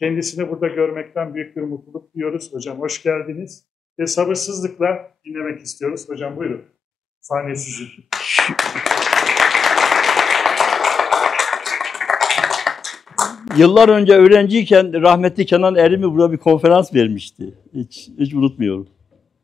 Kendisini burada görmekten büyük bir mutluluk duyuyoruz. Hocam hoş geldiniz. Ve sabırsızlıkla dinlemek istiyoruz. Hocam buyurun. Sahne sizin. Yıllar önce öğrenciyken rahmetli Kenan Erimi burada bir konferans vermişti. Hiç, hiç unutmuyorum.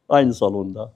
Aynı salonda.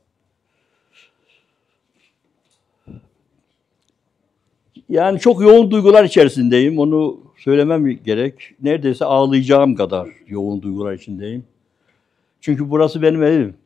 Yani çok yoğun duygular içerisindeyim. Onu söylemem gerek. Neredeyse ağlayacağım kadar yoğun duygular içindeyim. Çünkü burası benim evim.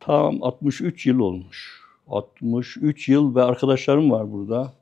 Tam 63 yıl olmuş. 63 yıl ve arkadaşlarım var burada.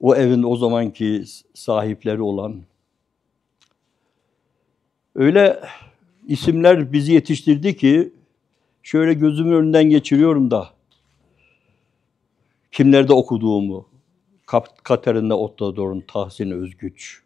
O evin o zamanki sahipleri olan. Öyle isimler bizi yetiştirdi ki şöyle gözümün önünden geçiriyorum da kimlerde okuduğumu. Katerina Ottador'un Tahsin Özgüç,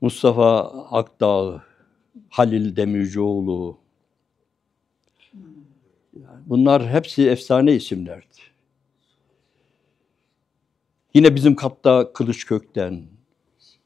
Mustafa Akdağ, Halil Demircioğlu. Bunlar hepsi efsane isimlerdi. Yine bizim katta Kılıç Kökten,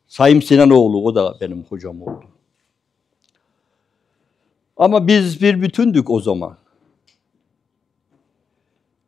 Sayım Sinanoğlu, o da benim hocam oldu. Ama biz bir bütündük o zaman.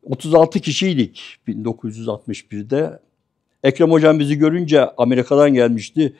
36 kişiydik 1961'de. Ekrem Hocam bizi görünce Amerika'dan gelmişti.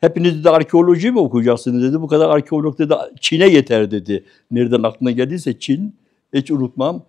Hepiniz de arkeoloji mi okuyacaksınız dedi. Bu kadar arkeolog dedi Çin'e yeter dedi. Nereden aklına geldiyse Çin. Hiç unutmam.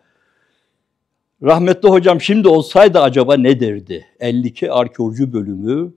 Rahmetli hocam şimdi olsaydı acaba ne derdi? 52 arkeoloji bölümü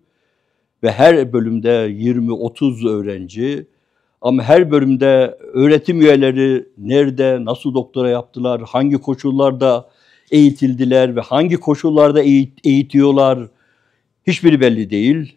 ve her bölümde 20-30 öğrenci ama her bölümde öğretim üyeleri nerede, nasıl doktora yaptılar, hangi koşullarda eğitildiler ve hangi koşullarda eğitiyorlar hiçbiri belli değil.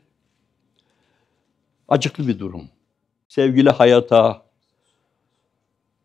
Acıklı bir durum. Sevgili hayata,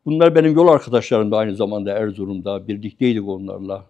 bunlar benim yol arkadaşlarım da aynı zamanda Erzurum'da, birlikteydik onlarla.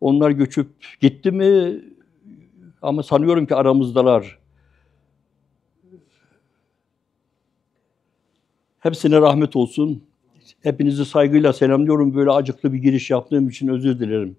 Onlar göçüp gitti mi ama sanıyorum ki aramızdalar. Hepsine rahmet olsun. Hepinizi saygıyla selamlıyorum. Böyle acıklı bir giriş yaptığım için özür dilerim.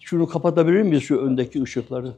Şunu kapatabilir miyiz şu öndeki ışıkları?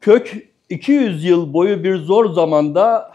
Kök 200 yıl boyu bir zor zamanda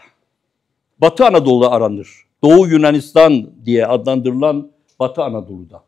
Batı Anadolu'da aranır. Doğu Yunanistan diye adlandırılan Batı Anadolu'da.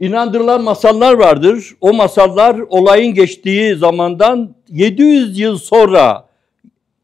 İnandırılan masallar vardır. O masallar olayın geçtiği zamandan 700 yıl sonra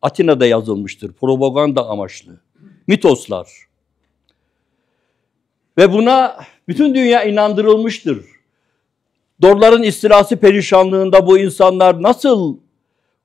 Atina'da yazılmıştır. Propaganda amaçlı. Mitoslar. Ve buna bütün dünya inandırılmıştır. Dorların istilası perişanlığında bu insanlar nasıl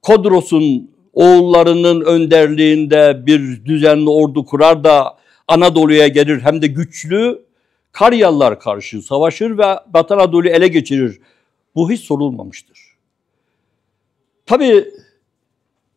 Kodros'un oğullarının önderliğinde bir düzenli ordu kurar da Anadolu'ya gelir hem de güçlü Karyalılar karşı savaşır ve Batı Anadolu'yu ele geçirir. Bu hiç sorulmamıştır. Tabi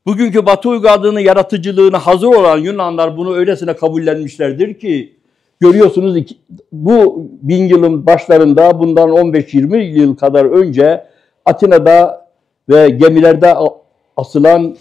bugünkü Batı uygarlığının yaratıcılığına hazır olan Yunanlar bunu öylesine kabullenmişlerdir ki görüyorsunuz bu bin yılın başlarında bundan 15-20 yıl kadar önce Atina'da ve gemilerde asılan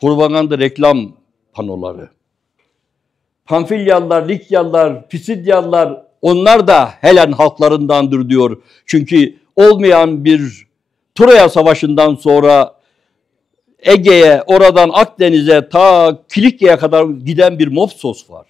propaganda reklam panoları. Pamfilyalılar, Likyalılar, Pisidyalılar onlar da Helen halklarındandır diyor. Çünkü olmayan bir Troya Savaşı'ndan sonra Ege'ye, oradan Akdeniz'e ta Kilikya'ya kadar giden bir Mopsos var.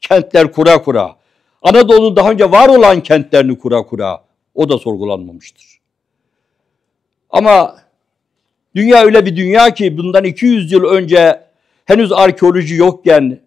Kentler kura kura. Anadolu'nun daha önce var olan kentlerini kura kura. O da sorgulanmamıştır. Ama dünya öyle bir dünya ki bundan 200 yıl önce henüz arkeoloji yokken,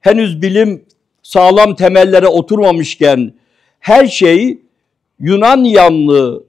henüz bilim sağlam temellere oturmamışken her şey Yunan yanlı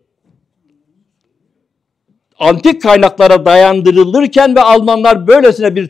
antik kaynaklara dayandırılırken ve Almanlar böylesine bir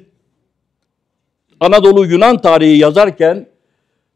Anadolu Yunan tarihi yazarken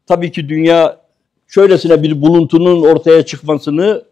tabii ki dünya şöylesine bir buluntunun ortaya çıkmasını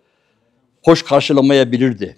hoş karşılamayabilirdi.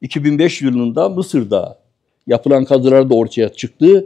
2005 yılında Mısır'da yapılan kazılar da ortaya çıktı.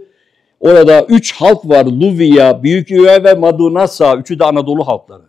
Orada üç halk var. Luvia, Büyüküve ve Madunasa. Üçü de Anadolu halkları.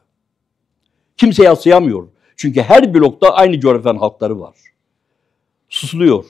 Kimse yaslayamıyor. Çünkü her blokta aynı coğrafyanın halkları var. Susuluyor.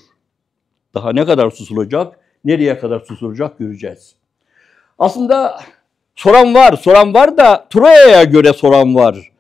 Daha ne kadar susulacak, nereye kadar susulacak göreceğiz. Aslında Soran var, soran var da Troya'ya göre soran var.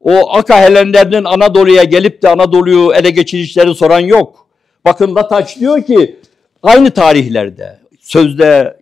O Aka Helenlerinin Anadolu'ya gelip de Anadolu'yu ele geçirişleri soran yok. Bakın Lataç diyor ki aynı tarihlerde sözde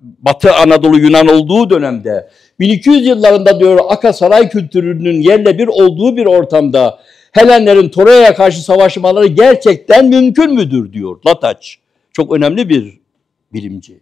Batı Anadolu Yunan olduğu dönemde 1200 yıllarında diyor Aka saray kültürünün yerle bir olduğu bir ortamda Helenlerin Troya'ya karşı savaşmaları gerçekten mümkün müdür diyor Lataç. Çok önemli bir bilimci.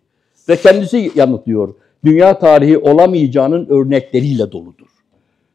Ve kendisi yanıtlıyor. Dünya tarihi olamayacağının örnekleriyle doludur.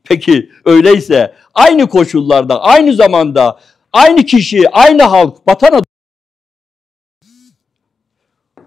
Peki öyleyse aynı koşullarda, aynı zamanda aynı kişi, aynı halk, vatan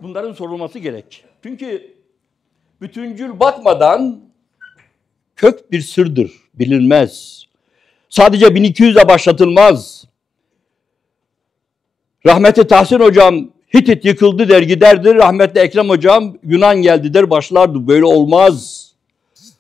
bunların sorulması gerek. Çünkü bütüncül bakmadan kök bir sırdır, bilinmez. Sadece 1200'e başlatılmaz. Rahmetli Tahsin Hocam Hitit yıkıldı der giderdi. Rahmetli Ekrem Hocam Yunan geldi der başlardı. Böyle olmaz.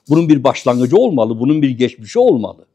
Bunun bir başlangıcı olmalı. Bunun bir geçmişi olmalı.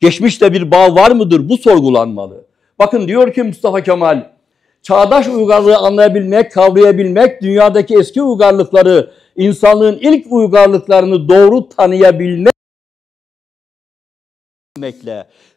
Geçmişte bir bağ var mıdır? Bu sorgulanmalı. Bakın diyor ki Mustafa Kemal, çağdaş uygarlığı anlayabilmek, kavrayabilmek, dünyadaki eski uygarlıkları, insanlığın ilk uygarlıklarını doğru tanıyabilmekle,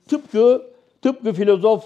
tıpkı tıpkı filozof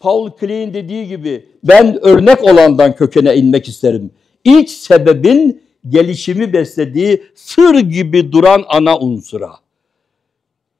Paul Klein dediği gibi ben örnek olandan kökene inmek isterim. İlk sebebin gelişimi beslediği sır gibi duran ana unsura.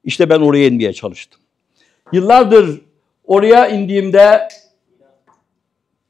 İşte ben oraya inmeye çalıştım. Yıllardır oraya indiğimde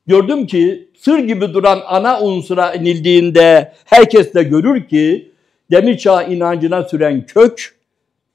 gördüm ki sır gibi duran ana unsura inildiğinde herkes de görür ki demir çağ inancına süren kök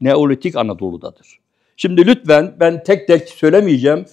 Neolitik Anadolu'dadır. Şimdi lütfen ben tek tek söylemeyeceğim.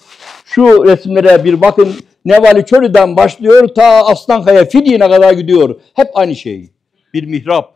Şu resimlere bir bakın. Nevali Çölü'den başlıyor ta Aslankaya Fidyin'e kadar gidiyor. Hep aynı şey. Bir mihrap.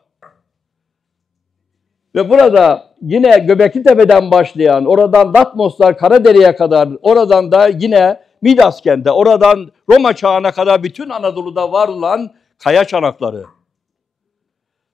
Ve burada yine Göbekli Tepe'den başlayan, oradan Datmoslar Karadere'ye kadar, oradan da yine Midas kente, oradan Roma çağına kadar bütün Anadolu'da var olan kaya çanakları.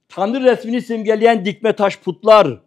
Tanrı resmini simgeleyen dikme taş putlar.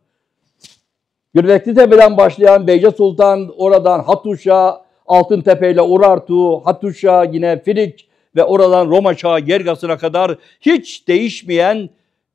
Göbekli Tepe'den başlayan Beyce Sultan, oradan Hatuşa, Altıntepe ile Urartu, Hatuşa, yine Firik ve oradan Roma çağı Gergası'na kadar hiç değişmeyen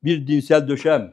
bir dinsel döşem.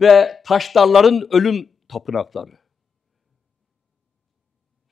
Ve taşlarların ölüm tapınakları.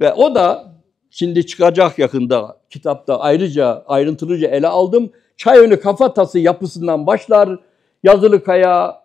Ve o da şimdi çıkacak yakında kitapta ayrıca ayrıntılıca ele aldım. Çayönü kafatası yapısından başlar. Yazılı Kaya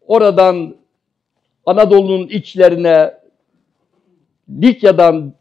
oradan Anadolu'nun içlerine Likya'dan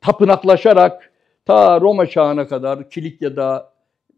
tapınaklaşarak ta Roma çağına kadar Kilikya'da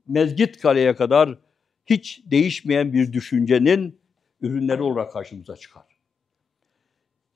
Mezgit Kale'ye kadar hiç değişmeyen bir düşüncenin ürünleri olarak karşımıza çıkar.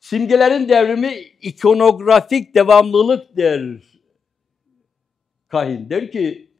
Simgelerin devrimi ikonografik devamlılık der Kahin. Der ki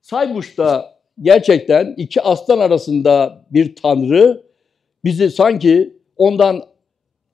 Saybuş'ta gerçekten iki aslan arasında bir tanrı bizi sanki ondan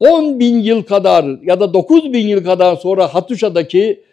10 bin yıl kadar ya da 9 bin yıl kadar sonra Hatuşa'daki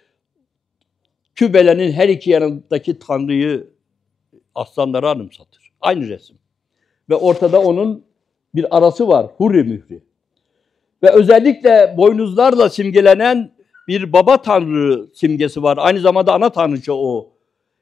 kübelenin her iki yanındaki tanrıyı aslanlara anımsatır. Aynı resim. Ve ortada onun bir arası var. Hurri mührü. Ve özellikle boynuzlarla simgelenen bir baba tanrı simgesi var. Aynı zamanda ana tanrıça o.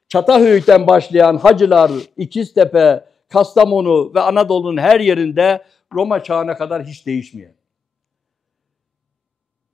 Çatahöyük'ten başlayan hacılar, İkiztepe, Kastamonu ve Anadolu'nun her yerinde Roma çağına kadar hiç değişmeyen.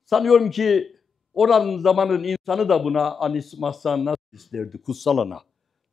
Sanıyorum ki oranın zamanın insanı da buna Anis Massan nasıl isterdi? Kutsal ana,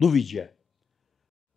Duvice.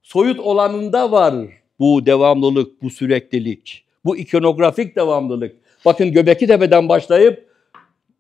Soyut olanında var bu devamlılık, bu süreklilik, bu ikonografik devamlılık. Bakın Göbekli Tepe'den başlayıp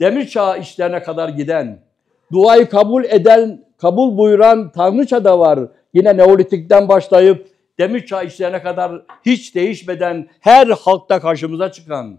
Demir Çağ işlerine kadar giden, duayı kabul eden, kabul buyuran Tanrıça da var. Yine Neolitik'ten başlayıp Demir Çağ işlerine kadar hiç değişmeden her halkta karşımıza çıkan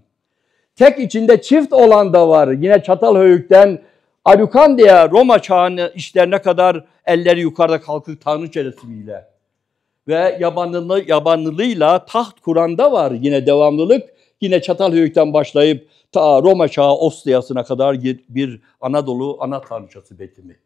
Tek içinde çift olan da var. Yine Çatalhöyük'ten Alukandiya Roma çağının işlerine kadar elleri yukarıda kalkık tanrıça resmiyle. Ve yabanlılı, yabanlılığıyla taht kuranda var yine devamlılık. Yine Çatalhöyük'ten başlayıp ta Roma çağı Ostias'ına kadar bir Anadolu ana tanrıçası betimi.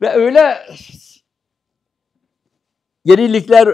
Ve öyle yenilikler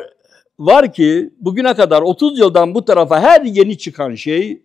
var ki bugüne kadar 30 yıldan bu tarafa her yeni çıkan şey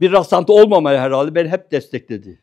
bir rastlantı olmamalı herhalde beni hep destekledi.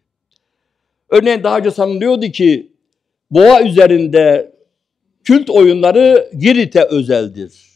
Örneğin daha önce sanılıyordu ki boğa üzerinde kült oyunları Girit'e özeldir.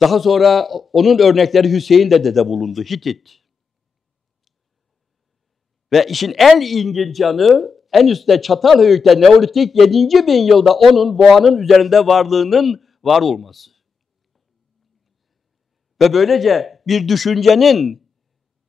Daha sonra onun örnekleri Hüseyin'de de bulundu. Hitit. Ve işin en ilginç yanı en üstte Çatalhöyük'te Neolitik 7. bin yılda onun boğanın üzerinde varlığının var olması. Ve böylece bir düşüncenin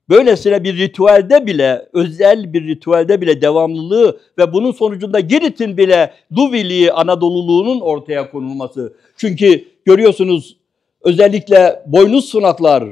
böylesine bir ritüelde bile, özel bir ritüelde bile devamlılığı ve bunun sonucunda Girit'in bile Duviliği, Anadoluluğunun ortaya konulması. Çünkü görüyorsunuz özellikle boynuz sunaklar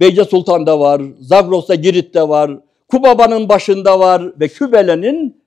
Beyce Sultan'da var, Zagros'ta Girit'te var, Kubaba'nın başında var ve Kübele'nin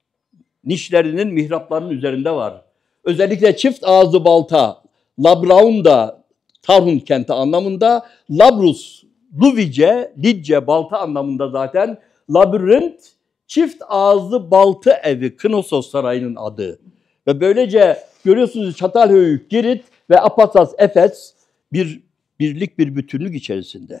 nişlerinin, mihraplarının üzerinde var. Özellikle çift ağzı balta, Labraunda, Tarhun kenti anlamında, Labrus, Luvice, Lidce, balta anlamında zaten, labirent, çift ağızlı baltı evi, Knossos Sarayı'nın adı. Ve böylece görüyorsunuz Çatalhöyük, Girit ve Apasas, Efes bir birlik, bir bütünlük içerisinde.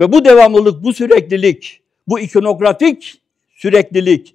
Ve bu devamlılık, bu süreklilik, bu ikonografik süreklilik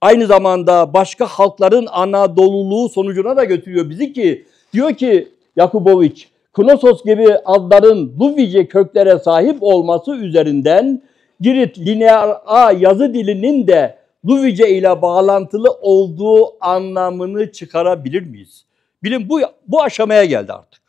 aynı zamanda başka halkların Anadoluluğu sonucuna da götürüyor bizi ki diyor ki Yakuboviç, Knossos gibi adların Luvice köklere sahip olması üzerinden Girit lineer A yazı dilinin de Luvice ile bağlantılı olduğu anlamını çıkarabilir miyiz? Bilim bu, bu aşamaya geldi artık.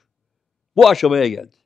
Bu aşamaya geldi.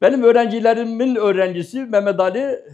Benim öğrencilerimin öğrencisi Mehmet Ali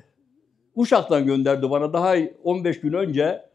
Uşak'tan gönderdi bana daha 15 gün önce.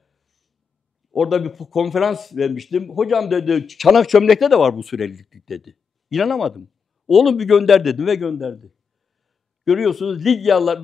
Orada bir konferans vermiştim. Hocam dedi çanak çömlekte de var bu sürelilik dedi. İnanamadım. Oğlum bir gönder dedim ve gönderdi. Görüyorsunuz Lidyalar,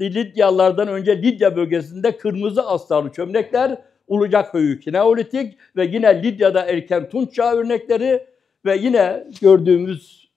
Lidyalardan önce Lidya bölgesinde kırmızı astarlı çömlekler, Ulucak Höyük Neolitik ve yine Lidya'da erken Tunç Çağı örnekleri ve yine gördüğümüz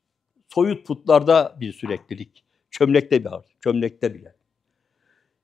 soyut putlarda bir süreklilik. Çömlekte bir çömlekte bile.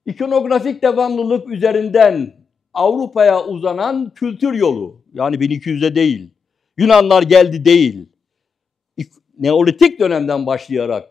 İkonografik devamlılık üzerinden Avrupa'ya uzanan kültür yolu. Yani 1200'de değil. Yunanlar geldi değil. Neolitik dönemden başlayarak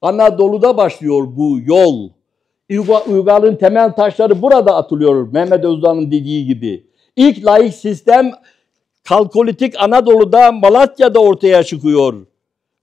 Anadolu'da başlıyor bu yol. Uygarlığın temel taşları burada atılıyor Mehmet Özdan'ın dediği gibi. İlk laik sistem Kalkolitik Anadolu'da Malatya'da ortaya çıkıyor.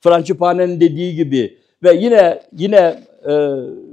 Francipane'nin dediği gibi ve yine yine e,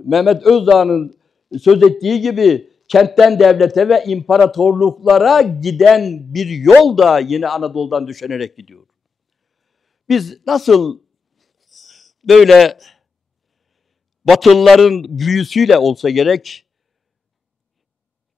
Mehmet Özdağ'ın söz ettiği gibi kentten devlete ve imparatorluklara giden bir yol da yine Anadolu'dan düşenerek gidiyor. Biz nasıl böyle Batılıların büyüsüyle olsa gerek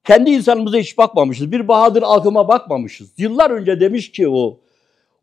kendi insanımıza hiç bakmamışız. Bir Bahadır Alkım'a bakmamışız. Yıllar önce demiş ki o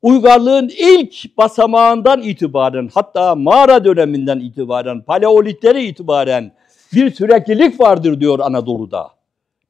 uygarlığın ilk basamağından itibaren hatta mağara döneminden itibaren paleolitlere itibaren bir süreklilik vardır diyor Anadolu'da.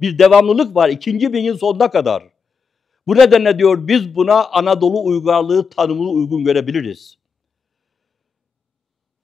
Bir devamlılık var ikinci bin yıl sonuna kadar. Bu nedenle diyor biz buna Anadolu uygarlığı tanımını uygun görebiliriz.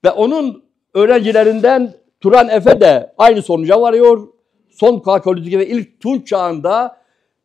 Ve onun öğrencilerinden Turan Efe de aynı sonuca varıyor. Son Kalkolitik ve ilk Tunç çağında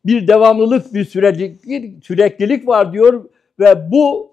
bir devamlılık, bir süreklilik, süreklilik var diyor ve bu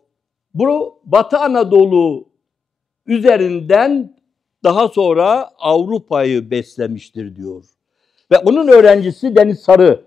bu Batı Anadolu üzerinden daha sonra Avrupa'yı beslemiştir diyor. Ve onun öğrencisi Deniz Sarı.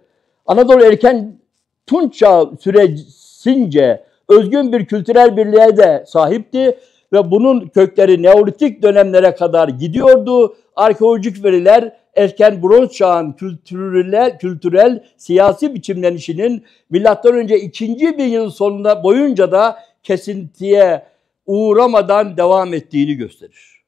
Anadolu erken Tunç Çağı süresince özgün bir kültürel birliğe de sahipti ve bunun kökleri Neolitik dönemlere kadar gidiyordu. Arkeolojik veriler erken bronz çağın kültürel, kültürel siyasi biçimlenişinin milattan önce 2. bin yıl sonunda boyunca da kesintiye uğramadan devam ettiğini gösterir.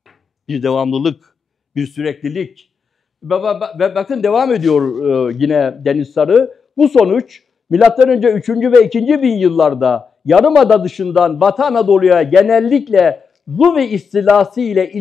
Bir devamlılık, bir süreklilik. Ve bakın devam ediyor e, yine Deniz Sarı. Bu sonuç milattan önce 3. ve 2. bin yıllarda Yarımada dışından Batı Anadolu'ya genellikle Luvi istilası ile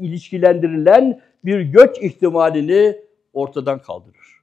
ilişkilendirilen bir göç ihtimalini ortadan kaldırır.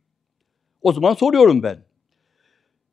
O zaman soruyorum ben.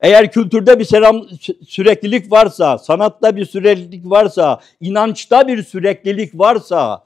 Eğer kültürde bir selam süreklilik varsa, sanatta bir süreklilik varsa, inançta bir süreklilik varsa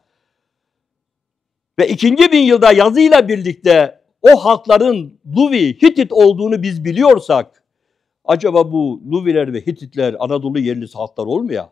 ve ikinci bin yılda yazıyla birlikte o halkların Luvi, Hitit olduğunu biz biliyorsak, acaba bu Luviler ve Hititler Anadolu yerlisi halklar olmuyor?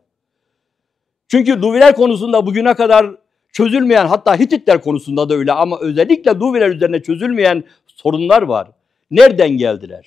Çünkü Luviler konusunda bugüne kadar çözülmeyen hatta Hititler konusunda da öyle ama özellikle Luviler üzerine çözülmeyen sorunlar var. Nereden geldiler?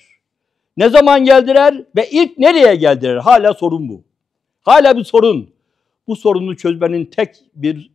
Ne zaman geldiler ve ilk nereye geldiler? Hala sorun bu. Hala bir sorun. Bu sorunu çözmenin tek bir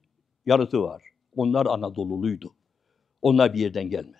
yanıtı var. Onlar Anadoluluydu. Onlar bir yerden gelmedi.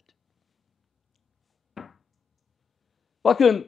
Bakın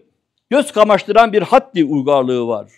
göz kamaştıran bir haddi uygarlığı var.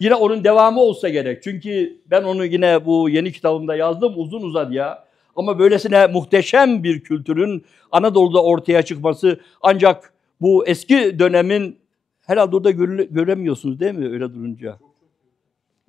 Yine onun devamı olsa gerek. Çünkü ben onu yine bu yeni kitabımda yazdım uzun uzadıya. Ama böylesine muhteşem bir kültürün Anadolu'da ortaya çıkması ancak bu eski dönemin herhalde orada göre, göremiyorsunuz değil mi öyle durunca?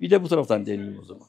Bir de bu taraftan deneyeyim o zaman.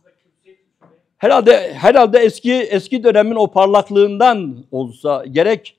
Herhalde herhalde eski eski dönemin o parlaklığından olsa gerek.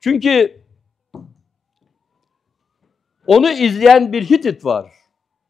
Çünkü onu izleyen bir Hitit var.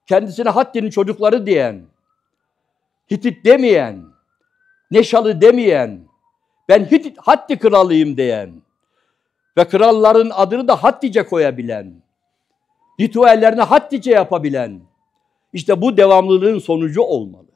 Kendisine Hatti'nin çocukları diyen, Hitit demeyen, Neşalı demeyen, ben Hitit Hatti kralıyım diyen ve kralların adını da Hattice koyabilen, ritüellerini Hattice yapabilen, işte bu devamlılığın sonucu olmalı.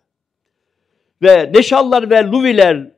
Ve Neşallar ve Luviler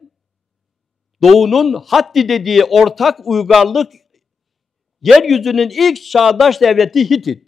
Doğu'nun Hatti dediği ortak uygarlık yeryüzünün ilk çağdaş devleti Hitit.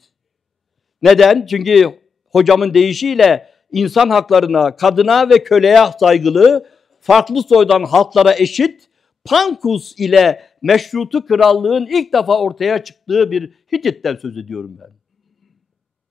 Neden? Çünkü hocamın deyişiyle insan haklarına, kadına ve köleye saygılı, farklı soydan halklara eşit, Pankus ile meşrutu krallığın ilk defa ortaya çıktığı bir Hitit'ten söz ediyorum ben.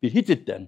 Bir Hitit'ten.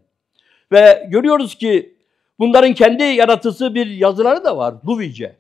Ve görüyoruz ki bunların kendi yaratısı bir yazıları da var. Luvice.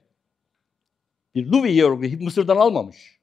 Bir Luvi hieroglifi Mısır'dan almamış.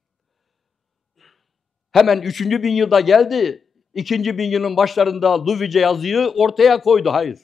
Hemen 3. bin yılda geldi. 2. bin yılın başlarında Luvice yazıyı ortaya koydu. Hayır.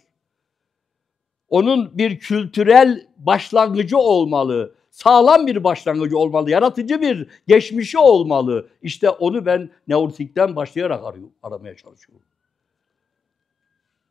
Onun bir kültürel başlangıcı olmalı. Sağlam bir başlangıcı olmalı. Yaratıcı bir geçmişi olmalı. İşte onu ben Neolitik'ten başlayarak aramaya çalışıyorum.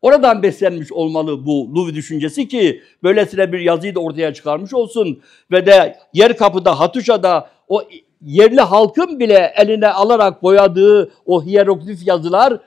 Oradan beslenmiş olmalı bu Luvi düşüncesi ki böylesine bir yazıyı da ortaya çıkarmış olsun ve de yer kapıda Hatuşa'da o yerli halkın bile eline alarak boyadığı o hieroglif yazılar,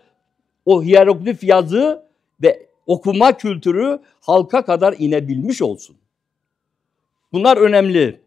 o hieroglif yazı ve okuma kültürü halka kadar inebilmiş olsun. Bunlar önemli.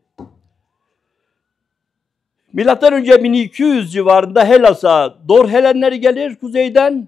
Milattan önce 1200 civarında Helas'a Dor Helenleri gelir kuzeyden,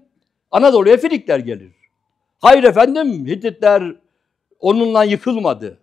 Anadolu'ya Filikler gelir. Hayır efendim Hititler onunla yıkılmadı.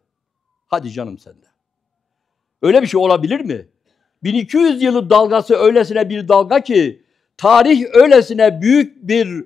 Hadi canım sende. Öyle bir şey olabilir mi? 1200 yılı dalgası öylesine bir dalga ki tarih öylesine büyük bir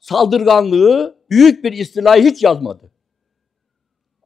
saldırganlığı, büyük bir istilayı hiç yazmadı.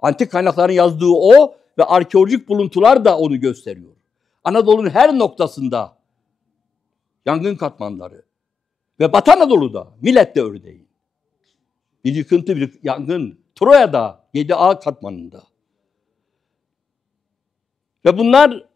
Antik kaynakların yazdığı o ve arkeolojik buluntular da onu gösteriyor. Anadolu'nun her noktasında yangın katmanları ve Batı Anadolu'da millet de örneğin. Bir yıkıntı, bir yangın. Troya'da, 7A katmanında. Ve bunlar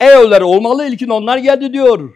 Eoler olmalı. İlkin onlar geldi diyor.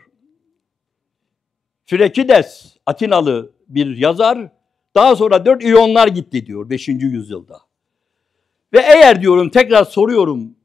Frekides, Atinalı bir yazar. Daha sonra dört İyonlar gitti diyor 5. yüzyılda. Ve eğer diyorum tekrar soruyorum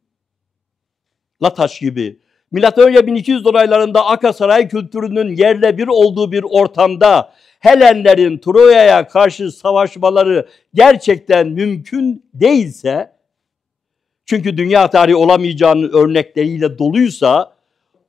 Lataş gibi Milattan önce 1200 dolaylarında Aka saray kültürünün yerle bir olduğu bir ortamda Helenlerin Troya'ya karşı savaşmaları gerçekten mümkün değilse çünkü dünya tarihi olamayacağının örnekleriyle doluysa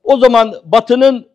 o zaman Batı'nın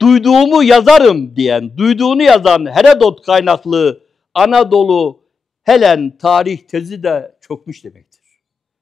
duyduğumu yazarım diyen, duyduğunu yazan Herodot kaynaklı Anadolu Helen tarih tezi de çökmüş demektir.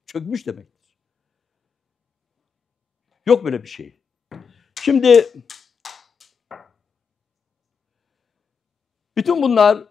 Çökmüş demektir. Yok böyle bir şey. Şimdi bütün bunlar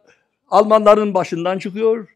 Almanların başından çıkıyor.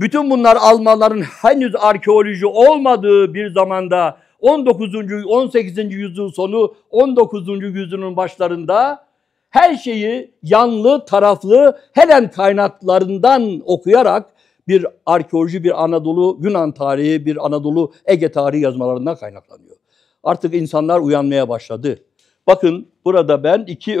Bütün bunlar Almanların henüz arkeoloji olmadığı bir zamanda 19. 18. yüzyıl sonu 19. yüzyılın başlarında her şeyi yanlı, taraflı Helen kaynaklarından okuyarak bir arkeoloji, bir Anadolu, Yunan tarihi, bir Anadolu, Ege tarihi yazmalarından kaynaklanıyor. Artık insanlar uyanmaya başladı. Bakın burada ben iki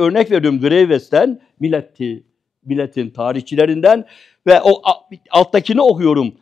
örnek veriyorum Graves'ten, Milletti milletin tarihçilerinden ve o alttakini okuyorum.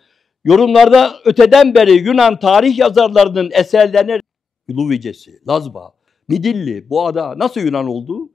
Yorumlarda öteden beri Yunan tarih yazarlarının eserlerine Luvicesi, Lazba, Midilli bu ada nasıl Yunan oldu?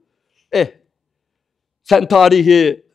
Eh sen tarihi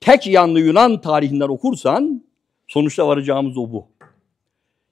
tek yanlı Yunan tarihinden okursan sonuçta varacağımız o bu.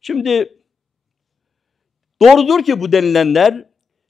Şimdi doğrudur ki bu denilenler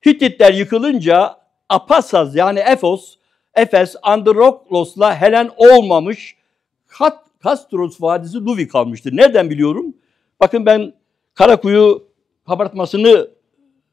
Hittitler yıkılınca Apasaz yani Efos, Efes, Androklos'la Helen olmamış Kat, Kastros Vadisi Luvi kalmıştır. Nereden biliyorum? Bakın ben Karakuyu kabartmasını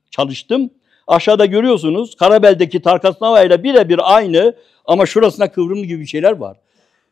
çalıştım. Aşağıda görüyorsunuz Karabel'deki Tarkasnava ile birebir aynı ama şurasına kıvrımlı gibi şeyler var.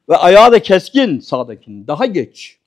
Ve ayağı da keskin sağdakinin daha geç.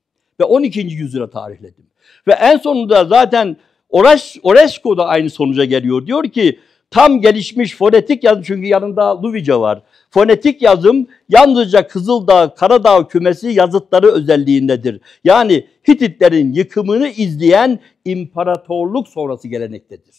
Ve 12. yüzyıla tarihledim. Ve en sonunda zaten Ores, Oresko da aynı sonuca geliyor. Diyor ki tam gelişmiş fonetik yazım çünkü yanında Luvica var. Fonetik yazım yalnızca Kızıldağ, Karadağ kümesi yazıtları özelliğindedir. Yani Hititlerin yıkımını izleyen imparatorluk sonrası gelenektedir.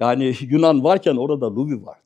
Yani Yunan varken orada Luvi vardı.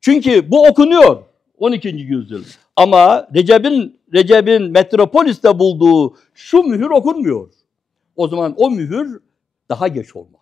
Çünkü bu okunuyor 12. yüzyıl. Ama Recep'in Recep'in Metropolis'te bulduğu şu mühür okunmuyor. O zaman o mühür daha geç olmalı.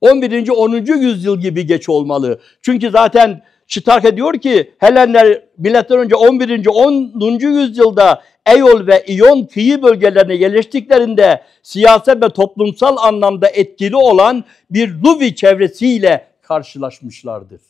11. 10. yüzyıl gibi geç olmalı. Çünkü zaten Şitarke diyor ki Helenler milattan önce 11. 10. yüzyılda Eyol ve İyon kıyı bölgelerine yerleştiklerinde siyasal ve toplumsal anlamda etkili olan bir Luvi çevresiyle karşılaşmışlardır.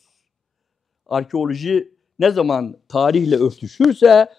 Arkeoloji ne zaman tarihle örtüşürse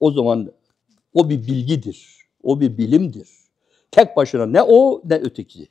o zaman o bir bilgidir, o bir bilimdir. Tek başına ne o ne öteki.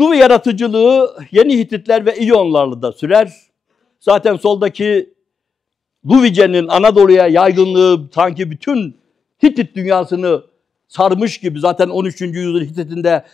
Luvi yaratıcılığı yeni Hititler ve İyonlarla da sürer. Zaten soldaki Luvice'nin Anadolu'ya yaygınlığı sanki bütün Hitit dünyasını sarmış gibi zaten 13. yüzyıl Hitit'inde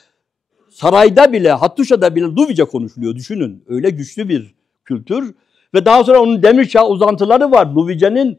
sarayda bile, Hattuşa'da bile Luvice konuşuluyor. Düşünün öyle güçlü bir kültür. Ve daha sonra onun demir çağ uzantıları var Luvice'nin.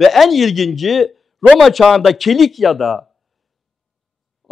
Ve en ilginci Roma çağında Kilikya'da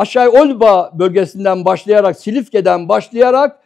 aşağı Olba bölgesinden başlayarak, Silifke'den başlayarak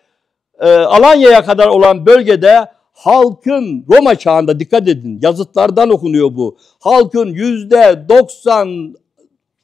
e, Alanya'ya kadar olan bölgede halkın Roma çağında dikkat edin yazıtlardan okunuyor bu. Halkın yüzde 90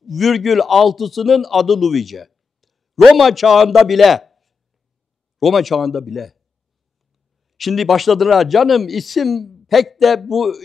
virgül altısının adı Luvice. Roma çağında bile. Roma çağında bile. Şimdi başladılar canım isim pek de bu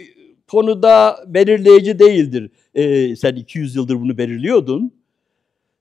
konuda belirleyici değildir. Ee, sen 200 yıldır bunu belirliyordun.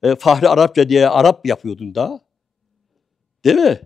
Ee, Fahri Arapça diye Arap yapıyordun da. Değil mi?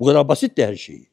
Bu kadar basit de her şey.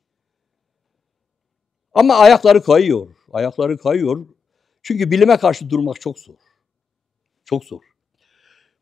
Ama ayakları kayıyor. Ayakları kayıyor. Çünkü bilime karşı durmak çok zor. Çok zor.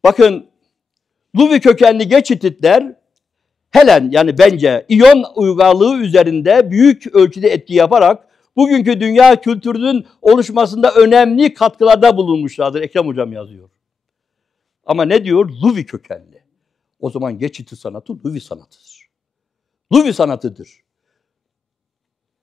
Bakın Luvi kökenli geç Hititler Helen yani bence İyon uygarlığı üzerinde büyük ölçüde etki yaparak bugünkü dünya kültürünün oluşmasında önemli katkılarda bulunmuşlardır. Ekrem Hocam yazıyor. Ama ne diyor? Luvi kökenli. O zaman geçiti sanatı Luvi sanatıdır. Luvi sanatıdır.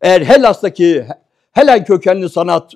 Eğer Hellas'taki Helen kökenli sanat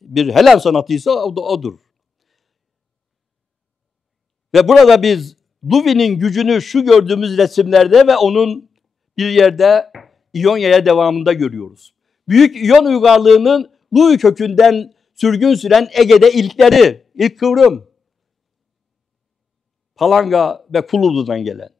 bir Helen sanatıysa o da odur. Ve burada biz Luvi'nin gücünü şu gördüğümüz resimlerde ve onun bir yerde İonya'ya devamında görüyoruz. Büyük İyon uygarlığının Luvi kökünden sürgün süren Ege'de ilkleri, ilk kıvrım. Palanga ve Kululu'dan gelen.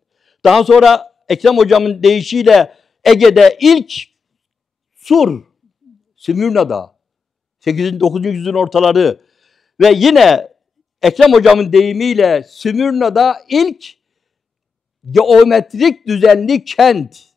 Daha sonra Ekrem Hocam'ın deyişiyle Ege'de ilk Sur, Simürna'da 8. 9. yüzyılın ortaları ve yine Ekrem Hocam'ın deyimiyle Simürna'da ilk geometrik düzenli kent.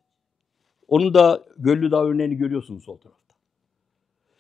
Onun da Göllü Dağ örneğini görüyorsunuz sol tarafta.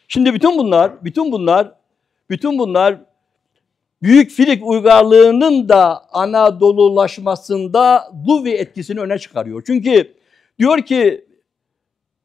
Şimdi bütün bunlar, bütün bunlar, bütün bunlar Büyük Filik uygarlığının da Anadolulaşmasında Luvi etkisini öne çıkarıyor. Çünkü diyor ki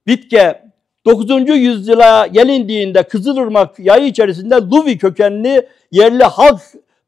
Bitke 9. yüzyıla gelindiğinde Kızılırmak yayı içerisinde Luvi kökenli yerli halk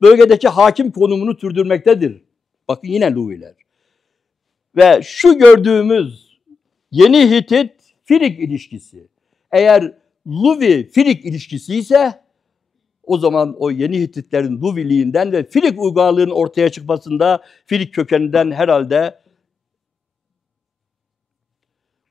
bölgedeki hakim konumunu sürdürmektedir. Bakın yine Luviler. Ve şu gördüğümüz yeni Hitit Filik ilişkisi. Eğer Luvi Filik ilişkisi ise o zaman o yeni Hititlerin Luviliğinden ve Filik uygarlığının ortaya çıkmasında Filik kökeninden herhalde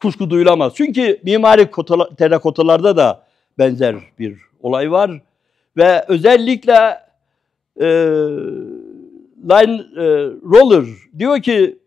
kuşku duyulamaz. Çünkü mimari terakotalarda da benzer bir olay var. Ve özellikle e, Line e, Roller diyor ki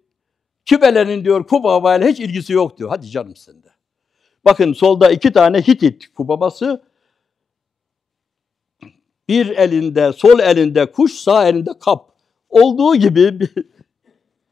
Kübelerin diyor Kuba ile hiç ilgisi yok diyor. Hadi canım sende. Bakın solda iki tane Hitit kubabası. Bir elinde, sol elinde kuş, sağ elinde kap. Olduğu gibi bir,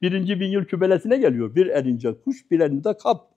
birinci bin yıl kübelesine geliyor. Bir elinde kuş, bir elinde kap.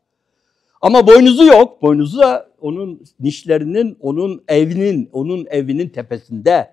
Ama boynuzu yok. Boynuzu da onun nişlerinin, onun evinin, onun evinin tepesinde.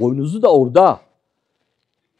Boynuzu da orada.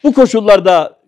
Bu koşullarda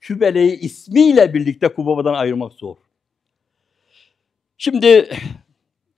kübeleyi ismiyle birlikte kubabadan ayırmak zor. Şimdi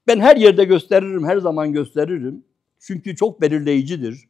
ben her yerde gösteririm, her zaman gösteririm. Çünkü çok belirleyicidir.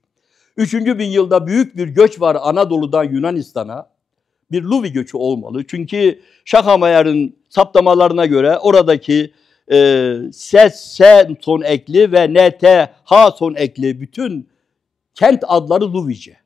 Üçüncü bin yılda büyük bir göç var Anadolu'dan Yunanistan'a. Bir Luvi göçü olmalı. Çünkü Şakamayar'ın saptamalarına göre oradaki e, ses, S son ekli ve NT, H son ekli bütün kent adları Luvice.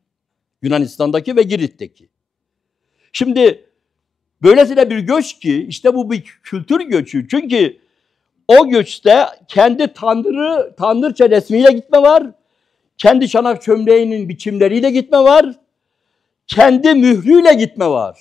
Yunanistan'daki ve Girit'teki. Şimdi böylesine bir göç ki işte bu bir kültür göçü. Çünkü o göçte kendi tanrı, tanrıça resmiyle gitme var. Kendi çanak çömleğinin biçimleriyle gitme var. Kendi mührüyle gitme var.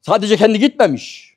Sadece kendi gitmemiş.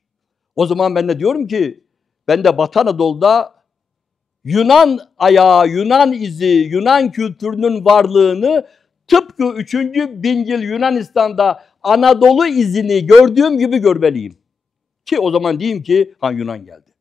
O zaman ben de diyorum ki ben de Batı Anadolu'da Yunan ayağı, Yunan izi, Yunan kültürünün varlığını tıpkı 3. bin yıl Yunanistan'da Anadolu izini gördüğüm gibi görmeliyim. Ki o zaman diyeyim ki ha Yunan geldi.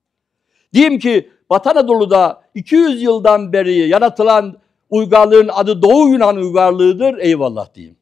Diyeyim ki Batı Anadolu'da 200 yıldan beri yaratılan uygarlığın adı Doğu Yunan uygarlığıdır. Eyvallah diyeyim.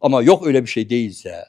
Ama yok öyle bir şey değilse,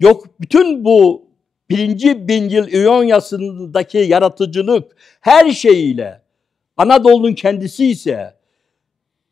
yok bütün bu birinci bin yıl İonyası'ndaki yaratıcılık her şeyiyle Anadolu'nun kendisi ise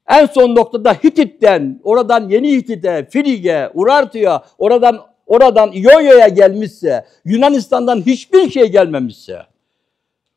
en son noktada Hitit'ten, oradan Yeni Hitit'e, Frig'e, Urartu'ya, oradan oradan İonya'ya gelmişse, Yunanistan'dan hiçbir şey gelmemişse,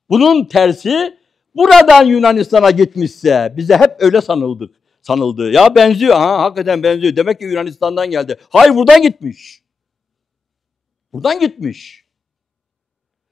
bunun tersi buradan Yunanistan'a gitmişse, bize hep öyle sanıldık, sanıldı. Ya benziyor, ha hakikaten benziyor. Demek ki Yunanistan'dan geldi. Hayır buradan gitmiş. Buradan gitmiş.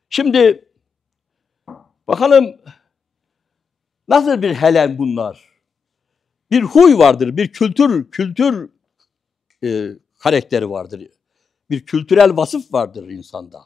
Şimdi bakalım nasıl bir Helen bunlar? Bir huy vardır, bir kültür kültür e, karakteri vardır. Bir kültürel vasıf vardır insanda.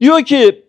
Diyor ki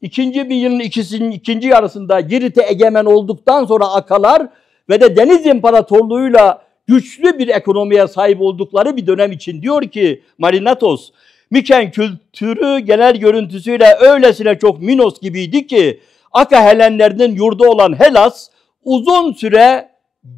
ikinci bin yılın ikisinin ikinci yarısında Girit'e egemen olduktan sonra Akalar ve de Deniz İmparatorluğu'yla güçlü bir ekonomiye sahip oldukları bir dönem için diyor ki Marinatos, Miken kültürü genel görüntüsüyle öylesine çok Minos gibiydi ki Aka Helenlerinin yurdu olan Helas uzun süre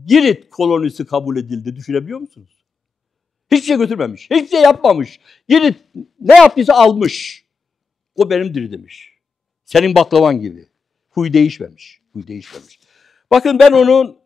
Girit kolonisi kabul edildi. Düşünebiliyor musunuz? Hiçbir şey götürmemiş. Hiçbir şey yapmamış. Girit ne yaptıysa almış. O benimdir demiş. Senin baklavan gibi. Huy değişmemiş. Huy değişmemiş. Bakın ben onun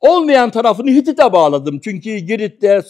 olmayan tarafını Hitit'e bağladım. Çünkü Girit'te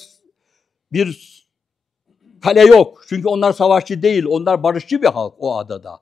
bir kale yok. Çünkü onlar savaşçı değil. Onlar barışçı bir halk o adada.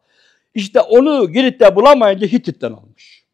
İşte onu Girit'te bulamayınca Hitit'ten almış.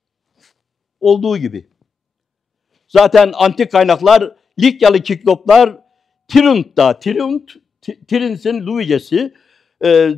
Olduğu gibi. Zaten antik kaynaklar Likyalı Kikloplar Tirunt'ta, Tirunt, Tirins'in Luvicesi e,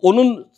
onun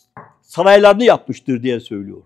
saraylarını yapmıştır diye söylüyor.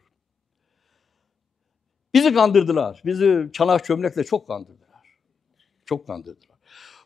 Bizi kandırdılar. Bizi çanak çömlekle çok kandırdılar. Çok kandırdılar.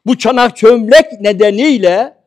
Bu çanak çömlek nedeniyle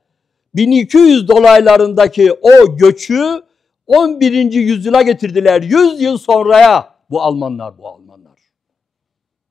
1200 dolaylarındaki o göçü 11. yüzyıla getirdiler. 100 yıl sonraya bu Almanlar, bu Almanlar.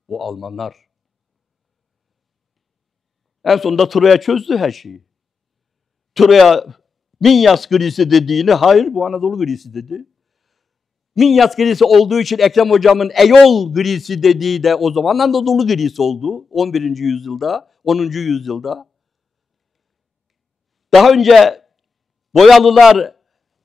Bu Almanlar. En sonunda Troya çözdü her şeyi. Troya Minyas grisi dediğini, hayır bu Anadolu grisi dedi. Minyas grisi olduğu için Ekrem hocamın Eyol grisi dediği de o zaman Anadolu grisi oldu. 11. yüzyılda, 10. yüzyılda. Daha önce Boyalılar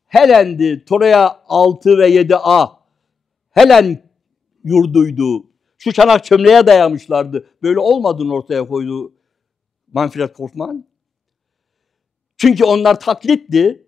Helen'di. Troya 6 ve 7A. Helen yurduydu. Şu çanak çömleğe dayamışlardı. Böyle olmadığını ortaya koydu Manfred Korfman. Çünkü onlar taklitti.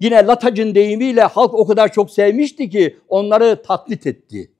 Yine Latacın deyimiyle halk o kadar çok sevmişti ki onları taklit etti.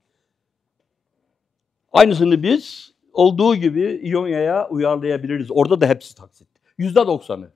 Aynısını biz olduğu gibi İonya'ya uyarlayabiliriz. Orada da hepsi taklit. Yüzde doksanı.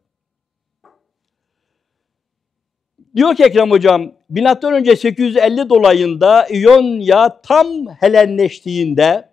Diyor ki Ekrem Hocam, milattan önce 850 dolayında İonya tam Helenleştiğinde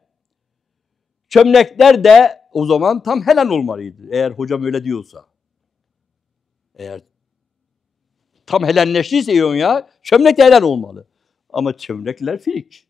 çömlekler de o zaman tam Helen olmalıydı. Eğer hocam öyle diyorsa. Eğer tam Helenleştiyse İonya, çömlek de Helen olmalı. Ama çömlekler Filik.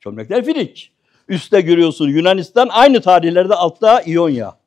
Çömlekler Filik. Üste görüyorsun Yunanistan, aynı tarihlerde altta İonya.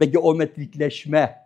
Ve geometrikleşme,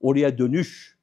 oraya dönüş.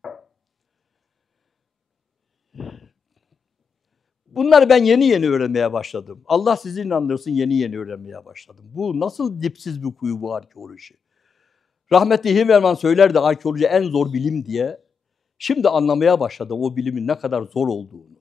Bunları ben yeni yeni öğrenmeye başladım. Allah sizi inandırsın yeni yeni öğrenmeye başladım. Bu nasıl dipsiz bir kuyu bu arkeoloji? Rahmetli Himmerman söylerdi arkeoloji en zor bilim diye. Şimdi anlamaya başladım o bilimin ne kadar zor olduğunu.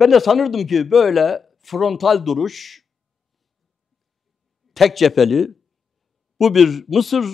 Ben de sanırdım ki böyle frontal duruş, tek cepheli, bu bir Mısır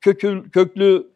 kökü, köklü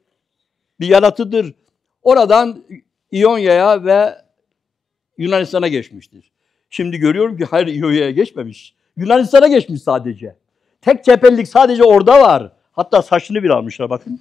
bir yaratıdır. Oradan İonya'ya ve Yunanistan'a geçmiştir. Şimdi görüyorum ki hayır İonya'ya geçmemiş. Yunanistan'a geçmiş sadece. Tek cephelik sadece orada var. Hatta saçını bir almışlar bakın.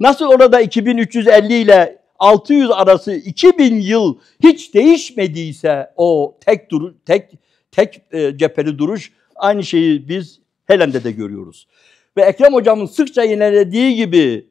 Nasıl orada 2350 ile 600 arası 2000 yıl hiç değişmediyse o tek duru, tek tek e, cepheli duruş aynı şeyi biz Helen'de de görüyoruz. Ve Ekrem hocamın sıkça yinelediği gibi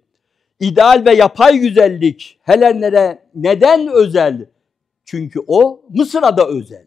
ideal ve yapay güzellik Helenlere neden özel? Çünkü o Mısır'a da özel.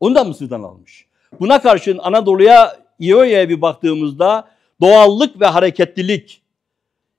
Onu da Mısır'dan almış. Buna karşın Anadolu'ya, İonya'ya bir baktığımızda doğallık ve hareketlilik.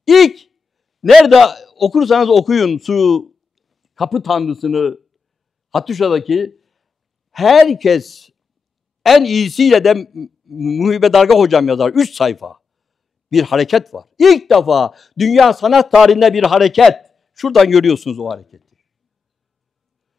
İlk nerede okursanız okuyun su kapı tanrısını Hattuşa'daki herkes en iyisiyle de Muhibe Darga hocam yazar. Üç sayfa. Bir hareket var. İlk defa dünya sanat tarihinde bir hareket. Şuradan görüyorsunuz o hareketi.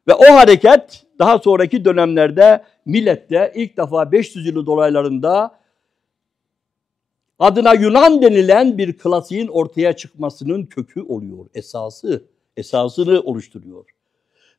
Ve o hareket daha sonraki dönemlerde millette ilk defa 500 yılı dolaylarında adına Yunan denilen bir klasiğin ortaya çıkmasının kökü oluyor. Esası, esasını oluşturuyor.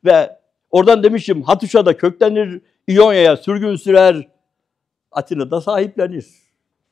Ve oradan demişim Hatuşa'da köklenir, İonya'ya sürgün sürer, Atina'da sahiplenir.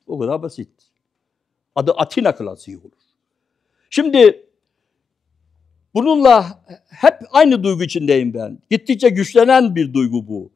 O kadar basit. Adı Atina klasiği olur. Şimdi bununla hep aynı duygu içindeyim ben. Gittikçe güçlenen bir duygu bu.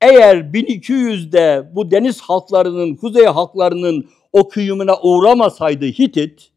Eğer 1200'de bu deniz halklarının, kuzey halklarının o kıyımına uğramasaydı Hitit,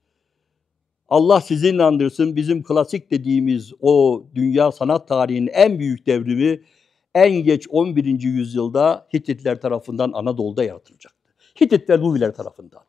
Allah sizi inandırsın bizim klasik dediğimiz o dünya sanat tarihinin en büyük devrimi en geç 11. yüzyılda Hititler tarafından Anadolu'da yaratılacaktı. Hitit ve Luviler tarafından.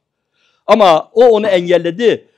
Ama o onu engelledi.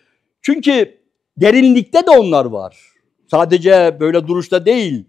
Çünkü derinlikte de onlar var. Sadece böyle duruşta değil.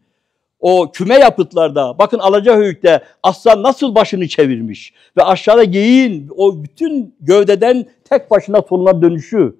O küme yapıtlarda, bakın Alacahöyük'te aslan nasıl başını çevirmiş ve aşağıda geyiğin o bütün gövdeden tek başına soluna dönüşü.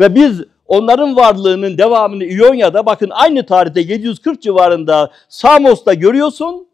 Ve biz onların varlığının devamını İonya'da bakın aynı tarihte 740 civarında Samos'ta görüyorsun.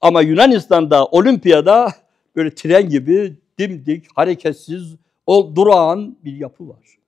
Ama Yunanistan'da Olimpiyada böyle tren gibi dimdik, hareketsiz, o durağan bir yapı var.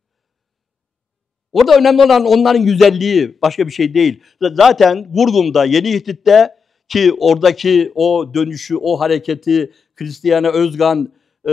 Orada önemli olan onların güzelliği, başka bir şey değil. Zaten Gurgum'da, Yeni Hitit'te ki oradaki o dönüşü, o hareketi Kristiyana Özgan e,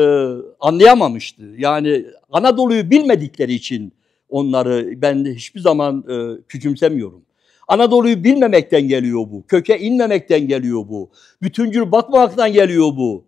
anlayamamıştı. Yani Anadolu'yu bilmedikleri için onları ben hiçbir zaman e, küçümsemiyorum. Anadolu'yu bilmemekten geliyor bu. Köke inmemekten geliyor bu. Bütüncül bakmamaktan geliyor bu.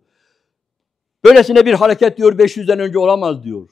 Böylesine bir hareket diyor 500'den önce olamaz diyor.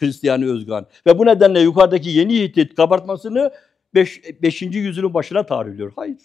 Hristiyan Özgan. Ve bu nedenle yukarıdaki yeni Hitit kabartmasını 5. Beş, yüzyılın başına tarihliyor. Hayır.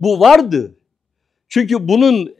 Bu vardı. Çünkü bunun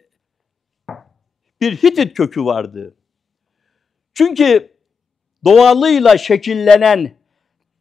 bir Hitit kökü vardı. Çünkü doğallığıyla şekillenen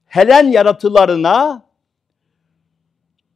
Helen yaratılarına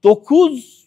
9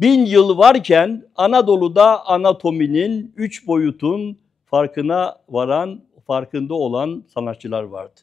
bin yıl varken Anadolu'da anatominin üç boyutun farkına varan, farkında olan sanatçılar vardı.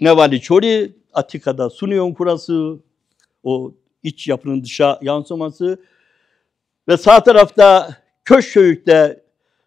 Nevali Çori, Atika'da Sunyon kurası, o iç yapının dışa yansıması ve sağ tarafta Köşköyük'te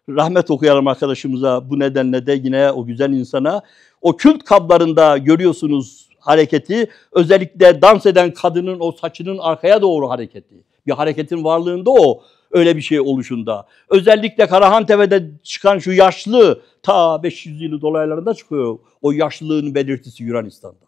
rahmet okuyalım arkadaşımıza bu nedenle de yine o güzel insana. O kült kablarında görüyorsunuz hareketi. Özellikle dans eden kadının o saçının arkaya doğru hareketi. Bir hareketin varlığında o öyle bir şey oluşunda. Özellikle Karahantepe'de çıkan şu yaşlı ta 500 yılı dolaylarında çıkıyor o yaşlılığın belirtisi Yunanistan'da.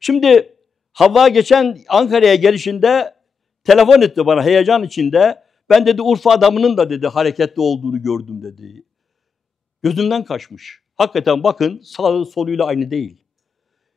Şimdi Havva geçen Ankara'ya gelişinde telefon etti bana heyecan içinde. Ben dedi Urfa adamının da dedi hareketli olduğunu gördüm dedi. Gözümden kaçmış. Hakikaten bakın sağı soluyla aynı değil.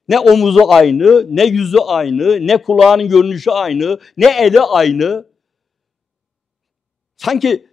Ne omuzu aynı, ne yüzü aynı, ne kulağının görünüşü aynı, ne eli aynı. Sanki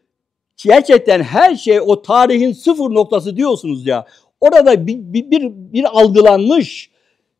gerçekten her şey o tarihin sıfır noktası diyorsunuz ya. Orada bir, bir, bir, bir algılanmış.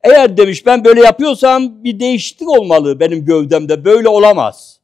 Eğer demiş ben böyle yapıyorsam bir değişiklik olmalı benim gövdemde. Böyle olamaz.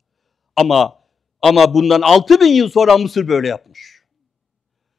Ama ama bundan 6000 yıl sonra Mısır böyle yapmış.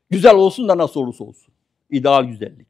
Güzel olsun da nasıl olursa olsun. İdeal güzellik.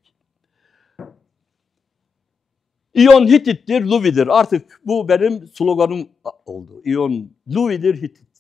İyon Hitittir, Luvi'dir. Artık bu benim sloganım oldu. İyon Luvi'dir, Hitittir.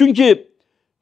Çünkü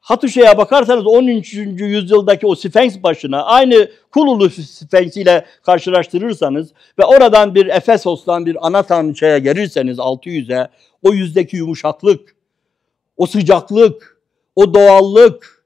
Hatuşa'ya bakarsanız 13. yüzyıldaki o Sphinx başına aynı Kululu Sphinx ile karşılaştırırsanız ve oradan bir Efesos'tan bir ana tanrıçaya gelirseniz 600'e o yüzdeki yumuşaklık, o sıcaklık, o doğallık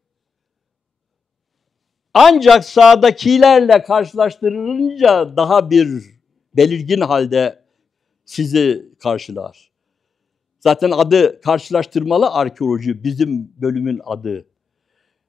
ancak sağdakilerle karşılaştırılınca daha bir belirgin halde sizi karşılar. Zaten adı karşılaştırmalı arkeoloji bizim bölümün adı.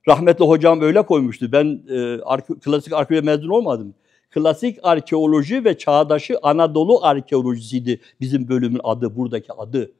Rahmetli hocam öyle koymuştu. Ben e, arke, klasik arkeoloji mezun olmadım. Klasik arkeoloji ve çağdaşı Anadolu arkeolojisiydi bizim bölümün adı, buradaki adı.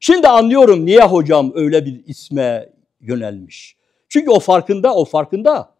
Şimdi anlıyorum niye hocam öyle bir isme yönelmiş. Çünkü o farkında, o farkında.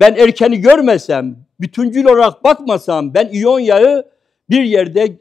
Ben erkeni görmesem, bütüncül olarak bakmasam ben İonya'yı bir yerde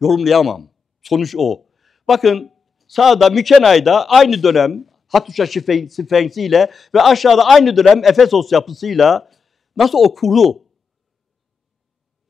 yorumlayamam. Sonuç o. Bakın sağda Mükenay'da aynı dönem Hatuşa Sifenksi ile ve aşağıda aynı dönem Efesos yapısıyla nasıl o kuru,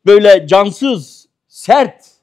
böyle cansız, sert.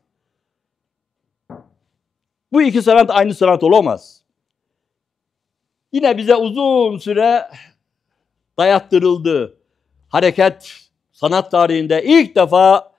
Bu iki sanat aynı sanat olamaz. Yine bize uzun süre dayattırıldı. Hareket sanat tarihinde ilk defa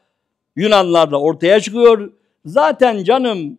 Yunanlarla ortaya çıkıyor. Zaten canım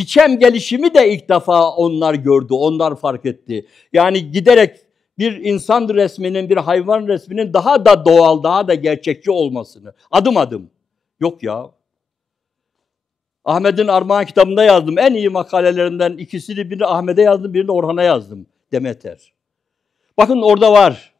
biçem gelişimi de ilk defa onlar gördü, onlar fark etti. Yani giderek bir insan resminin, bir hayvan resminin daha da doğal, daha da gerçekçi olmasını adım adım. Yok ya. Ahmet'in Armağan kitabında yazdım. En iyi makalelerinden ikisini birini Ahmet'e yazdım, birini Orhan'a yazdım. Demeter. Bakın orada var.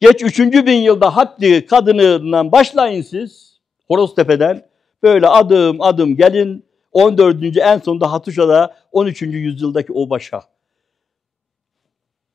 Geç 3. bin yılda Hattı kadınından başlayın siz. Horoztepe'den. Böyle adım adım gelin 14. en sonunda Hatuşa'da 13. yüzyıldaki o başa.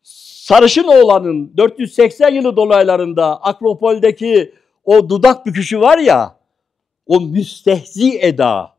Sarışın oğlanın 480 yılı dolaylarında Akropol'deki o dudak büküşü var ya, o müstehzi eda.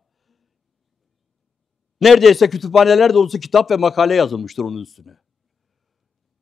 Neredeyse kütüphaneler dolusu kitap ve makale yazılmıştır onun üstüne.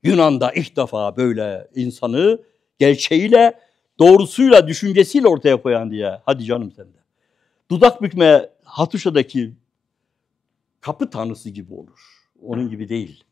Yunan'da ilk defa böyle insanı gerçeğiyle, doğrusuyla, düşüncesiyle ortaya koyan diye. Hadi canım sen de. Dudak bükme Hatuşa'daki kapı tanrısı gibi olur. Onun gibi değil.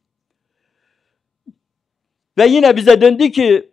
Ve yine bize döndü ki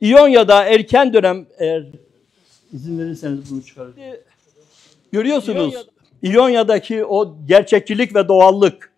İonya'da erken dönem eğer izin verirseniz bunu çıkarın. Görüyorsunuz İonya'daki o gerçekçilik ve doğallık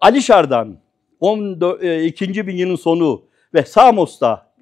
Alişar'dan 12. bin yılın sonu ve Samos'ta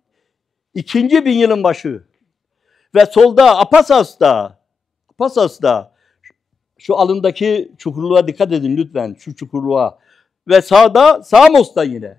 ikinci bin yılın başı ve solda Apasas'ta Apasas'ta şu alındaki çukurluğa dikkat edin lütfen şu çukurluğa ve sağda Samos'ta yine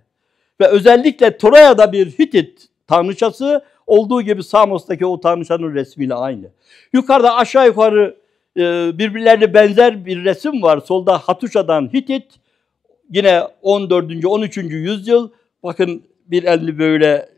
ve özellikle Troya'da bir Hitit tanrıçası olduğu gibi Samos'taki o tanrıçanın resmiyle aynı. Yukarıda aşağı yukarı e, birbirlerine benzer bir resim var. Solda Hatuşa'dan Hitit, yine 14. 13. yüzyıl bakın bir elini böyle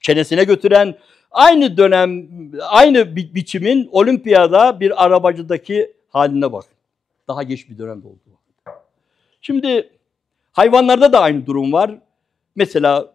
çenesine götüren aynı dönem aynı bi biçimin olimpiyada bir arabacıdaki haline bak. Daha geç bir dönemde oldu. Şimdi hayvanlarda da aynı durum var. Mesela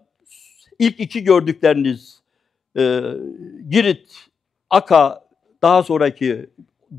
ilk iki gördükleriniz e, Girit, Aka, daha sonraki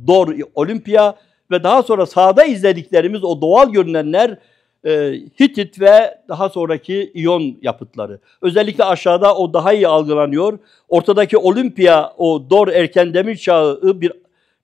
Dor, Olimpiya ve daha sonra sağda izlediklerimiz o doğal görünenler e, Hitit ve daha sonraki İyon yapıtları. Özellikle aşağıda o daha iyi algılanıyor. Ortadaki Olimpiya, o Dor erken demir çağı bir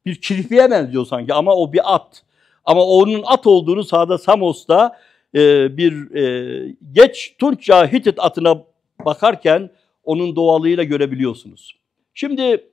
bir kirpiye benziyor sanki ama o bir at. Ama onun at olduğunu sağda Samos'ta e, bir e, geç Tunç Hitit atına bakarken onun doğalıyla görebiliyorsunuz. Şimdi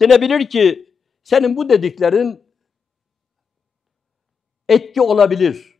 denebilir ki senin bu dediklerin etki olabilir.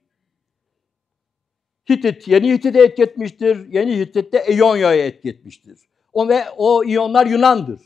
Hitit, yeni Hitit'e etki etmiştir. Yeni Hitit de Eonya'ya etki etmiştir. O ve o iyonlar Yunan'dır.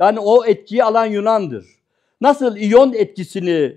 Yani o etkiyi alan Yunan'dır. Nasıl iyon etkisini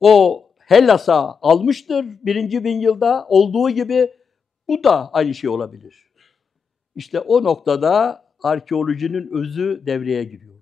o Hellas'a almıştır birinci bin yılda olduğu gibi bu da aynı şey olabilir. İşte o noktada arkeolojinin özü devreye giriyor.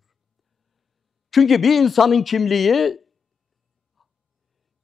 Çünkü bir insanın kimliği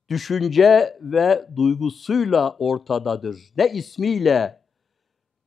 düşünce ve duygusuyla ortadadır. Ne ismiyle,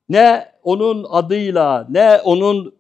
ne onun adıyla, ne onun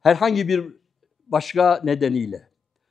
herhangi bir başka nedeniyle.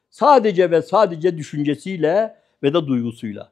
Sadece ve sadece düşüncesiyle ve de duygusuyla.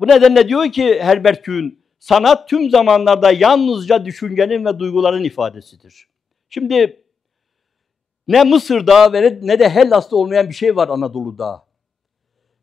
Bu nedenle diyor ki Herbert Kuhn, sanat tüm zamanlarda yalnızca düşüncenin ve duyguların ifadesidir. Şimdi ne Mısır'da ve ne de Hellas'ta olmayan bir şey var Anadolu'da.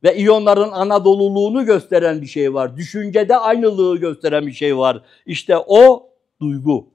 Ve İyonların Anadoluluğunu gösteren bir şey var. Düşüncede aynılığı gösteren bir şey var. İşte o duygu.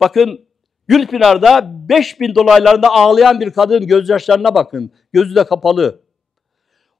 Bakın Gülpınar'da 5000 dolaylarında ağlayan bir kadın gözyaşlarına bakın. Gözü de kapalı.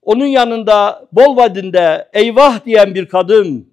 Onun yanında Bolvadin'de eyvah diyen bir kadın.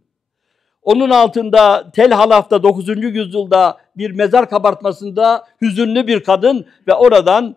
Onun altında Tel Halaf'ta 9. yüzyılda bir mezar kabartmasında hüzünlü bir kadın ve oradan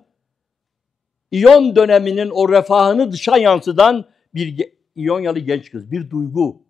İyon döneminin o refahını dışa yansıdan bir İyonyalı genç kız, bir duygu.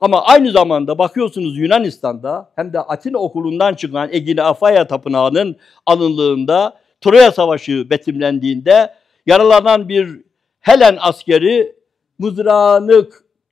Ama aynı zamanda bakıyorsunuz Yunanistan'da hem de Atina okulundan çıkan Egine Afaya Tapınağı'nın alınlığında Troya Savaşı betimlendiğinde yaralanan bir Helen askeri mızrağını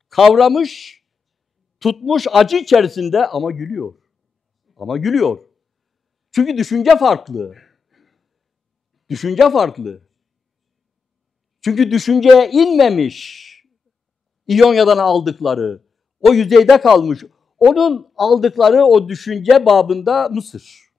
kavramış, tutmuş acı içerisinde ama gülüyor. Ama gülüyor. Çünkü düşünce farklı. Düşünce farklı. Çünkü düşünceye inmemiş. İonya'dan aldıkları. O yüzeyde kalmış. Onun aldıkları o düşünce babında Mısır.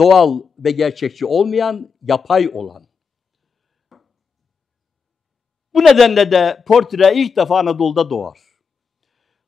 Doğal ve gerçekçi olmayan, yapay olan. Bu nedenle de portre ilk defa Anadolu'da doğar.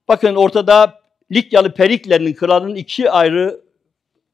Bakın ortada Likyalı Perikler'in kralının iki ayrı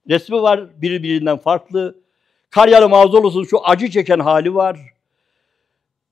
resmi var. Biri birinden farklı. Karyalı Mavzolus'un şu acı çeken hali var.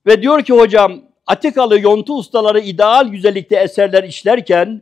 Ve diyor ki hocam Atikalı yontu ustaları ideal güzellikte eserler işlerken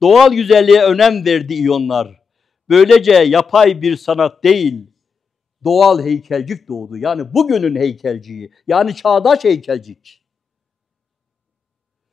doğal güzelliğe önem verdi iyonlar. Böylece yapay bir sanat değil, doğal heykelcik doğdu. Yani bugünün heykelciği, yani çağdaş heykelcik.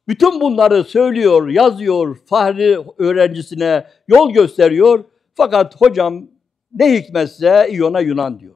Bütün bunları söylüyor, yazıyor, Fahri öğrencisine yol gösteriyor. Fakat hocam ne hikmetse İyon'a Yunan diyor.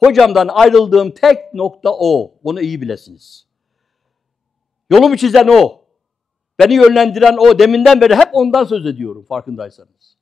Hocamdan ayrıldığım tek nokta o. Bunu iyi bilesiniz. Yolumu çizen o. Beni yönlendiren o. Deminden beri hep ondan söz ediyorum farkındaysanız.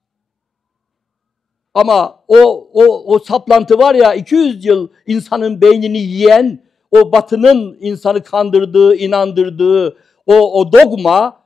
Ama o, o, o saplantı var ya 200 yıl insanın beynini yiyen, o batının insanı kandırdığı, inandırdığı o, o dogma,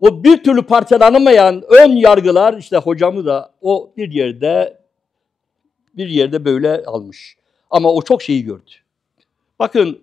o bir türlü parçalanamayan ön yargılar işte hocamı da o bir yerde bir yerde böyle almış. Ama o çok şeyi gördü. Bakın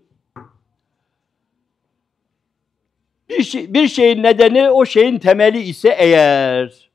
bir, şey, bir şeyin nedeni o şeyin temeli ise eğer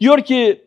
diyor ki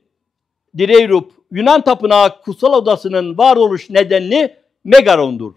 Direyrup Yunan tapınağı kutsal odasının varoluş nedeni Megaron'dur.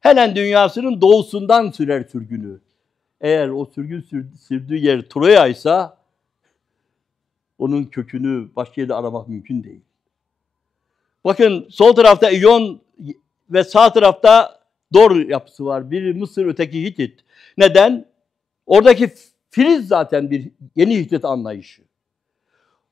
Helen dünyasının doğusundan sürer sürgünü. Eğer o sürgün sürdüğü yer Troya ise onun kökünü başka yerde aramak mümkün değil. Bakın sol tarafta İyon ve sağ tarafta Dor yapısı var. Biri Mısır, öteki Hitit. Neden? Oradaki Filiz zaten bir yeni Hitit anlayışı.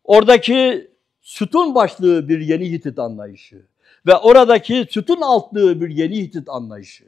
Oradaki sütun başlığı bir yeni Hitit anlayışı. Ve oradaki sütun altlığı bir yeni Hitit anlayışı.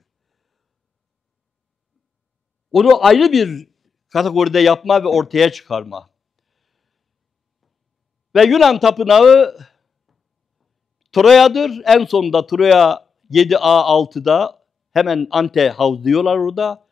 Onu ayrı bir kategoride yapma ve ortaya çıkarma. Ve Yunan tapınağı Troya'dır. En sonunda Troya 7A 6'da hemen Ante House diyorlar orada.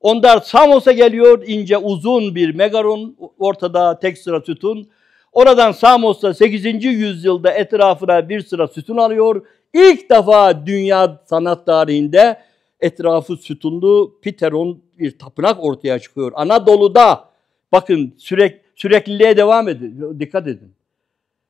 Onlar Samos'a geliyor ince uzun bir megaron ortada tek sıra sütun. Oradan Samos'ta 8. yüzyılda etrafına bir sıra sütun alıyor. İlk defa dünya sanat tarihinde etrafı sütunlu Piteron bir tapınak ortaya çıkıyor. Anadolu'da bakın sürek, sürekliliğe devam edin. Dikkat edin.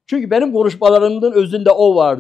Çünkü benim konuşmalarımın özünde o var.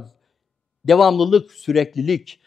Devamlılık, süreklilik.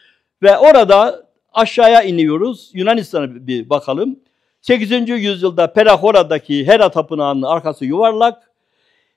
Ve orada aşağıya iniyoruz. Yunanistan'a bir bakalım. 8. yüzyılda Perahora'daki Hera Tapınağı'nın arkası yuvarlak.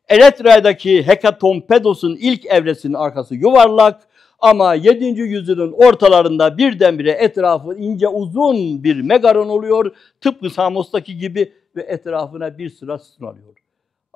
Eretra'daki Hekatompedos'un ilk evresinin arkası yuvarlak ama 7. yüzyılın ortalarında birdenbire etrafı ince uzun bir megaron oluyor. Tıpkı Samos'taki gibi ve etrafına bir sıra sütun alıyor.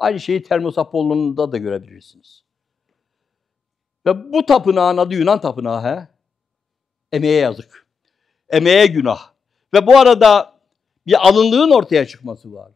Aynı şeyi Termos Apollon'da da görebilirsiniz. Ve bu tapınağın adı Yunan tapınağı he. Emeğe yazık. Emeğe günah. Ve bu arada bir alınlığın ortaya çıkması var.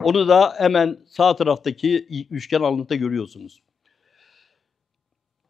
Onu da hemen sağ taraftaki üçgen alıntıda görüyorsunuz.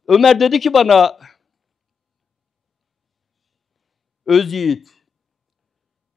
Ömer dedi ki bana Özyiğit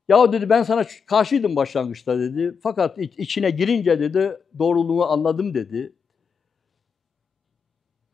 ya dedi ben sana karşıydım başlangıçta dedi. Fakat içine girince dedi doğruluğu anladım dedi.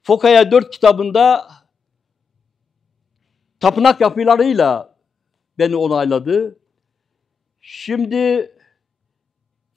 Fokaya dört kitabında tapınak yapılarıyla beni onayladı. Şimdi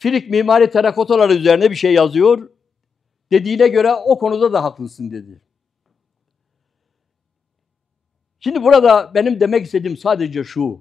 Filik mimari terakotaları üzerine bir şey yazıyor. Dediğine göre o konuda da haklısın dedi. Şimdi burada benim demek istediğim sadece şu.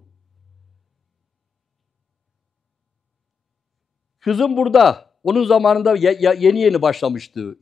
Kızım burada. Onun zamanında yeni yeni başlamıştı.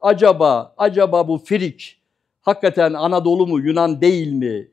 Acaba, acaba bu Firik hakikaten Anadolu mu, Yunan değil mi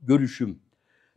görüşüm.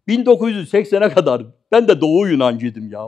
1980'e kadar ben de Doğu Yunancıydım ya.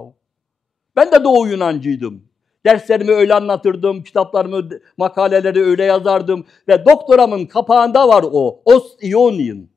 Ben de Doğu Yunancıydım. Derslerimi öyle anlatırdım, kitaplarımı, makaleleri öyle yazardım ve doktoramın kapağında var o, Ost-Ionian.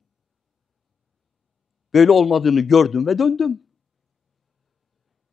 Böyle olmadığını gördüm ve döndüm.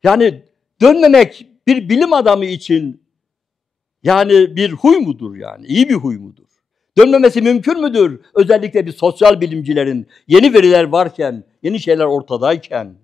Yani dönmemek bir bilim adamı için yani bir huy mudur yani? İyi bir huy mudur? Dönmemesi mümkün müdür? Özellikle bir sosyal bilimcilerin yeni veriler varken, yeni şeyler ortadayken.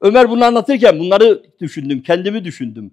Ömer bunu anlatırken bunları düşündüm, kendimi düşündüm.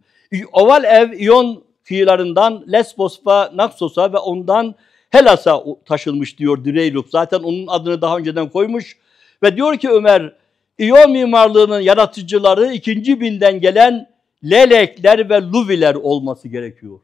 Oval ev İyon kıyılarından Lesbos ve Naxos'a ve ondan Helas'a taşınmış diyor Direylup. Zaten onun adını daha önceden koymuş. Ve diyor ki Ömer, İyon mimarlığının yaratıcıları ikinci binden gelen Lelekler ve Luviler olması gerekiyor.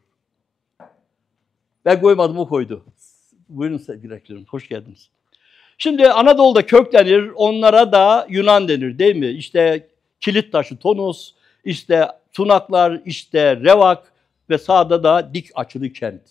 Ben koymadım, o koydu. Buyurun sevgili hoş geldiniz. Şimdi Anadolu'da kök denir, onlara da Yunan denir değil mi? İşte kilit taşı Tonos, işte Tunaklar, işte Revak ve sağda da dik açılı kent.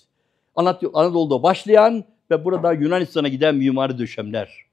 Anadolu'da başlayan ve burada Yunanistan'a giden mimari döşemler.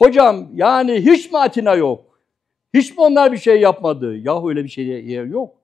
Hocam yani hiç mi Atina yok? Hiç mi onlar bir şey yapmadı? Yahu öyle bir şey yok.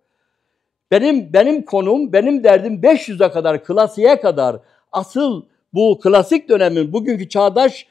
Benim benim konum, benim derdim 500'e kadar, klasiğe kadar asıl bu klasik dönemin bugünkü çağdaş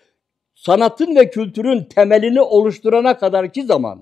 sanatın ve kültürün temelini oluşturana kadarki zaman.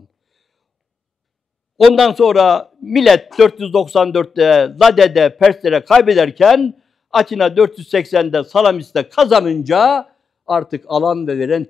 Ondan sonra millet 494'te Lade'de Perslere kaybederken Atina 480'de Salamis'te kazanınca artık alan ve veren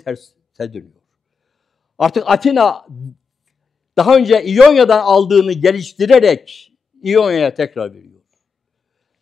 terse dönüyor. Artık Atina daha önce İonya'dan aldığını geliştirerek İonya'ya tekrar veriyor.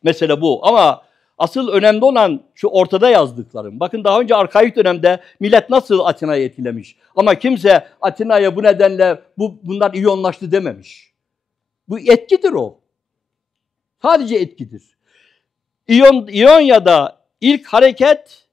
Mesela bu ama asıl önemli olan şu ortada yazdıklarım. Bakın daha önce arkaik dönemde millet nasıl Atina'yı etkilemiş. Ama kimse Atina'ya bu nedenle bu bunlar iyonlaştı dememiş. Bu etkidir o. Sadece etkidir. İyon, İonya'da ilk hareket,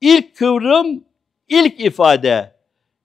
ilk kıvrım, ilk ifade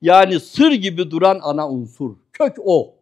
yani sır gibi duran ana unsur. Kök o.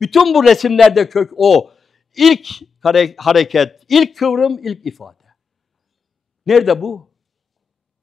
Bütün bu resimlerde kök o. İlk hareket, ilk kıvrım, ilk ifade. Nerede bu?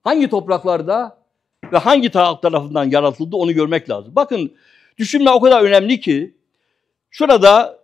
Hangi topraklarda ve hangi tarafından yaratıldı onu görmek lazım. Bakın düşünme o kadar önemli ki şurada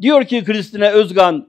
diyor ki Kristine Özgan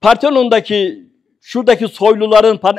Partenon'daki şuradaki soyluların Pan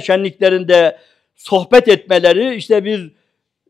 şenliklerinde sohbet etmeleri işte bir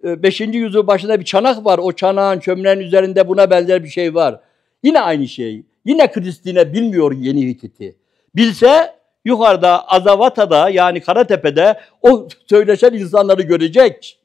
5. E, yüzyıl başında bir çanak var. O çanağın çömleğin üzerinde buna benzer bir şey var. Yine aynı şey. Yine Kristine bilmiyor yeni Hitit'i. Bilse yukarıda Azavata'da yani Karatepe'de o söyleşen insanları görecek.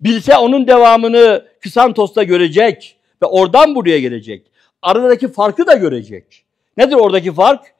Bilse onun devamını Kısantos'ta görecek ve oradan buraya gelecek. Aradaki farkı da görecek. Nedir oradaki fark?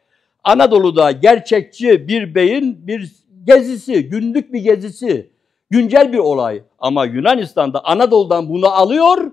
Anadolu'da gerçekçi bir beyin bir gezisi, günlük bir gezisi, güncel bir olay. Ama Yunanistan'da Anadolu'dan bunu alıyor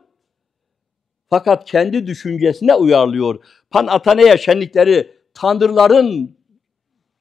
fakat kendi düşüncesine uyarlıyor. Pan Atanea şenlikleri tanrıların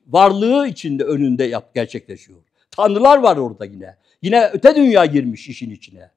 varlığı içinde önünde yap gerçekleşiyor. Tanrılar var orada yine. Yine öte dünya girmiş işin içine.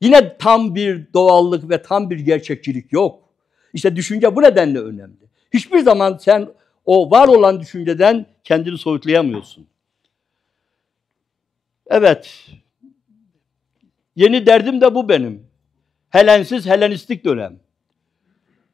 Yine tam bir doğallık ve tam bir gerçekçilik yok. İşte düşünce bu nedenle önemli. Hiçbir zaman sen o var olan düşünceden kendini soyutlayamıyorsun. Evet. Yeni derdim de bu benim. Helensiz Helenistik dönem.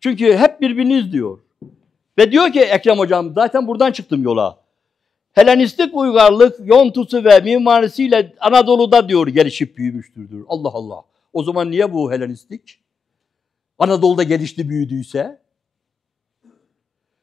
Çünkü hep birbirini izliyor. Ve diyor ki Ekrem Hocam zaten buradan çıktım yola. Helenistik uygarlık yontusu ve mimarisiyle Anadolu'da diyor gelişip büyümüştür diyor. Allah Allah. O zaman niye bu Helenistik? Anadolu'da gelişti büyüdüyse.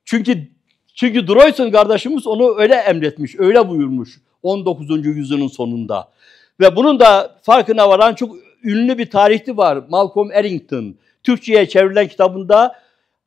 Çünkü çünkü Droysen kardeşimiz onu öyle emretmiş, öyle buyurmuş 19. yüzyılın sonunda. Ve bunun da farkına varan çok ünlü bir tarihçi var. Malcolm Errington. Türkçe'ye çevrilen kitabında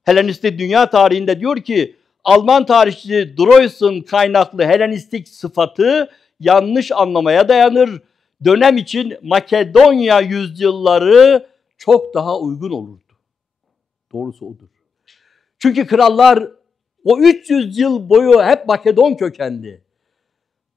Helenistik dünya tarihinde diyor ki Alman tarihçi Droysen kaynaklı Helenistik sıfatı yanlış anlamaya dayanır. Dönem için Makedonya yüzyılları çok daha uygun olurdu. Doğrusu odur. Çünkü krallar o 300 yıl boyu hep Makedon kökenli.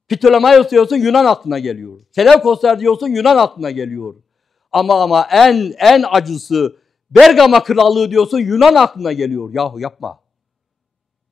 Ptolemaios diyorsun Yunan aklına geliyor. Seleukoslar diyorsun Yunan aklına geliyor. Ama ama en en acısı Bergama krallığı diyorsun Yunan aklına geliyor. Yahu yapma.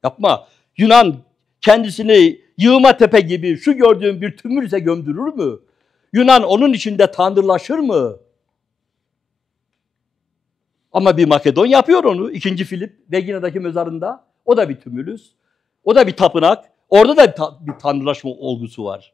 Yapma. Yunan kendisini yığma tepe gibi şu gördüğün bir tümürse gömdürür mü? Yunan onun içinde tanrılaşır mı? Ama bir Makedon yapıyor onu. İkinci Filip Vegina'daki mezarında. O da bir tümülüs. O da bir tapınak. Orada da bir, ta- bir tanrılaşma olgusu var.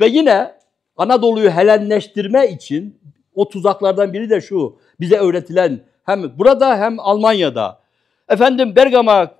Ve yine Anadolu'yu Helenleştirme için o tuzaklardan biri de şu. Bize öğretilen hem burada hem Almanya'da. Efendim Bergama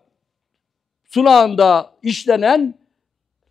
sunağında işlenen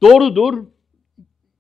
doğrudur.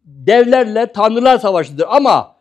Devlerle tanrılar savaşıdır ama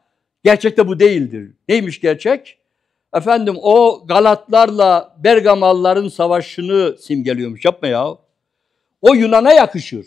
gerçekte bu değildir. Neymiş gerçek? Efendim o Galatlarla Bergamalıların savaşını simgeliyormuş. Yapma ya. O Yunan'a yakışır.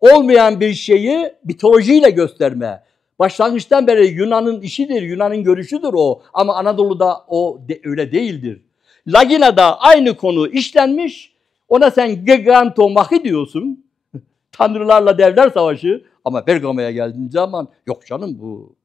Olmayan bir şeyi mitolojiyle gösterme. Başlangıçtan beri Yunan'ın işidir, Yunan'ın görüşüdür o. Ama Anadolu'da o de, öyle değildir. Lagina'da aynı konu işlenmiş. Ona sen Gigantomachy diyorsun. Tanrılarla devler savaşı. Ama Bergama'ya geldiğin zaman yok canım bu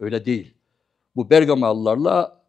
öyle değil. Bu Bergamalılarla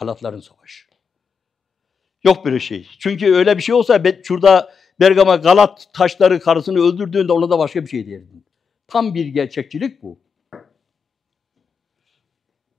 Galatların savaşı. Yok böyle şey. Çünkü öyle bir şey olsa ben şurada Bergama Galat taşları karısını öldürdüğünde ona da başka bir şey derdin. Tam bir gerçekçilik bu.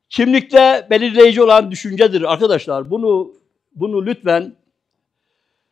Kimlikte belirleyici olan düşüncedir arkadaşlar. Bunu bunu lütfen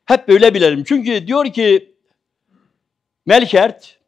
hep böyle bilelim. Çünkü diyor ki Melkert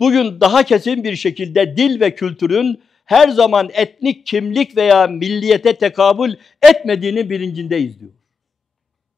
bugün daha kesin bir şekilde dil ve kültürün her zaman etnik kimlik veya milliyete tekabül etmediğini bilincindeyiz diyor.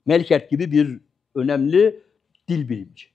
Melkert gibi bir önemli dil bilimci.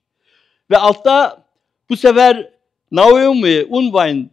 Ve altta bu sefer Naomi Unwein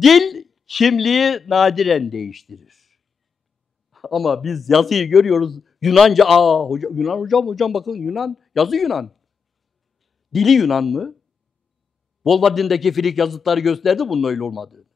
dil kimliği nadiren değiştirir. Ama biz yazıyı görüyoruz. Yunanca, aa hocam, Yunan hocam, hocam bakın Yunan, yazı Yunan. Dili Yunan mı? Volvadin'deki filik yazıtları gösterdi bunun öyle olmadığını.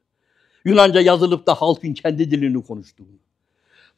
Yunanca yazılıp da halkın kendi dilini konuştuğunu.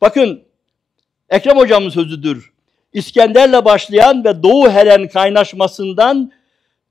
Bakın Ekrem hocamın sözüdür. İskender'le başlayan ve Doğu Helen kaynaşmasından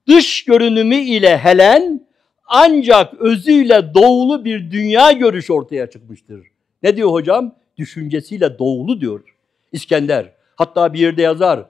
dış görünümü ile Helen ancak özüyle doğulu bir dünya görüş ortaya çıkmıştır. Ne diyor hocam? Düşüncesiyle doğulu diyor İskender. Hatta bir yerde yazar.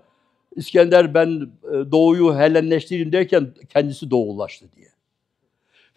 İskender ben e, doğuyu Helenleştireyim derken kendisi doğulaştı diye.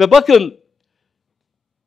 Ve bakın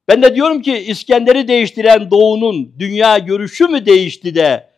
ben de diyorum ki İskender'i değiştiren doğunun dünya görüşü mü değişti de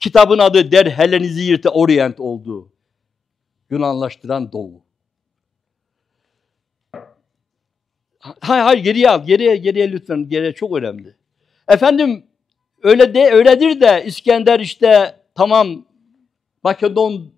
kitabın adı Der Hellenisierte Orient oldu. Yunanlaştıran doğu. Hayır hayır geriye al. Geriye geriye lütfen. Geriye çok önemli. Efendim öyle de öyledir de İskender işte tamam Makedon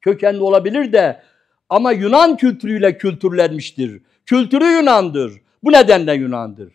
kökenli olabilir de ama Yunan kültürüyle kültürlenmiştir. Kültürü Yunan'dır. Bu nedenle Yunan'dır.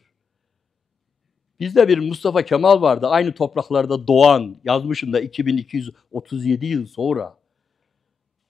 Bizde bir Mustafa Kemal vardı. Aynı topraklarda doğan, yazmışım da 2237 yıl sonra.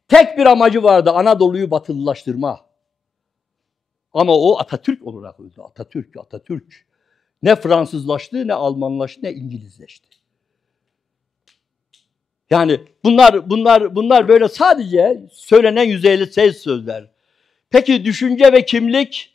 Tek bir amacı vardı Anadolu'yu batılılaştırma. Ama o Atatürk olarak öldü. Atatürk, Atatürk. Ne Fransızlaştı, ne Almanlaştı, ne İngilizleşti. Yani bunlar bunlar bunlar böyle sadece söylenen yüzeyli ses sözler. Peki düşünce ve kimlik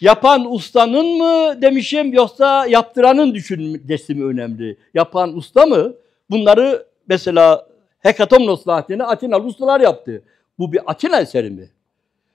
yapan ustanın mı demişim yoksa yaptıranın düşüncesi mi önemli? Yapan usta mı? Bunları mesela Hekatomnos vahdini Atinalı ustalar yaptı. Bu bir Atina eseri mi?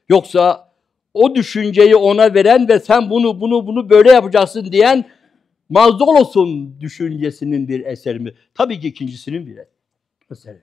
Yoksa o düşünceyi ona veren ve sen bunu bunu bunu böyle yapacaksın diyen Mazdolos'un düşüncesinin bir eseri mi? Tabii ki ikincisinin bir eseri.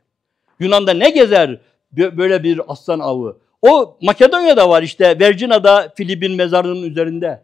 Yunan'da ne gezer böyle bir aslan avı? O Makedonya'da var işte Vercina'da Filip'in mezarının üzerinde.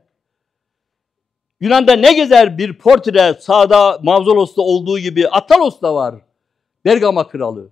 Yunan'da ne gezer bir portre sağda Mavzolos'ta olduğu gibi Atalos'ta var. Bergama kralı.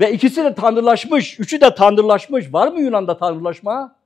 Ve ikisi de tanrılaşmış, üçü de tanrılaşmış. Var mı Yunan'da tanrılaşma?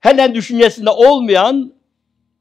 Helen düşüncesinde olmayan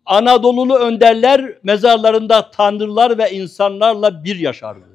Anadolulu önderler mezarlarında tanrılar ve insanlarla bir yaşardı.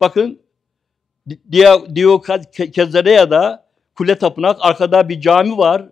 Bakın Diokazerea'da kule tapınak arkada bir cami var.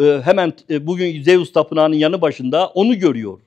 Ee, hemen e, bugün Zeus tapınağının yanı başında onu görüyor.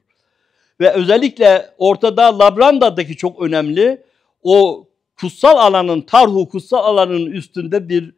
Ve özellikle ortada Labranda'daki çok önemli o kutsal alanın, Tarhu kutsal alanının üstünde bir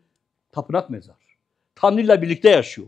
tapınak mezar. Tanrı'yla birlikte yaşıyor.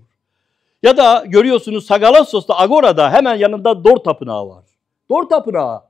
Ya da görüyorsunuz Sagalassos'ta Agora'da hemen yanında Dor tapınağı var. Dor tapınağı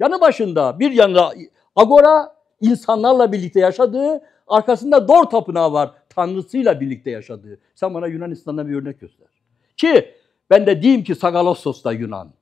yanı başında bir yanında Agora insanlarla birlikte yaşadığı, arkasında Dor tapınağı var. Tanrısıyla birlikte yaşadığı. Sen bana Yunanistan'da bir örnek göster. Ki ben de diyeyim ki Sagalasos da Yunan.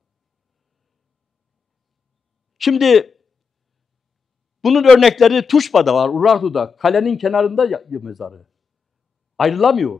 Şimdi bunun örnekleri Tuşba'da var, Urartu'da. Kalenin kenarında mezarı. Ayrılamıyor.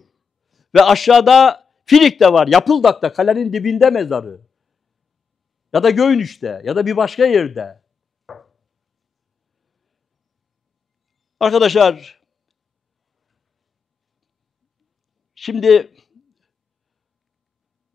Ve aşağıda Filik'te var, Yapıldak'ta, kalenin dibinde mezarı. Ya da Göynüş'te ya da bir başka yerde. Arkadaşlar, şimdi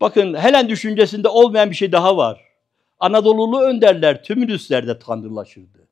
bakın Helen düşüncesinde olmayan bir şey daha var. Anadolulu önderler tümülüslerde tanrılaşırdı.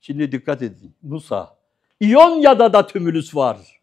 Şimdi dikkat edin. Musa. İonya'da da tümülüs var.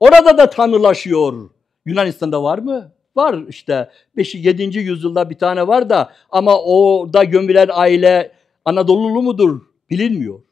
Orada da tanrılaşıyor. Yunanistan'da var mı? Var işte 5. 7. yüzyılda bir tane var da ama orada gömülen aile Anadolulu mudur bilinmiyor.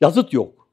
Yazıt yok.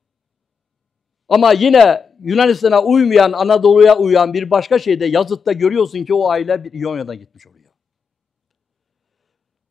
Ama yine Yunanistan'a uymayan, Anadolu'ya uyan bir başka şeyde yazıtta görüyorsun ki o aile bir İonya'dan gitmiş oraya.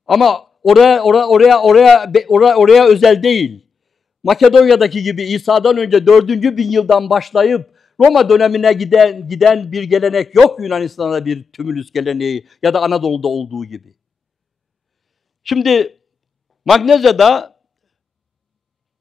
Ama oraya oraya oraya oraya oraya, oraya özel değil. Makedonya'daki gibi İsa'dan önce 4. bin yıldan başlayıp Roma dönemine giden giden bir gelenek yok Yunanistan'da bir tümülüs geleneği ya da Anadolu'da olduğu gibi. Şimdi Magnezya'da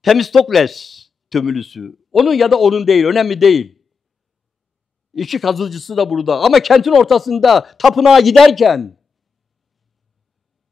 Temistokles tümülüsü. Onun ya da onun değil, önemli değil. İki kazıcısı da burada. Ama kentin ortasında tapınağa giderken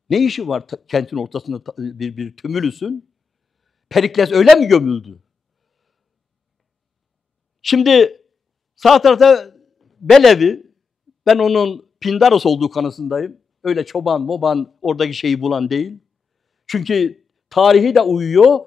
ne işi var kentin ortasında bir, bir tümülüsün? Perikles öyle mi gömüldü? Şimdi sağ tarafta Belevi, ben onun Pindaros olduğu kanısındayım. Öyle çoban, moban oradaki şeyi bulan değil. Çünkü tarihi de uyuyor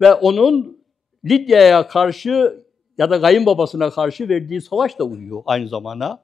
ve onun Lidya'ya karşı ya da kayınbabasına karşı verdiği savaş da uyuyor aynı zamana.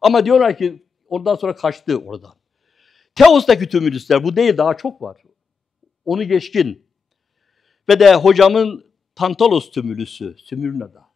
Ama diyorlar ki ondan sonra kaçtı oradan. Teos'taki tümülüsler bu değil daha çok var. Onu geçkin. Ve de hocamın Tantalos tümülüsü Smyrna'da.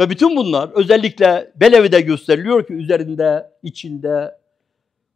Ve bütün bunlar özellikle Belevi'de gösteriliyor ki üzerinde, içinde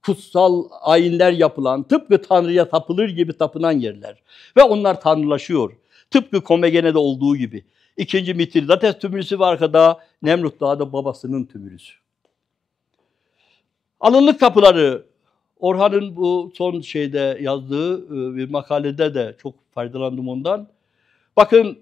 kutsal ayinler yapılan, tıpkı Tanrı'ya tapılır gibi tapınan yerler. Ve onlar tanrılaşıyor. Tıpkı Komegene'de olduğu gibi. İkinci Mitridates tümülüsü ve arkada Nemrut Dağı'da babasının tümülüsü. Alınlık kapıları Orhan'ın bu son şeyde yazdığı e, bir makalede de çok faydalandım ondan. Bakın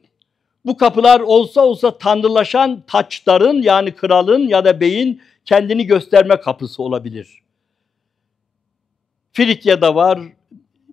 bu kapılar olsa olsa tanrılaşan taçların yani kralın ya da beyin kendini gösterme kapısı olabilir. Frikya'da var,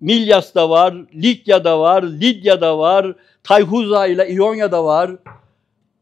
Milyas'ta var, Likya'da var, Lidya'da var, Tayhuza ile İonya'da var.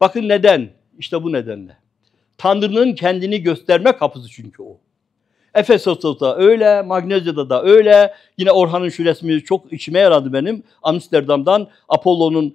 Bakın neden? İşte bu nedenle. Tanrı'nın kendini gösterme kapısı çünkü o. Efesos'ta da öyle, Magnezya'da da öyle. Yine Orhan'ın şu resmi çok içime yaradı benim. Amsterdam'dan Apollo'nun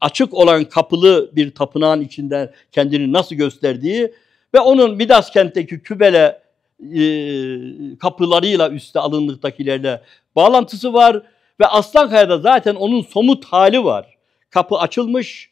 açık olan kapılı bir tapınağın içinde kendini nasıl gösterdiği ve onun Midas kentteki kübele e, kapılarıyla üstte alınlıktakilerle bağlantısı var ve Aslankaya'da zaten onun somut hali var. kapı açılmış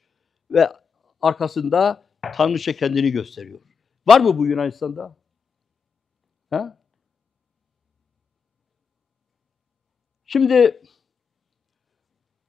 ve arkasında Tanrıça kendini gösteriyor. Var mı bu Yunanistan'da? Ha? Şimdi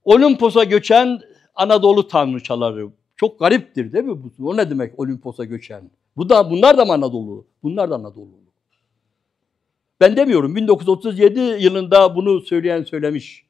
Olimpos'a göçen Anadolu tanrıçaları çok gariptir değil mi? Bu? O ne demek Olimpos'a göçen? Bu da bunlar da mı Anadolu? Bunlar da Anadolu. Ben demiyorum. 1937 yılında bunu söyleyen söylemiş.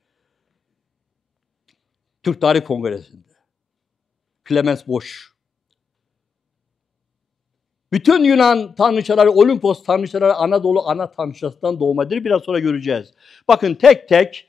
Türk Tarih Kongresi'nde. Clemens Bosch. Bütün Yunan tanrıçaları, Olimpos tanrıçaları Anadolu ana tanrıçasından doğmadır. Biraz sonra göreceğiz. Bakın tek tek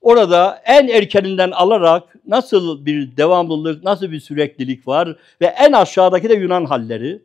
orada en erkeninden alarak nasıl bir devamlılık, nasıl bir süreklilik var ve en aşağıdaki de Yunan halleri.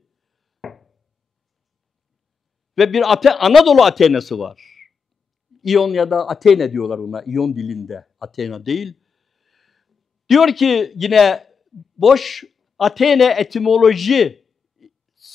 Ve bir Ate Anadolu Atenası var. İyon ya da Athena diyorlar ona, İyon dilinde. Athena değil. Diyor ki yine boş Athena etimolojisi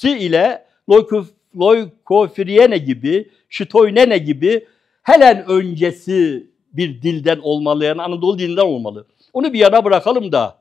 ile Loikofriene gibi, Şitoynene gibi Helen öncesi bir dilden olmalı yani Anadolu dilinden olmalı. Onu bir yana bırakalım da.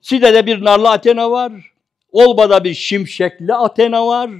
Side'de bir narlı Athena var. Olba'da bir şimşekli Athena var.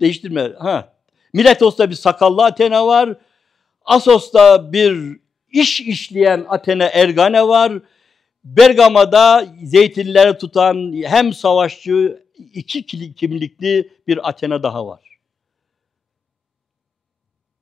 Değiştirme. Ha. Miletos'ta bir sakallı Athena var. Asos'ta bir iş işleyen Athena Ergane var. Bergama'da zeytinleri tutan hem savaşçı iki kimlikli bir Athena daha var.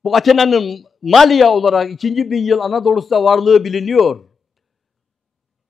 Bu Athena'nın Malia olarak ikinci bin yıl Anadolu'da varlığı biliniyor.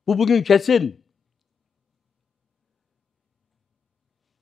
Bu bugün kesin.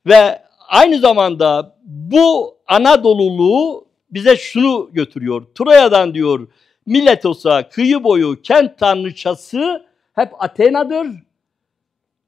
Ve aynı zamanda bu Anadoluluğu bize şunu götürüyor. Troya'dan diyor Miletos'a kıyı boyu kent tanrıçası hep Athena'dır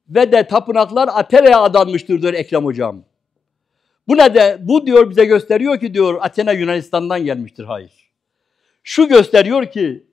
ve de tapınaklar Atena'ya adanmıştır diyor Ekrem Hocam. Bu ne de bu diyor bize gösteriyor ki diyor Athena Yunanistan'dan gelmiştir. Hayır. Şu gösteriyor ki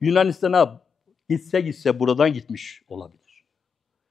Yunanistan'a gitse gitse buradan gitmiş olabilir.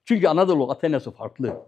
Çünkü Anadolu Athena'sı farklı.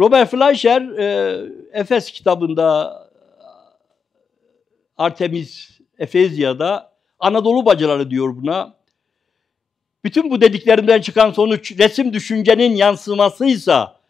Robert Fleischer e, Efes kitabında Artemis Efezya'da Anadolu bacıları diyor buna. Bütün bu dediklerimden çıkan sonuç resim düşüncenin yansımasıysa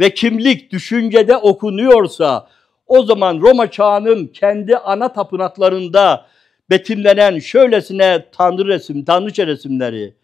ve kimlik düşüncede okunuyorsa o zaman Roma çağının kendi ana tapınaklarında betimlenen şöylesine tanrı resim, tanrıça resimleri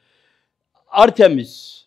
Artemis,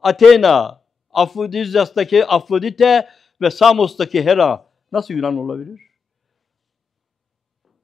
Athena, Afrodizyas'taki Afrodite ve Samos'taki Hera nasıl Yunan olabilir?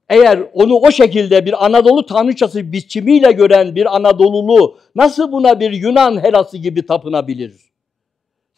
Eğer onu o şekilde bir Anadolu tanrıçası biçimiyle gören bir Anadolulu nasıl buna bir Yunan Herası gibi tapınabilir?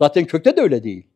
Zaten kökte de öyle değil.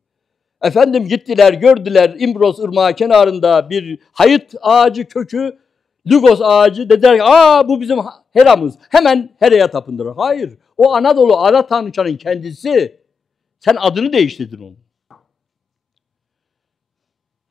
Efendim gittiler gördüler İmbros ırmağı kenarında bir hayıt ağacı kökü, Lugos ağacı dediler aa bu bizim Hera'mız. Hemen Hera'ya tapındırır. Hayır. O Anadolu ana tanrıçanın kendisi. Sen adını değiştirdin onu.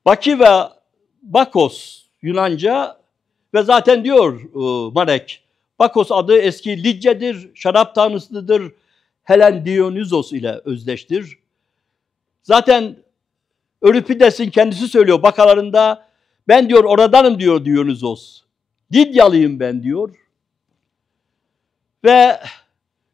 Baki ve Bakos Yunanca ve zaten diyor e, Marek, Bakos adı eski Lidce'dir, şarap tanrısıdır, Helen Dionysos ile özdeştir. Zaten Öripides'in kendisi söylüyor bakalarında, ben diyor oradanım diyor Dionysos. Lidyalıyım ben diyor. Ve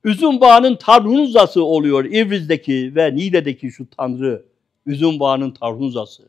üzüm bağının Tarhunzası oluyor İvriz'deki ve Niğde'deki şu tanrı. Üzüm bağının Tarhunzası.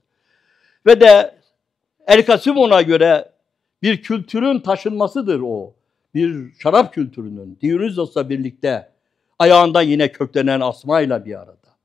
Ve de Erika Simon'a göre bir kültürün taşınmasıdır o. Bir şarap kültürünün. Dionysos'la birlikte ayağında yine köklenen asmayla bir arada.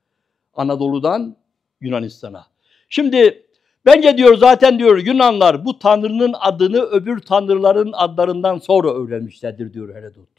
Anadolu'dan Yunanistan'a. Şimdi bence diyor zaten diyor Yunanlar bu tanrının adını öbür tanrıların adlarından sonra öğrenmişlerdir diyor Herodot.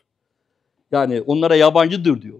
Yani onlara yabancıdır diyor.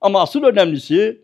Ama asıl önemlisi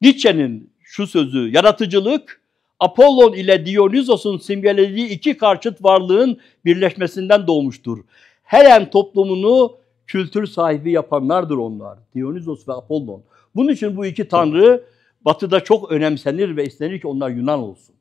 Nietzsche'nin şu sözü yaratıcılık Apollon ile Dionysos'un simgelediği iki karşıt varlığın birleşmesinden doğmuştur. Helen toplumunu kültür sahibi yapanlardır onlar. Dionysos ve Apollon. Bunun için bu iki tanrı batıda çok önemsenir ve istenir ki onlar Yunan olsun.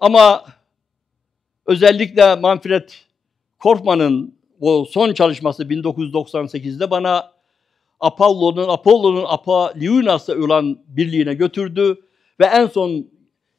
Ama özellikle Manfred Korfman'ın o son çalışması 1998'de bana Apollon'un Apollon'un Apollonas'la olan birliğine götürdü ve en son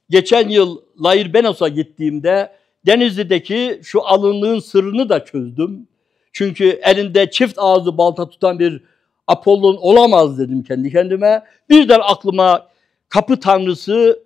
geçen yıl Lair Benos'a gittiğimde Denizli'deki şu alınlığın sırrını da çözdüm. Çünkü elinde çift ağzı balta tutan bir Apollon olamaz dedim kendi kendime. Birden aklıma kapı tanrısı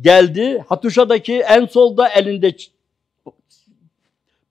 geldi. Hatuşa'daki en solda elinde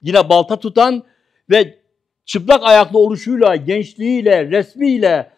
yine balta tutan ve çıplak ayaklı oluşuyla, gençliğiyle, resmiyle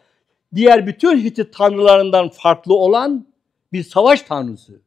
diğer bütün Hitit tanrılarından farklı olan bir savaş tanrısı.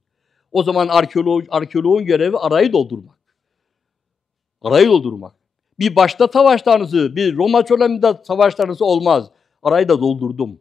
O zaman arkeolog, arkeoloğun görevi arayı doldurmak. Arayı doldurmak. Bir başta savaş tanrısı, bir Roma çöleminde savaş tanrısı olmaz. Arayı da doldurdum.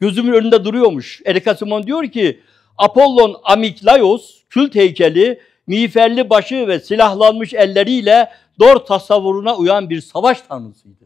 Gözümün önünde duruyormuş. Erikasimon diyor ki Apollon Amiklayos kült heykeli miğferli başı ve silahlanmış elleriyle Dor tasavvuruna uyan bir savaş tanrısıydı.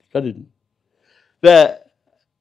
Dikkat edin. Ve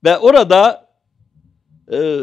ve orada e,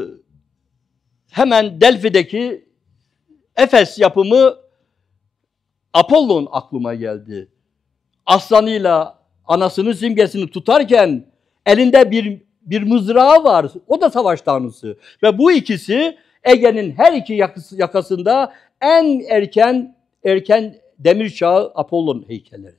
hemen Delfi'deki Efes yapımı Apollon aklıma geldi. Aslanıyla anasının simgesini tutarken elinde bir bir mızrağı var. O da savaş tanrısı. Ve bu ikisi Ege'nin her iki yakasında en erken erken demir çağı Apollon heykelleri.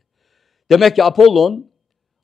Demek ki Apollon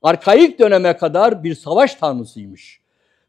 arkaik döneme kadar bir savaş tanrısıymış.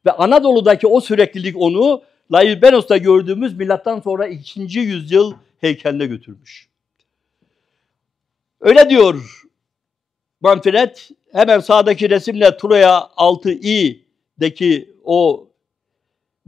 Ve Anadolu'daki o süreklilik onu Lailbenos'ta gördüğümüz milattan sonra 2. yüzyıl heykeline götürmüş. Öyle diyor Manfred. Hemen sağdaki resimle Troya 6i'deki o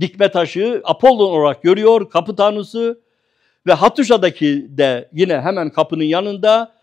dikme taşı Apollon olarak görüyor, kapı tanrısı. Ve Hatuşa'daki de yine hemen kapının yanında.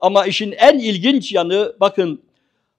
Ama işin en ilginç yanı bakın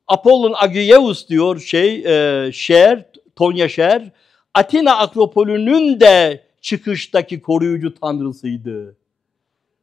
Apollon Agiyeus diyor şey e, şehir, Tonya şehir. Atina Akropolü'nün de çıkıştaki koruyucu tanrısıydı.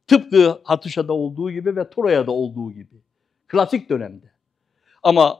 Tıpkı Hatuşa'da olduğu gibi ve Troya'da olduğu gibi. Klasik dönemde. Ama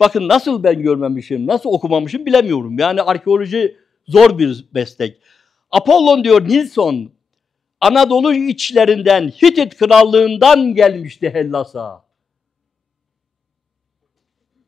bakın nasıl ben görmemişim, nasıl okumamışım bilemiyorum. Yani arkeoloji zor bir meslek. Apollon diyor Nilsson, Anadolu içlerinden Hitit krallığından gelmişti Hellas'a.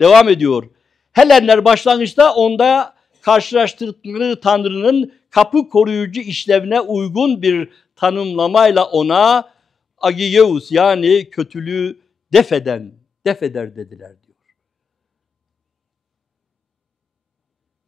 Devam ediyor. Helenler başlangıçta onda karşılaştırdıkları Tanrı'nın kapı koruyucu işlevine uygun bir tanımlamayla ona Agiyeus yani kötülüğü defeden, defeder dediler diyor.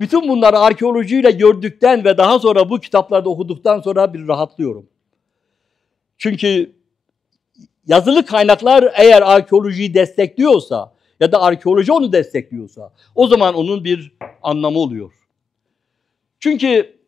Bütün bunları arkeolojiyle gördükten ve daha sonra bu kitaplarda okuduktan sonra bir rahatlıyorum. Çünkü yazılı kaynaklar eğer arkeolojiyi destekliyorsa ya da arkeoloji onu destekliyorsa o zaman onun bir anlamı oluyor. Çünkü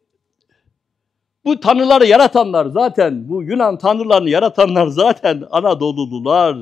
bu tanrıları yaratanlar zaten, bu Yunan tanrılarını yaratanlar zaten Anadolu'lular.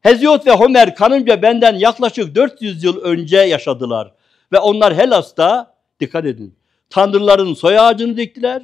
Heziod ve Homer kanınca benden yaklaşık 400 yıl önce yaşadılar. Ve onlar Helas'ta, dikkat edin, tanrıların soy ağacını diktiler,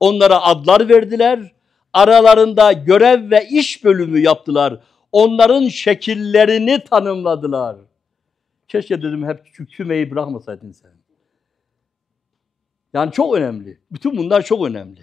onlara adlar verdiler, aralarında görev ve iş bölümü yaptılar. Onların şekillerini tanımladılar. Keşke dedim hep şu kümeyi bırakmasaydın sen. Yani çok önemli. Bütün bunlar çok önemli.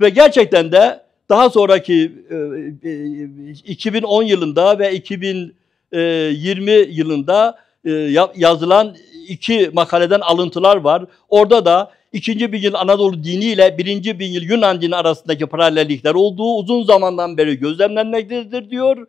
Ve gerçekten de daha sonraki e, 2010 e, yılında ve 2020 yılında e, yazılan iki makaleden alıntılar var. Orada da ikinci bin yıl Anadolu dini ile birinci bin yıl Yunan dini arasındaki paralellikler olduğu uzun zamandan beri gözlemlenmektedir diyor.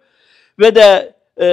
Ve de e,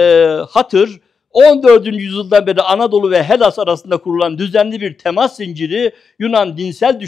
hatır 14. yüzyıldan beri Anadolu ve Hellas arasında kurulan düzenli bir temas zinciri Yunan dinsel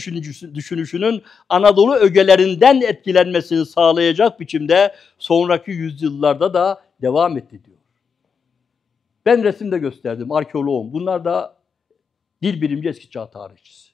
düşünüşünün Anadolu ögelerinden etkilenmesini sağlayacak biçimde sonraki yüzyıllarda da devam etti diyor. Ben resimde gösterdim, arkeoloğum. Bunlar da dil bilimci eski çağ tarihçisi.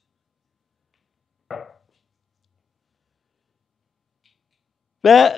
Ve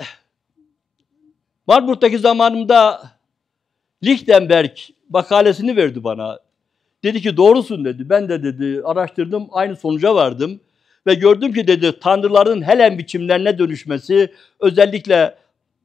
Marburg'daki zamanımda Lichtenberg makalesini verdi bana. Dedi ki doğrusun dedi. Ben de dedi araştırdım aynı sonuca vardım. Ve gördüm ki dedi tanrıların Helen biçimlerine dönüşmesi özellikle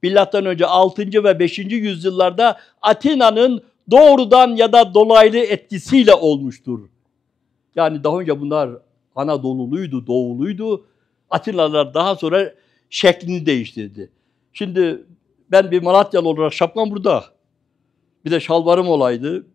milattan önce 6. ve 5. yüzyıllarda Atina'nın doğrudan ya da dolaylı etkisiyle olmuştur. Yani daha önce bunlar Anadolu'luydu, doğuluydu. Atinalılar daha sonra şeklini değiştirdi. Şimdi ben bir Malatyalı olarak şapkam burada. Bir de şalvarım olaydı.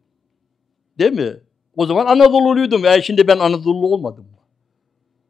Değil mi? O zaman Anadolu'luydum. E şimdi ben Anadolu olmadım mı?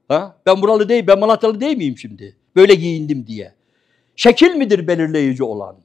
Ha? Ben buralı değil, ben Malatyalı değil miyim şimdi? Böyle giyindim diye. Şekil midir belirleyici olan?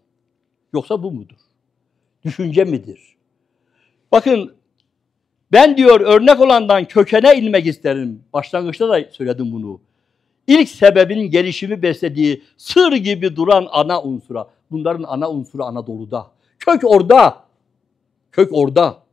Yoksa bu mudur? Düşünce midir? Bakın ben diyor örnek olandan kökene inmek isterim. Başlangıçta da söyledim bunu. İlk sebebin gelişimi beslediği sır gibi duran ana unsura. Bunların ana unsuru Anadolu'da. Kök orada. Kök orada.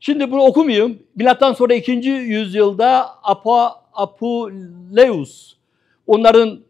Şimdi bunu okumayayım. Milattan sonra 2. yüzyılda Apo, Apuleius onların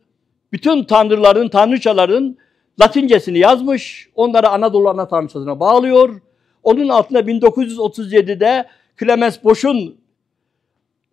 bütün tanrıların, tanrıçaların Latincesini yazmış. Onları Anadolu ana tanrıçasına bağlıyor. Onun altında 1937'de Clemens Bosch'un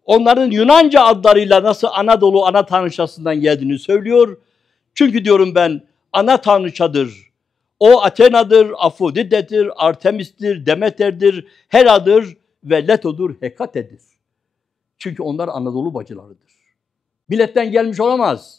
onların Yunanca adlarıyla nasıl Anadolu ana tanrıçasından geldiğini söylüyor. Çünkü diyorum ben ana tanrıçadır. O Athena'dır, Afrodite'dir, Artemis'tir, Demeter'dir, Hera'dır ve Leto'dur, Hekate'dir. Çünkü onlar Anadolu bacılarıdır. Milletten gelmiş olamaz.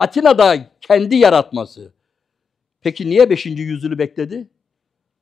Atina'da kendi yaratması. Peki niye 5. yüzyılı bekledi?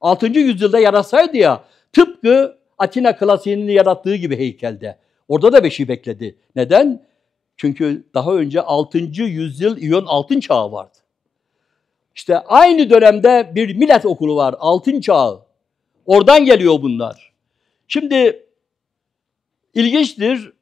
6. yüzyılda yaratsaydı ya tıpkı Atina klasiğinin yarattığı gibi heykelde. Orada da 5'i bekledi. Neden? Çünkü daha önce 6. yüzyıl İyon altın çağı vardı. İşte aynı dönemde bir millet okulu var, altın çağı. Oradan geliyor bunlar. Şimdi ilginçtir.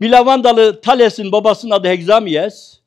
Milavandalı Thales'in babasının adı Hexamies.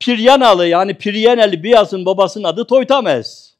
Piryanalı yani Piryeneli Bias'ın babasının adı Toytames.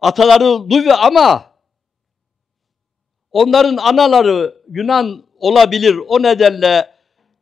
Ataları Luvi ama onların anaları Yunan olabilir. O nedenle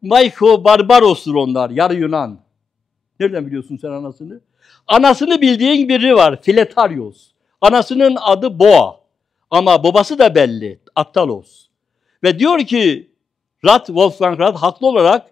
Maiko Barbaros'tur onlar, yarı Yunan. Nereden biliyorsun sen anasını? Anasını bildiğin biri var, Filetarios. Anasının adı Boğa. Ama babası da belli, Attalos. Ve diyor ki Rat, Wolfgang Rat haklı olarak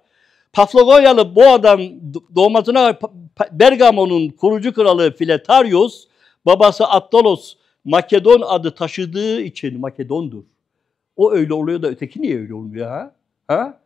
Paflagonyalı Boğa'dan doğmasına Bergamo'nun kurucu kralı Filetarios, babası Attalos Makedon adı taşıdığı için Makedondur. O öyle oluyor da öteki niye öyle olmuyor ha? Ha?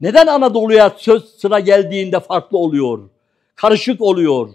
Neden Anadolu'ya söz sıra geldiğinde farklı oluyor? Karışık oluyor.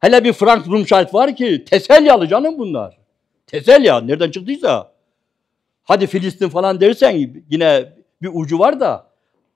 Hele bir Frank Rumscheit var ki Teselyalı canım bunlar. Teselya nereden çıktıysa. Hadi Filistin falan dersen yine bir ucu var da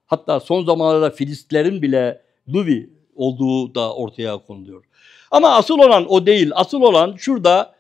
hatta son zamanlarda Filistlerin bile Luvi olduğu da ortaya konuluyor. Ama asıl olan o değil. Asıl olan şurada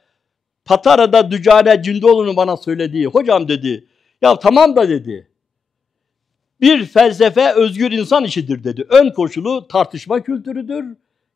Patara'da Dücale Cindoğlu'nun bana söylediği. Hocam dedi ya tamam da dedi. Bir felsefe özgür insan işidir dedi. Ön koşulu tartışma kültürüdür,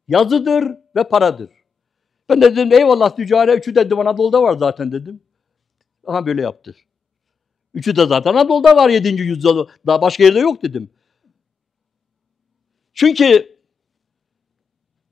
yazıdır ve paradır. Ben de dedim eyvallah Dücale üçü dedim Anadolu'da var zaten dedim. Aha böyle yaptı. Üçü de zaten Anadolu'da var 7. yüzyılda. Daha başka yerde yok dedim. Çünkü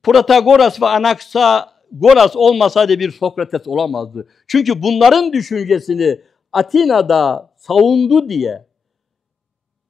Protagoras ve Anaxagoras olmasaydı bir Sokrates olamazdı. Çünkü bunların düşüncesini Atina'da savundu diye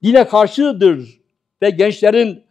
dine karşıdır ve gençlerin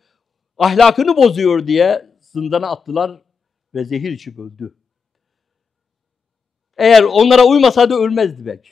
ahlakını bozuyor diye zindana attılar ve zehir içip öldü. Eğer onlara uymasaydı ölmezdi belki.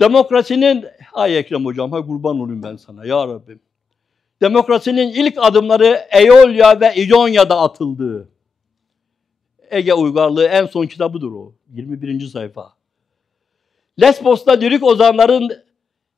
Demokrasinin, ay Ekrem hocam, ha kurban olayım ben sana ya Rabbim. Demokrasinin ilk adımları Eolia ve İonya'da atıldı. Ege Uygarlığı en son kitabıdır o. 21. sayfa. Lesbos'ta lirik ozanların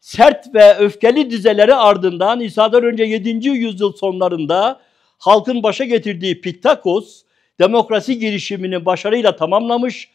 sert ve öfkeli dizeleri ardından İsa'dan önce 7. yüzyıl sonlarında halkın başa getirdiği Pittakos demokrasi girişimini başarıyla tamamlamış.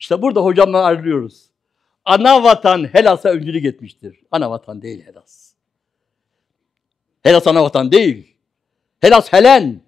İşte burada hocamla ayrılıyoruz. Ana vatan Helas'a öncülük etmiştir. Ana vatan değil Helas. Helas ana vatan değil. Helas Helen.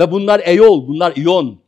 Ve bunlar Eyol, bunlar İyon.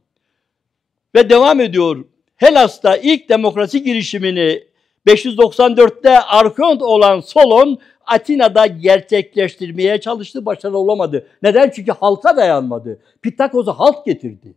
Ve devam ediyor. Helas'ta ilk demokrasi girişimini 594'te Arkont olan Solon Atina'da gerçekleştirmeye çalıştı, başarılı olamadı. Neden? Çünkü halka dayanmadı. Pittakos'u halk getirdi.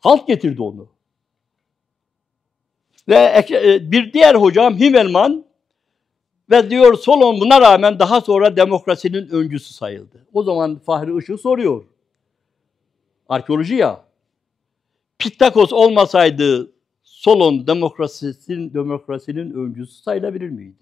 Halk getirdi onu. Ve e, bir diğer hocam Himmelman ve diyor Solon buna rağmen daha sonra demokrasinin öncüsü sayıldı. O zaman Fahri Işık soruyor. Arkeoloji ya. Pittakos olmasaydı Solon demokrasisinin, demokrasinin öncüsü sayılabilir miydi?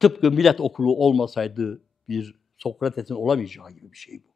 Tıpkı millet okulu olmasaydı bir Sokrates'in olamayacağı gibi bir şey bu.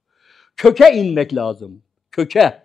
Köke inmek lazım. Köke.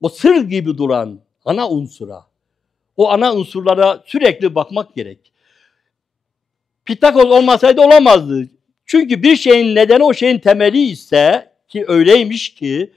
O sır gibi duran ana unsura. O ana unsurlara sürekli bakmak gerek. Pitakos olmasaydı olamazdı. Çünkü bir şeyin nedeni o şeyin temeli ise ki öyleymiş ki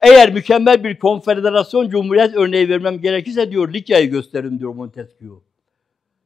eğer mükemmel bir konfederasyon cumhuriyet örneği vermem gerekirse diyor Likya'yı gösterin diyor Montesquieu.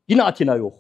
Yine Atina yok.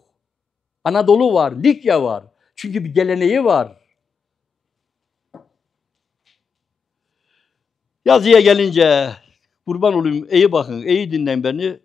Anadolu var, Likya var. Çünkü bir geleneği var. Yazıya gelince kurban olayım iyi bakın, iyi dinleyin beni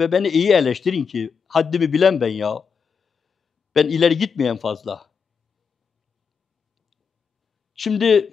ve beni iyi eleştirin ki haddimi bilen ben ya. Ben ileri gitmeyen fazla. Şimdi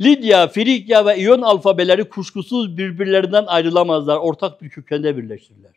Lidya, Frikya ve İyon alfabeleri kuşkusuz birbirlerinden ayrılamazlar. Ortak bir kökende birleşirler.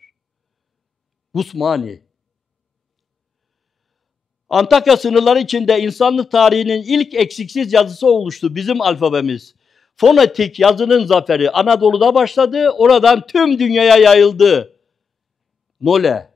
Gusmani. Antakya sınırları içinde insanlık tarihinin ilk eksiksiz yazısı oluştu bizim alfabemiz. Fonetik yazının zaferi Anadolu'da başladı, oradan tüm dünyaya yayıldı. Nole.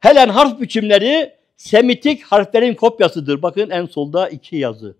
Helen harf biçimleri Semitik harflerin kopyasıdır. Bakın en solda iki yazı.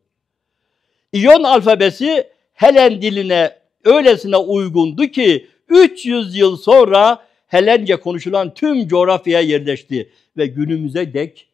İyon alfabesi Helen diline öylesine uygundu ki 300 yıl sonra Helence konuşulan tüm coğrafyaya yerleşti ve günümüze dek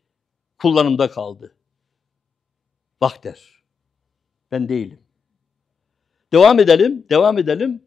kullanımda kaldı. Bak der. Ben değilim. Devam edelim, devam edelim.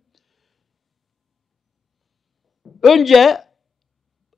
Önce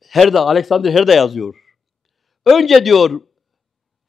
Herda, Alexander Herda yazıyor. Önce diyor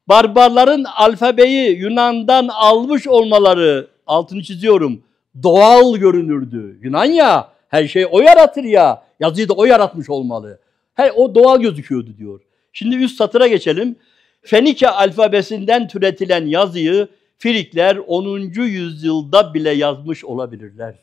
barbarların alfabeyi Yunan'dan almış olmaları altını çiziyorum. Doğal görünürdü. Yunan ya her şey o yaratır ya. Yazıyı da o yaratmış olmalı. Her o doğal gözüküyordu diyor. Şimdi üst satıra geçelim. Fenike alfabesinden türetilen yazıyı Frikler 10. yüzyılda bile yazmış olabilirler.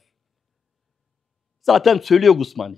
Zaten söylüyor Gusmani.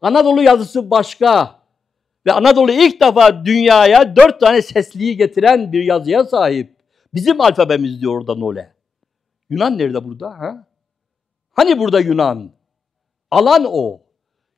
Anadolu yazısı başka. Ve Anadolu ilk defa dünyaya dört tane sesliyi getiren bir yazıya sahip. Bizim alfabemiz diyor orada Nole. Yunan nerede burada? Ha? Hani burada Yunan? Alan o.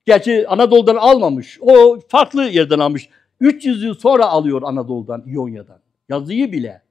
Gerçi Anadolu'dan almamış. O farklı yerden almış. 300 yıl sonra alıyor Anadolu'dan, İonya'dan. Yazıyı bile.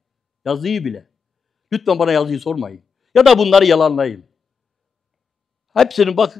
Yazıyı bile. Lütfen bana yazıyı sormayın. Ya da bunları yalanlayın. Hepsinin bak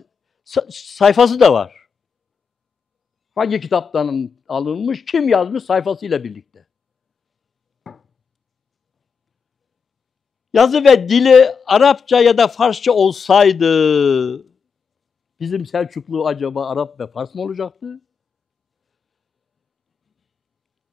sayfası da var. Hangi kitaptan alınmış, kim yazmış sayfasıyla birlikte. Yazı ve dili Arapça ya da Farsça olsaydı bizim Selçuklu acaba Arap ve Fars mı olacaktı?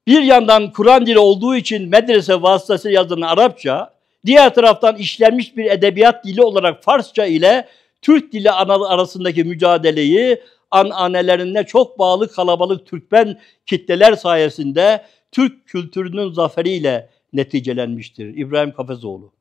Bir yandan Kur'an dili olduğu için medrese vasıtasıyla yazılan Arapça, diğer taraftan işlenmiş bir edebiyat dili olarak Farsça ile Türk dili arasındaki mücadeleyi ananelerine çok bağlı kalabalık Türkmen kitleler sayesinde Türk kültürünün zaferiyle neticelenmiştir. İbrahim Kafezoğlu.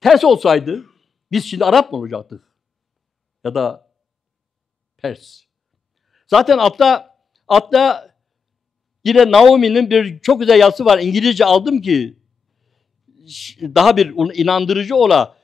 Ters olsaydı biz şimdi Arap mı olacaktık? Ya da Pers. Zaten altta, altta yine Naomi'nin bir çok güzel yazısı var. İngilizce aldım ki daha bir inandırıcı ola.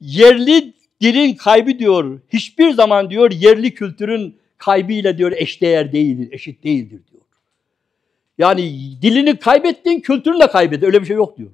Yerli dilin kaybı diyor hiçbir zaman diyor yerli kültürün kaybıyla diyor eşdeğer değildir, eşit değildir diyor. Yani dilini kaybettin, kültürünü de kaybettin. Öyle bir şey yok diyor.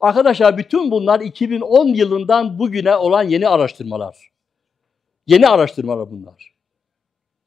Arkadaşlar bütün bunlar 2010 yılından bugüne olan yeni araştırmalar. Yeni araştırmalar bunlar.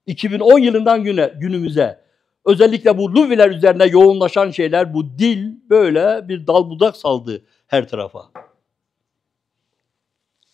2010 yılından güne, günümüze özellikle bu Luviler üzerine yoğunlaşan şeyler bu dil böyle bir dal budak saldı her tarafa.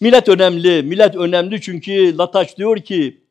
Millet önemli, millet önemli çünkü Lataç diyor ki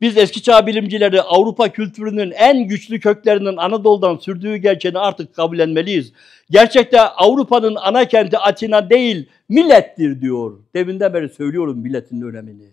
biz eski çağ bilimcileri Avrupa kültürünün en güçlü köklerinin Anadolu'dan sürdüğü gerçeğini artık kabullenmeliyiz. Gerçekte Avrupa'nın ana kenti Atina değil, millettir diyor. Deminden beri söylüyorum milletin önemini,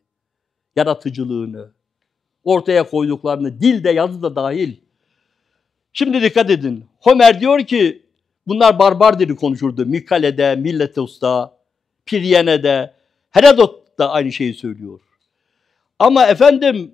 yaratıcılığını, ortaya koyduklarını, dilde, yazı da dahil. Şimdi dikkat edin. Homer diyor ki bunlar barbar dili konuşurdu. Mikale'de, Milletos'ta, Piryene'de, Herodot da aynı şeyi söylüyor. Ama efendim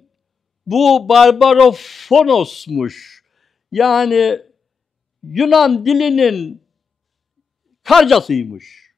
bu Barbarofonos'muş. Yani Yunan dilinin karcasıymış.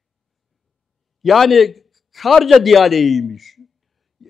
Yani karca diyaleğiymiş.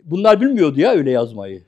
bunlar bilmiyordu ya öyle yazmayı.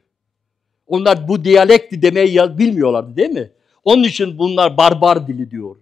Onlar bu diyalekti demeyi yaz, bilmiyorlardı değil mi? Onun için bunlar barbar dili diyor.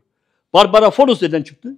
Barbara fonos neden çıktı?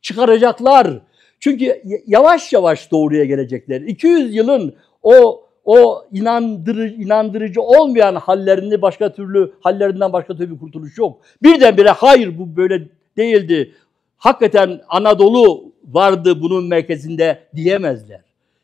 Çıkaracaklar. Çünkü yavaş yavaş doğruya gelecekler. 200 yılın o o inandırıcı, inandırıcı olmayan hallerini başka türlü hallerinden başka türlü kurtuluş yok. Birdenbire hayır bu böyle değildi. Hakikaten Anadolu vardı bunun merkezinde diyemezler.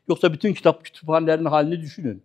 Yoksa bütün kitap kütüphanelerinin halini düşünün.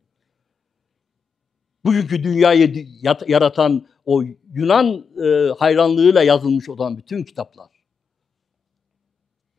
Bugünkü dünyayı yaratan o Yunan e, hayranlığıyla yazılmış olan bütün kitaplar.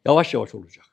Yavaş yavaş olacak.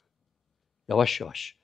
Yavaş yavaş.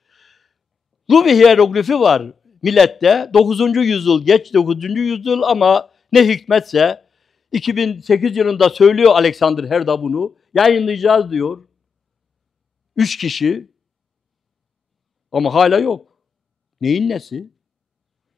Lubi hieroglifi var millette. 9. yüzyıl, geç 9. yüzyıl ama ne hikmetse 2008 yılında söylüyor Alexander Herda bunu. Yayınlayacağız diyor. Üç kişi. Ama hala yok. Neyin nesi?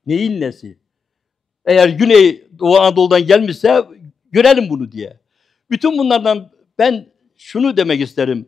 Neyin nesi? Eğer Güney Doğu Anadolu'dan gelmişse görelim bunu diye. Bütün bunlardan ben şunu demek isterim.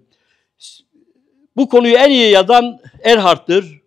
Bu konuyu en iyi yazan Erhard'tır.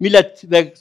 Millet ve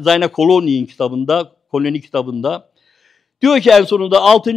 Zayna Koloni'nin kitabında, Koloni kitabında. Diyor ki en sonunda 6.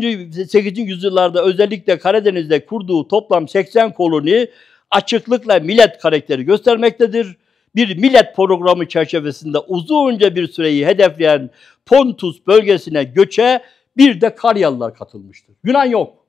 8. yüzyıllarda özellikle Karadeniz'de kurduğu toplam 80 koloni açıklıkla millet karakteri göstermektedir. Bir millet programı çerçevesinde uzunca bir süreyi hedefleyen Pontus bölgesine göçe bir de Karyalılar katılmıştır. Yunan yok.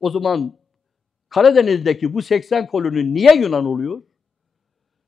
O zaman Karadeniz'deki bu 80 koloni niye Yunan oluyor?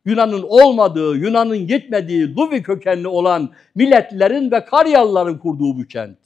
Yunan'ın olmadığı, Yunan'ın gitmediği, Luvi kökenli olan milletlerin ve Karyalıların kurduğu bir kent.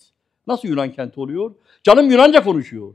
Nasıl Yunan kenti oluyor? Canım Yunanca konuşuyor.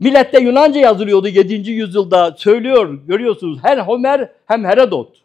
Millette Yunanca yazılıyordu 7. yüzyılda söylüyor. Görüyorsunuz hem Homer hem Herodot.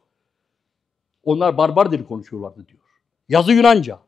Onlar barbar dil konuşuyorlardı diyor. Yazı Yunanca.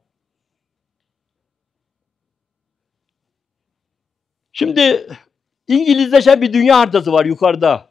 Şimdi İngilizleşen bir dünya haritası var yukarıda.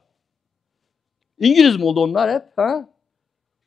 İngiliz mi oldu onlar hep? Ha?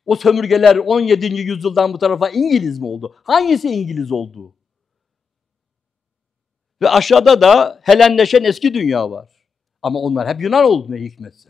O sömürgeler 17. yüzyıldan bu tarafa İngiliz mi oldu? Hangisi İngiliz oldu? Ve aşağıda da Helenleşen eski dünya var. Ama onlar hep Yunan oldu ne hikmetse.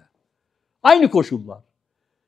Aynı koşullar.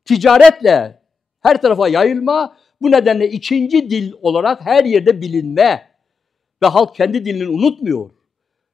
Ticaretle her tarafa yayılma, bu nedenle ikinci dil olarak her yerde bilinme. Ve halk kendi dilini unutmuyor.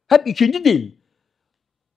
Hep ikinci dil.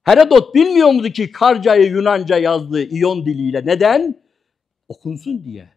Herodot bilmiyor muydu ki Karca'yı Yunanca yazdı İyon diliyle? Neden? Okunsun diye.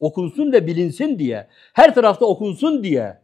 Okunsun ve bilinsin diye. Her tarafta okunsun diye.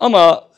Ama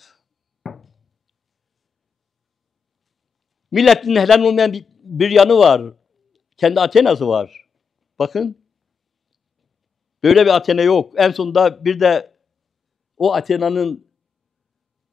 milletin helal olmayan bir, bir yanı var. Kendi Athena'sı var. Bakın. Böyle bir Athena yok. En sonunda bir de o Athena'nın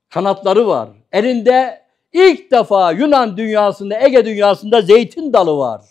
kanatları var. Elinde İlk defa Yunan dünyasında, Ege dünyasında zeytin dalı var.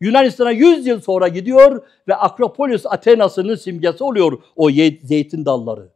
Yunanistan'a 100 yıl sonra gidiyor ve Akropolis Athena'sının simgesi oluyor o zeytin dalları.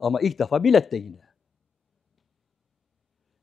Ama ilk defa Milet'te yine.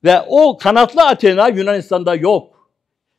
Ve o kanatlı Athena Yunanistan'da yok.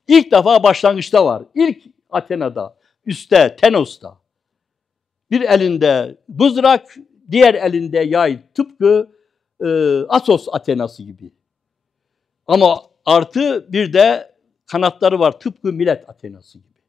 İlk defa başlangıçta var. İlk Athena'da, üstte, Tenos'ta. Bir elinde mızrak, diğer elinde yay. Tıpkı e, Asos Athena'sı gibi. Ama artı bir de kanatları var tıpkı Millet Athena'sı gibi.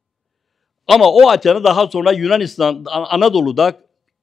Ama o Athena daha sonra Yunanistan, Anadolu'da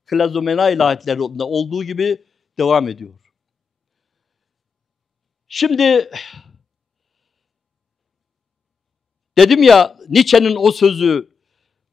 Klazomena ilahiyatlerinde olduğu gibi devam ediyor. Şimdi dedim ya Nietzsche'nin o sözü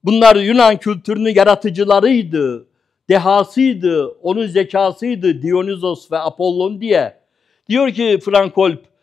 bunlar Yunan kültürünün yaratıcılarıydı, dehasıydı, onun zekasıydı Dionysos ve Apollon diye. Diyor ki Frankolp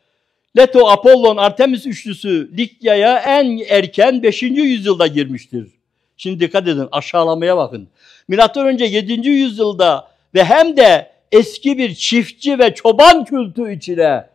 Leto, Apollon, Artemis üçlüsü Likya'ya en erken 5. yüzyılda girmiştir. Şimdi dikkat edin aşağılamaya bakın. Milattan önce 7. yüzyılda ve hem de eski bir çiftçi ve çoban kültü içine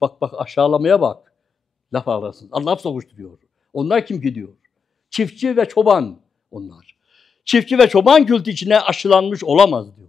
bak bak aşağılamaya bak. Laf arasın. Allah sokuşturuyor. Onlar kim gidiyor? Çiftçi ve çoban onlar. Çiftçi ve çoban kültü içine aşılanmış olamaz diyor.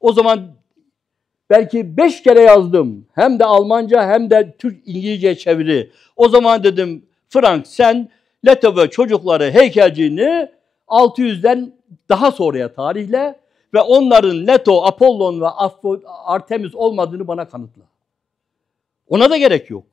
O zaman Belki beş kere yazdım. Hem de Almanca hem de Türk İngilizce çeviri. O zaman dedim Frank sen Leto ve çocukları heykelciğini 600'den daha sonraya tarihle ve onların Leto, Apollon ve Artemis olmadığını bana kanıtla. Ona da gerek yok.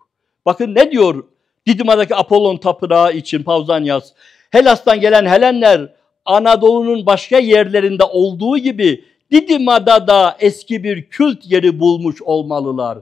Bakın ne diyor Didima'daki Apollon tapınağı için Pausanias. Helas'tan gelen Helenler Anadolu'nun başka yerlerinde olduğu gibi Didima'da da eski bir kült yeri bulmuş olmalılar.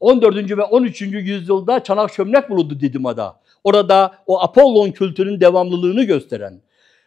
14. ve 13. yüzyılda çanak çömlek bulundu Didima'da. Orada o Apollon kültürün devamlılığını gösteren.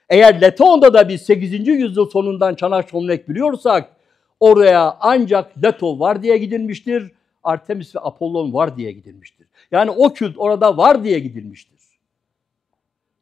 Eğer Leto'da da biz 8. yüzyıl sonundan çanak çömlek biliyorsak oraya ancak Leto var diye gidilmiştir. Artemis ve Apollon var diye gidilmiştir. Yani o kült orada var diye gidilmiştir.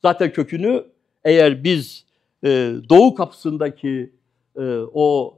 Zaten kökünü eğer biz e, doğu kapısındaki e, o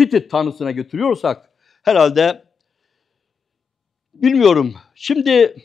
Hitit tanrısına götürüyorsak herhalde bilmiyorum. Şimdi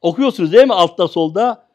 okuyorsunuz değil mi altta solda?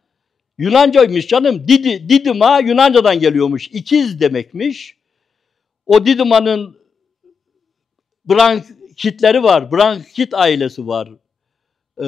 Yunancaymış canım. Didi, Didima Yunanca'dan geliyormuş. İkiz demekmiş. O Didima'nın Brankitleri var. Brankit ailesi var. Ee,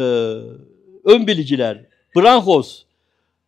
ön biliciler. Brankos.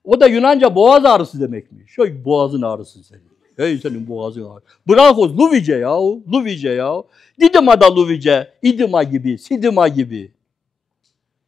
O da Yunanca boğaz ağrısı demekmiş. Şöyle boğazın ağrısı senin. Hey senin boğazın ağrı. Brankos, Luvice ya. Luvice ya. Didima da Luvice. İdima gibi, Sidima gibi.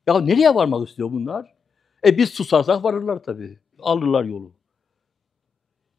Ya nereye varmak istiyor bunlar? E biz susarsak varırlar tabii. Alırlar yolu.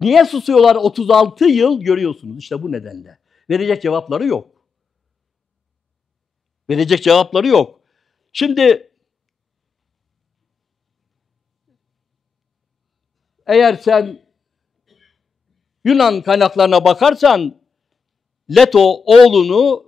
Niye susuyorlar 36 yıl görüyorsunuz işte bu nedenle. Verecek cevapları yok. Verecek cevapları yok. Şimdi eğer sen Yunan kaynaklarına bakarsan Leto oğlunu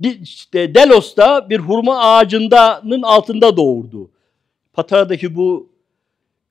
işte Delos'ta bir hurma ağacının altında doğurdu. Patara'daki bu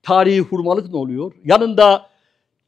tarihi hurmalık ne oluyor? Yanında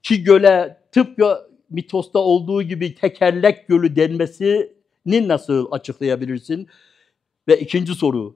ki göle tıpkı mitosta olduğu gibi tekerlek gölü denmesini nasıl açıklayabilirsin? Ve ikinci soru,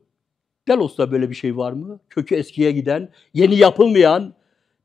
Delos'ta böyle bir şey var mı? Kökü eskiye giden, yeni yapılmayan.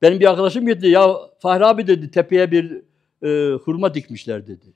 Benim bir arkadaşım gitti, ya Fahri abi dedi tepeye bir e, hurma dikmişler dedi.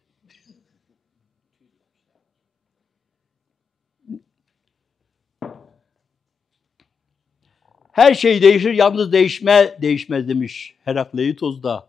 Her şey değişir, yalnız değişme değişmez demiş Herakleitos'da.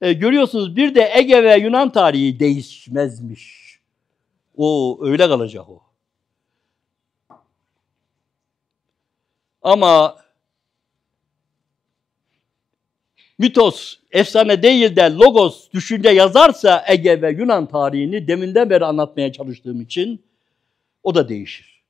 E, görüyorsunuz bir de Ege ve Yunan tarihi değişmezmiş. O öyle kalacak o. Ama mitos, efsane değil de logos, düşünce yazarsa Ege ve Yunan tarihini deminden beri anlatmaya çalıştığım için o da değişir.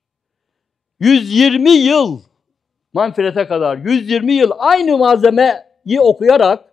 120 yıl Manfred'e kadar 120 yıl aynı malzemeyi okuyarak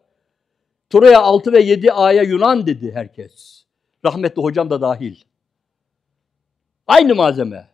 Troya 6 ve 7 aya Yunan dedi herkes. Rahmetli hocam da dahil. Aynı malzeme.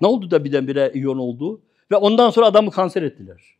Ne oldu da birdenbire iyon oldu? Ve ondan sonra adamı kanser ettiler.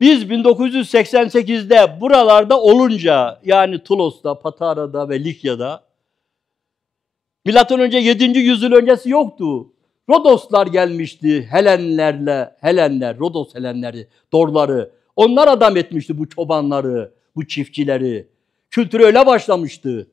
Biz 1988'de buralarda olunca yani Tulos'ta, Patara'da ve Likya'da Milattan önce 7. yüzyıl öncesi yoktu. Rodoslar gelmişti Helenlerle, Helenler, Rodos Helenleri, Dorları. Onlar adam etmişti bu çobanları, bu çiftçileri. Kültür öyle başlamıştı.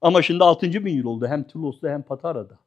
Ama şimdi 6. bin yıl oldu hem Tulos'ta hem Patara'da.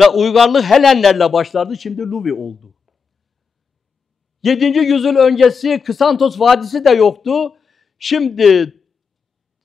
Ve uygarlık Helenlerle başlardı, şimdi Luvi oldu. 7. yüzyıl öncesi Kısantos Vadisi de yoktu. Şimdi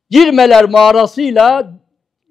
Girmeler mağarasıyla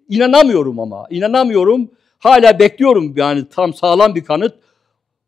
inanamıyorum ama, inanamıyorum. Hala bekliyorum yani tam sağlam bir kanıt.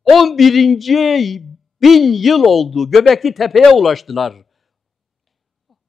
11. bin yıl oldu. Göbekli Tepe'ye ulaştılar.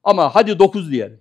Ama hadi 9 diyelim.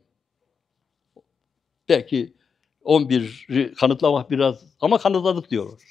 Belki 11 kanıtlamak biraz ama kanıtladık diyoruz.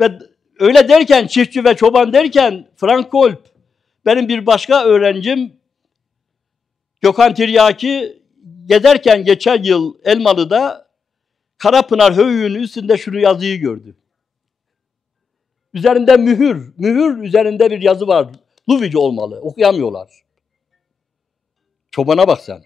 Ve öyle derken çiftçi ve çoban derken Frank Kolp benim bir başka öğrencim Gökhan Tiryaki gezerken geçen yıl Elmalı'da Karapınar Höyüğü'nün üstünde şunu yazıyı gördü. Üzerinde mühür, mühür üzerinde bir yazı var. Luvici olmalı, okuyamıyorlar. Çobana bak sen.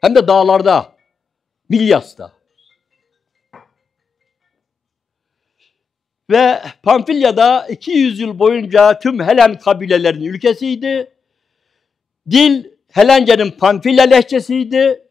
Hem de dağlarda, Milyas'ta. Ve Pamfilya'da 200 yıl boyunca tüm Helen kabilelerinin ülkesiydi. Dil Helence'nin Pamfilya lehçesiydi.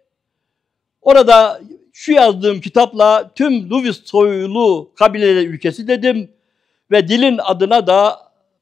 Orada şu yazdığım kitapla tüm Luvis soylu kabileler ülkesi dedim ve dilin adına da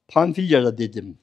Panfilyaca dedim.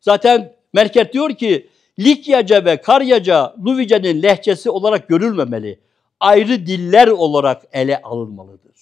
Zaten Merket diyor ki Likyaca ve Karyaca Luvice'nin lehçesi olarak görülmemeli. Ayrı diller olarak ele alınmalıdır.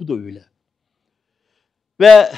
Bu da öyle. Ve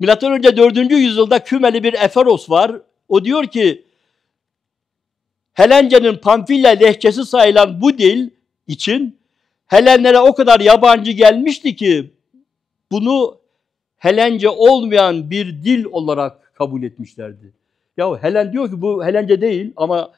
Milattan önce 4. yüzyılda Kümeli bir Eferos var. O diyor ki Helence'nin Pamfilya lehçesi sayılan bu dil için Helenlere o kadar yabancı gelmişti ki bunu Helence olmayan bir dil olarak kabul etmişlerdi. Ya Helen diyor ki bu Helence değil ama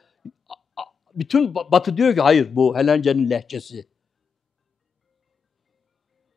bütün Batı diyor ki hayır bu Helence'nin lehçesi.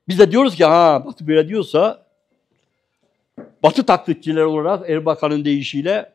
Biz de diyoruz ki ha Batı böyle diyorsa Batı taklitçiler olarak Erbakan'ın deyişiyle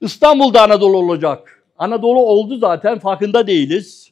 İstanbul'da Anadolu olacak. Anadolu oldu zaten farkında değiliz.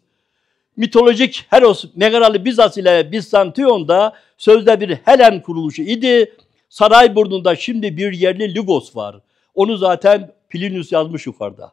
Mitolojik Heros Megaralı Bizas ile Bizantiyon'da sözde bir Helen kuruluşu idi. Sarayburnu'nda şimdi bir yerli Lugos var. Onu zaten Plinius yazmış yukarıda.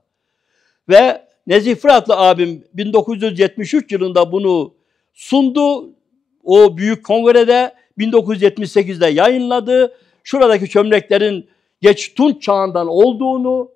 Ve Nezih Fıratlı abim 1973 yılında bunu sundu. O büyük kongrede 1978'de yayınladı. Şuradaki çömleklerin geç Tunç çağından olduğunu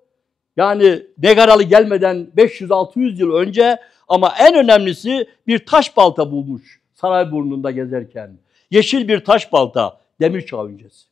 yani Negaralı gelmeden 500-600 yıl önce ama en önemlisi bir taş balta bulmuş Sarayburnu'nda gezerken. Yeşil bir taş balta, demir çağ öncesi.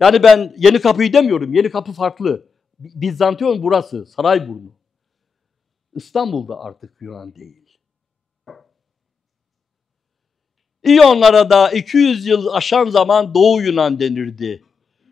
Yani ben yeni kapıyı demiyorum, yeni kapı farklı. Bizantiyon burası, Sarayburnu. İstanbul'da artık Yunan değil. İyonlara da 200 yıl aşan zaman Doğu Yunan denirdi.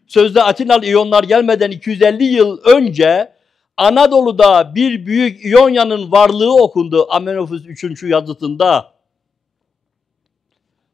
Sözde Atinalı İyonlar gelmeden 250 yıl önce Anadolu'da bir büyük İonya'nın varlığı okundu Amenofis 3. yazıtında.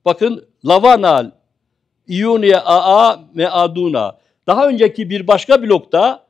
Bakın Lavana, İonia Aa ve Aduna. Daha önceki bir başka blokta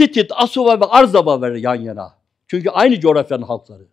Hitit, Asuva ve Arzaba var yan yana. Çünkü aynı coğrafyanın halkları.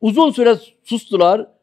Uzun süre sustular.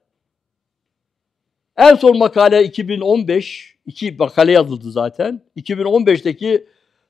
En son makale 2015, iki makale yazıldı zaten. 2015'teki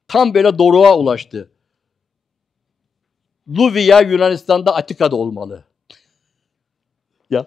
tam böyle doruğa ulaştı. Luvia Yunanistan'da Atika'da olmalı. ya.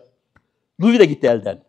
Luvi de gitti elden.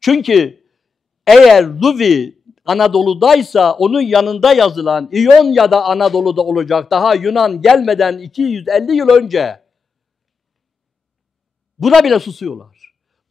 Çünkü eğer Luvi Anadolu'daysa onun yanında yazılan İonya'da Anadolu'da olacak. Daha Yunan gelmeden 250 yıl önce. Buna bile susuyorlar.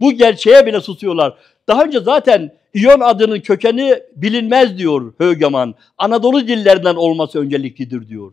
Bu gerçeğe bile susuyorlar. Daha önce zaten İyon adının kökeni bilinmez diyor Högeman. Anadolu dillerinden olması önceliklidir diyor.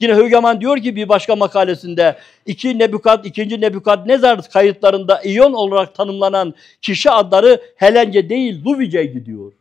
Yine Högeman diyor ki bir başka makalesinde iki Nebukad, ikinci Nebukadnezar kayıtlarında İyon olarak tanımlanan kişi adları Helence değil Luviceydi diyor.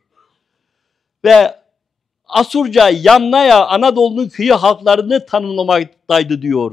Ve Asurca, Yamnaya, Anadolu'nun kıyı halklarını tanımlamaktaydı diyor.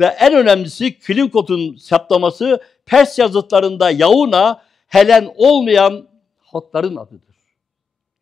Ve en önemlisi Klinkot'un saptaması Pers yazıtlarında Yauna, Helen olmayan halkların adıdır.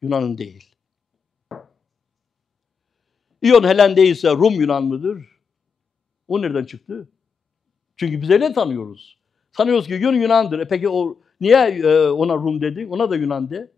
Yunan'ın değil. İyon Helen değilse Rum Yunan mıdır? O nereden çıktı? Çünkü biz öyle tanıyoruz. Sanıyoruz ki Yunan Yunan'dır. E peki o niye e, ona Rum dedi? Ona da Yunan de.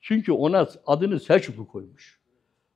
Çünkü ona adını Selçuklu koymuş.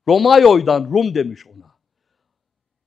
Romayo'dan Rum demiş ona.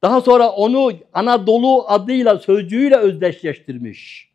Daha sonra onu Anadolu adıyla, sözcüğüyle özdeşleştirmiş.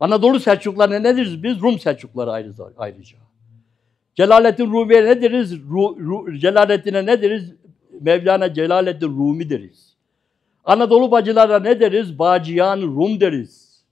Anadolu Selçuklarına ne deriz biz? Rum Selçukları ayrıca. Celaleddin Rumi'ye ne deriz? Ru, Ru, Celaleddin'e ne deriz? Mevlana Celaleddin Rumi deriz. Anadolu bacılara ne deriz? Bacıyan Rum deriz.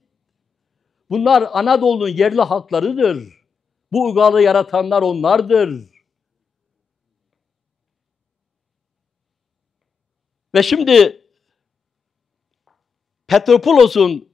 Bunlar Anadolu'nun yerli halklarıdır. Bu uygarlığı yaratanlar onlardır. Ve şimdi Petropulos'un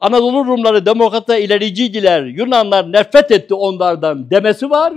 Anadolu Rumları, demokratlar, ilericiydiler, Yunanlar nefret etti onlardan demesi var.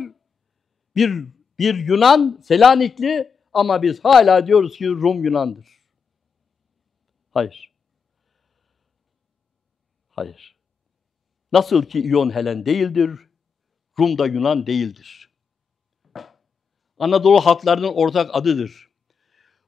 Bir, bir Yunan, Selanikli ama biz hala diyoruz ki Rum Yunan'dır. Hayır. Hayır. Nasıl ki İyon Helen değildir, Rum da Yunan değildir. Anadolu halklarının ortak adıdır.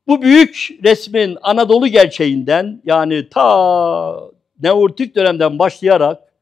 Bu büyük resmin Anadolu gerçeğinden yani ta Neolitik dönemden başlayarak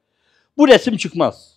bu resim çıkmaz.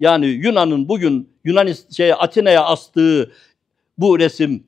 Yani Yunan'ın bugün Yunan şey Atina'ya astığı bu resim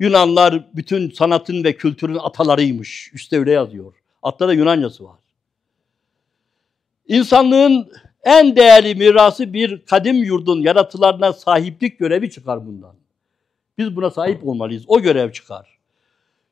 Yunanlar bütün sanatın ve kültürün atalarıymış. Üste öyle yazıyor. Altta da Yunancası var. İnsanlığın en değerli mirası bir kadim yurdun yaratılarına sahiplik görevi çıkar bundan. Biz buna sahip olmalıyız. O görev çıkar.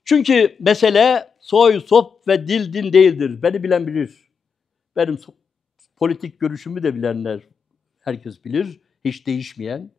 Çünkü mesele soy, sop ve dil din değildir. Beni bilen bilir. Benim politik görüşümü de bilenler herkes bilir. Hiç değişmeyen.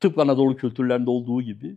Tıpkı Anadolu kültürlerinde olduğu gibi.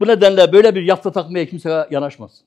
Bu nedenle böyle bir yafta takmaya kimse yanaşmasın.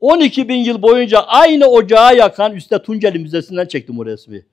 12 bin yıl boyunca aynı ocağı yakan Üste Tunceli Müzesi'nden çektim o resmi.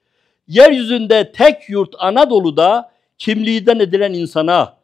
Yeryüzünde tek yurt Anadolu'da kimliğinden edilen insana,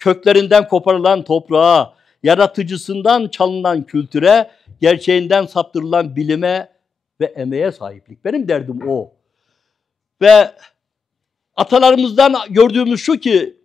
köklerinden koparılan toprağa, yaratıcısından çalınan kültüre, gerçeğinden saptırılan bilime ve emeğe sahiplik. Benim derdim o. Ve atalarımızdan gördüğümüz şu ki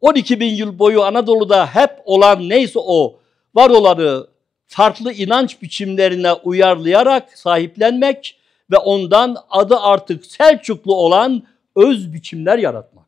12 bin yıl boyu Anadolu'da hep olan neyse o var olanı farklı inanç biçimlerine uyarlayarak sahiplenmek ve ondan adı artık Selçuklu olan öz biçimler yaratmak.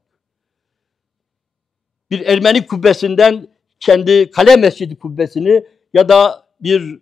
Bir Ermeni kubbesinden kendi kale mescidi kubbesini ya da bir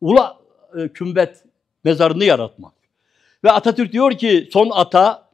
ula e, kümbet mezarını yaratmak. Ve Atatürk diyor ki son ata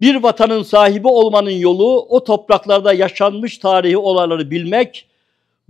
bir vatanın sahibi olmanın yolu o topraklarda yaşanmış tarihi olayları bilmek,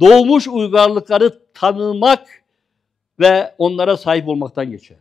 doğmuş uygarlıkları tanımak ve onlara sahip olmaktan geçer.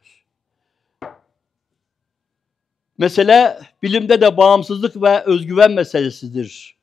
Mesele bilimde de bağımsızlık ve özgüven meselesidir.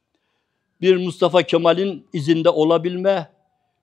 Bir Mustafa Kemal'in izinde olabilme,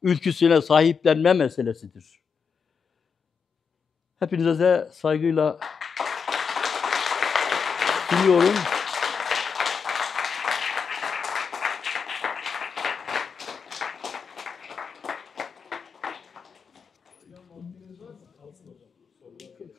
ülküsüne sahiplenme meselesidir. Hepinize saygıyla sunuyorum.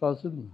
Kalsın mı?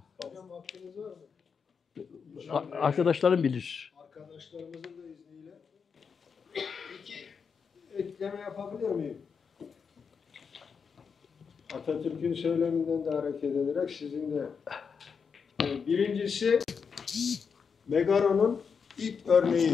Arkadaşlarım bilir. Arkadaşlarımızın da izniyle. İki ekleme yapabilir miyim? Atatürk'ün söyleminden de hareket ederek sizin de. Birincisi Megaro'nun ilk örneği.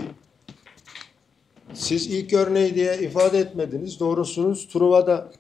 Siz ilk örneği diye ifade etmediniz. Doğrusunuz Truva'da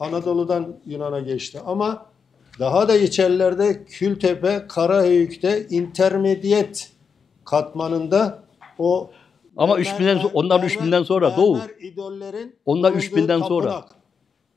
Anadolu'dan Yunan'a geçti. Ama daha da içerilerde Kültepe, Karahöyük'te intermediyet katmanında o Ama mermer- 3000'den so- onlar mermer- 3000'den sonra, Doğu. idollerin Onlar bulunduğu 3000'den sonra. tapınak.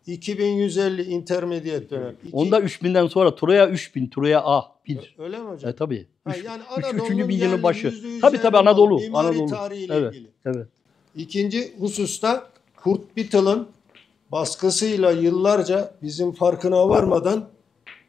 2150 intermediyet dönem. İki- Onda 3000'den sonra Troya 3000, Troya A 1. Öyle mi hocam? E tabii. Ha, Üç- yani üç- üçüncü bin yılın başı. Tabii tabii Anadolu. Anadolu. tarihiyle Evet. ilgili. Evet. İkinci hususta Kurt Bittle'ın baskısıyla yıllarca bizim farkına varmadan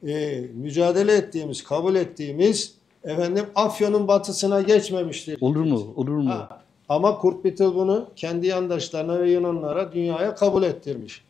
e, mücadele ettiğimiz, kabul ettiğimiz efendim Afyon'un batısına geçmemiştir. Olur mu? Olur mu? Ha, ama Kurt Bittle bunu kendi yandaşlarına ve Yunanlara dünyaya kabul ettirmiş.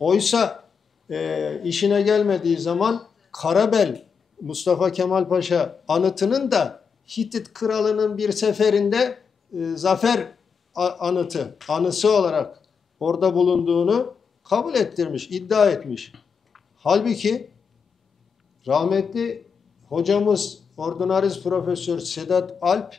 Oysa e, işine gelmediği zaman Karabel Mustafa Kemal Paşa anıtının da Hitit kralının bir seferinde e, zafer anıtı, anısı olarak orada bulunduğunu kabul ettirmiş, iddia etmiş. Halbuki rahmetli hocamız Ordinaris Profesör Sedat Alp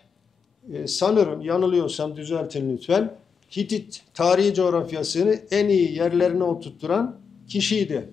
e, sanırım yanılıyorsam düzeltin lütfen. Hitit tarihi coğrafyasını en iyi yerlerine oturtturan kişiydi.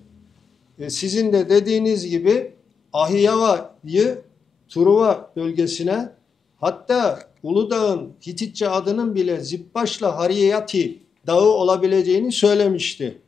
E, sizin de dediğiniz gibi Ahiyava'yı Truva bölgesine hatta Uludağ'ın Hititçe adının bile Zipbaş'la Hariyati dağı olabileceğini söylemişti.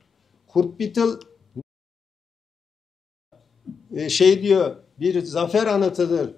Kurt Bittl e, şey diyor bir zafer anıtıdır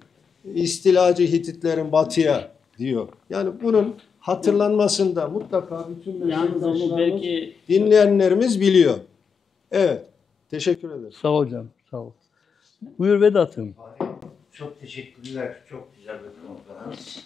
istilacı Hititlerin batıya diyor. Yani bunun hatırlanmasında mutlaka bütün meslektaşlarımız, belki dinleyenlerimiz biliyor. Evet. Teşekkür ederim. Sağ ol hocam. Sağ ol. Buyur Vedat'ım. Çok teşekkürler. Çok güzel bir konferans.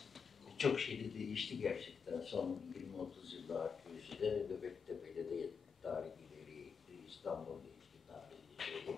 Çok şey de değişti gerçekten son 20-30 yılda arkeolojide, Göbektepe'de de tarih ileri gitti, İstanbul değişti, tarih ileri.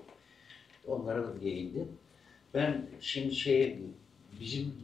Onlara da değindim. Ben şimdi şey, bizim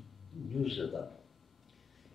Nuza'dan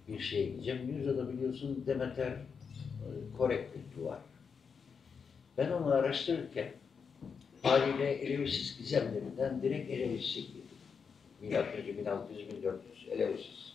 bir şey diyeceğim. Nuza'da biliyorsun Demeter e, Korek kültü var. Ben onu araştırırken haliyle Eleusis gizemlerinden direkt Eleusis'e girdim. Milattan önce 1600-1400 Eleusis.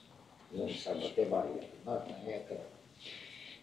Yunanistan'da Tebari. Narna'ya yakın.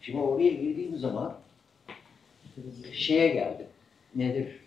Şimdi oraya girdiğim zaman şeye geldim. Nedir?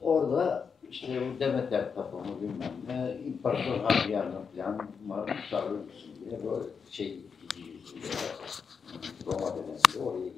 Orada işte bu Demeter tapımı bilmem ne, İmparator Hadrian'ın falan Sarıcısın diye böyle şey ikinci yüzyılda Roma döneminde oraya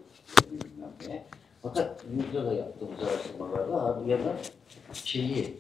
bilmem ne. Fakat Müzde de yaptığımız araştırmalarda Harbiye'den şeyi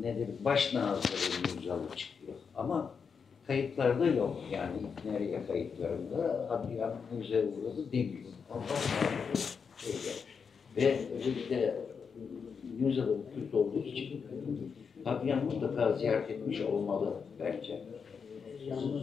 nedir baş nazırı Müzdalı çıkıyor. Ama kayıtlarda yok. Yani nereye kayıtlarında Harbiye'nin müze uğradı demiyor. Ondan sonra şeyde. Ve özellikle Müzdalı Kürt olduğu için Harbiye'nin mutlaka ziyaret etmiş olmalı bence.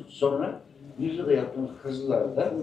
Sonra Müzde'de yaptığımız kazılarda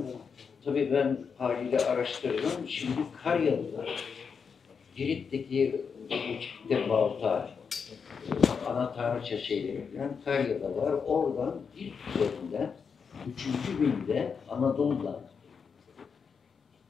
tabii ben haliyle araştırıyorum. Şimdi Karyalılar, Girit'teki Uçik'te Balta, ana tanrıça şeylerinden Karya'da var. Oradan ilk üzerinden 3. binde Anadolu'dan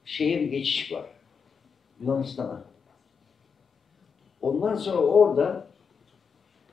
şeye bir geçiş var. Yunanistan'a. Ondan sonra orada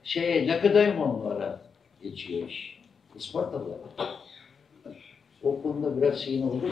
şeye Lakedaimonlara geçiyor iş. Ispartalılara. O konuda biraz şeyin oldu mu?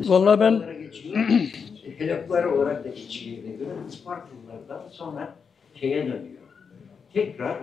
Vallahi ben-. Helaklar olarak da geçiyor. Ispartalılardan sonra şeye dönüyor. Tekrar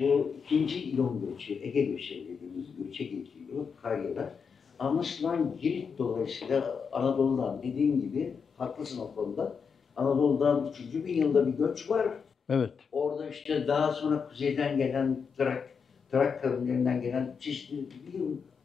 bu ikinci İyon göçü, Ege göçü dediğimiz göçe geçiyor Karya'da. Anlaşılan Girit dolayısıyla Anadolu'dan dediğim gibi haklısın o konuda. Anadolu'dan 3. bin yılda bir göç var. Evet. Orada işte daha sonra kuzeyden gelen Trak, Trak kavimlerinden gelen çeşitli bir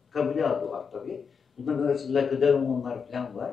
kabile adı var tabii. Bunların arasında Lakedaimonlar falan var.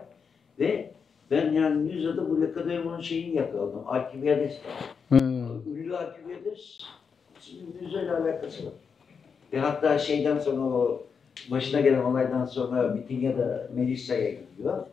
Ve ben yani müzede bu Lakedaimon'un şeyini yakaladım. Var. Hı. Ünlü Alkibiades şimdi müzeyle alakası var. Ve hatta şeyden sonra o başına gelen olaydan sonra Bitinya'da Melisa'ya gidiyor.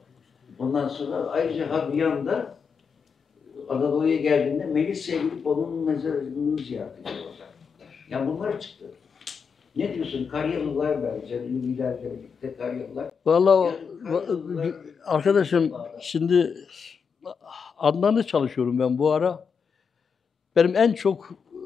Ondan sonra ayrıca Hadrian'da Anadolu'ya geldiğinde Melisa'ya gidip onun mezarını ziyaret ediyorlar. Yani bunlar çıktı. Ne diyorsun? Karyalılar bence, Ünlülerle birlikte Karyalılar. Vallahi Yani arkadaşım şimdi Adnan'ı çalışıyorum ben bu ara. Benim en çok e,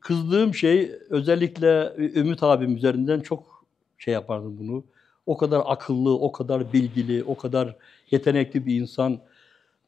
kızdığım şey özellikle Ümit abim üzerinden çok şey yapardım bunu. O kadar akıllı, o kadar bilgili, o kadar yetenekli bir insan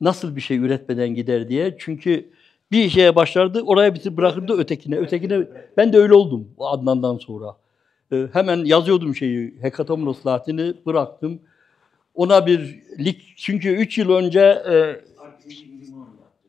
nasıl bir şey üretmeden gider diye. Çünkü bir şeye başlardı, oraya bitir bırakırdı ötekine, ötekine. Ben de öyle oldum Adnan'dan sonra. Ee, hemen yazıyordum şeyi, Hekatomın Islahatini bıraktım. Ona bir lik, çünkü 3 yıl önce e.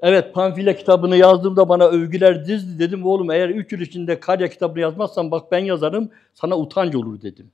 Evet Pamfile kitabını yazdığımda bana övgüler dizdi. Dedim oğlum eğer 3 yıl içinde Karya kitabını yazmazsan bak ben yazarım sana utanç olur dedim.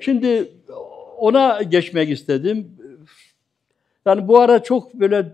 Şimdi ona geçmek istedim. Yani bu ara çok böyle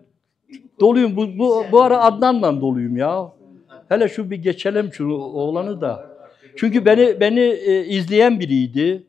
doluyum. Bu, bu, bu ara Adnan'la doluyum ya. Hele şu bir geçelim şu oğlanı da. Çünkü beni beni e, izleyen biriydi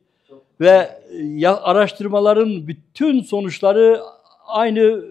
ve e, ya, araştırmaların bütün sonuçları aynı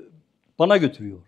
bana götürüyor.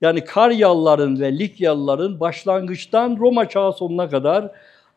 Yani Karyalıların ve Likyalıların başlangıçtan Roma çağı sonuna kadar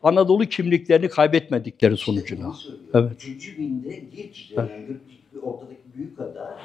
Anadolu kimliklerini kaybetmedikleri sonucuna. Söylüyor. Evet. Üçüncü binde Girit denen Girit- ortadaki büyük ada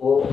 o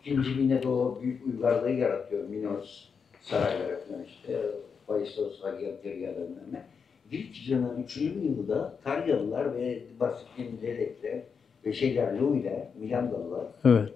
ikinci binde de o büyük uygarlığı yaratıyor. Minos sarayları falan işte. Faistos, Hagiateria dönemi. Girit denen üçüncü yılda Karyalılar ve bahsettiğim Lelekler ve şeyler Louis'ler, Milandalılar, Evet.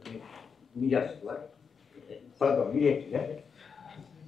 Milaslılar, pardon Miletliler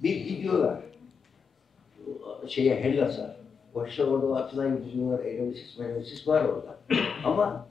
bir gidiyorlar şeye Hellas'a. Başta orada Atina'yı gidiyorlar, Eleusis, Meleusis var orada. Ama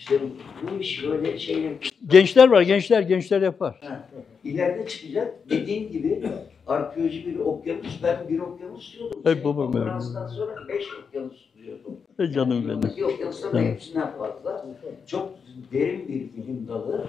işte bu iş böyle şeyle Gençler var, gençler, gençler yapar. Ha, ileride çıkacak. Dediğin gibi arkeoloji bir okyanus. Ben bir okyanus diyordum. Ay Senin babam benim. konferanstan sonra beş okyanus diyordum. Ey canım benim. Bir okyanusların Canım. hepsinden fazla. Çok derin bir bilim dalı.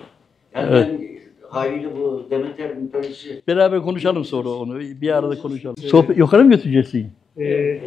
Yani Evet. ben haliyle bu Demeter mitolojisi Beraber konuşalım sonra onu. Bir arada konuşalım. Sohbet, yukarı mı götüreceksin? Ee,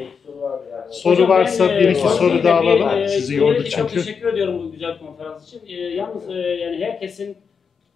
soru Hocam varsa ben, bir e, iki soru bir, alalım. e, Sizi yorduk Çok çünkü. teşekkür ediyorum bu güzel konferans için. E, yalnız e, yani herkesin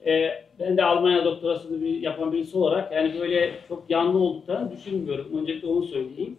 e, ben de Almanya doktorasını bir, yapan birisi olarak yani böyle çok yanlı olduklarını düşünmüyorum. Öncelikle onu söyleyeyim.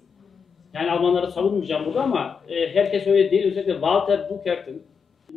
Yani Almanları savunmayacağım burada ama e, herkes öyle değil. Özellikle Walter Buchert'in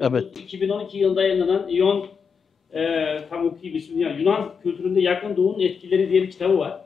Evet. 2012 yılında yayınlanan İyon e, tam okuyayım ismini yani Yunan kültüründe yakın doğunun etkileri diye bir kitabı var.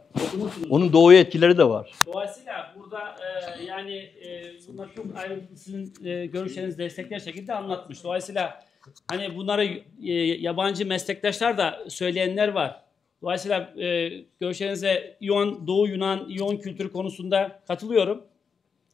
Onun doğuya etkileri de var. Dolayısıyla burada e, yani e, bunlar çok ayrıntılı sizin e, görüşlerinizi destekler şekilde anlatmış. Dolayısıyla hani bunları e, yabancı meslektaşlar da söyleyenler var. Dolayısıyla e, görüşlerinize İyon, Doğu Yunan, İyon kültürü konusunda katılıyorum.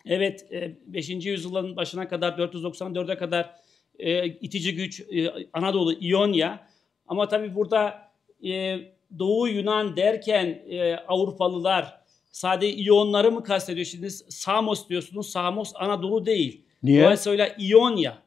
Evet e, 5. yüzyılın başına kadar 494'e kadar e, itici güç e, Anadolu, İonya ama tabii burada e, Doğu Yunan derken e, Avrupalılar sadece İyonları mı kastediyor? Şimdi Samos diyorsunuz. Samos Anadolu değil. Niye? Dolayısıyla İonya.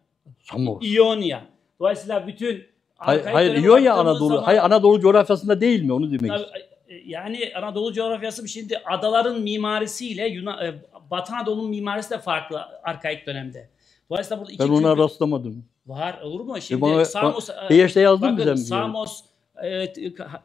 Samos. İonya. Dolayısıyla bütün Hayır, hayır İonya Anadolu. zaman- Hayır Anadolu coğrafyasında değil mi? Onu demek Tabii, istiyorum. e, yani Anadolu coğrafyası şimdi adaların mimarisiyle Yunan, e, Batı Anadolu'nun mimarisi de farklı arkaik dönemde. Dolayısıyla burada iki Ben ona kültür- rastlamadım. var olur mu? Şimdi bana- Samos e, Beyeş'te yazdın mı bakın? Samos evet,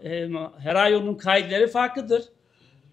e, Herayon'un kaydeleri farklıdır.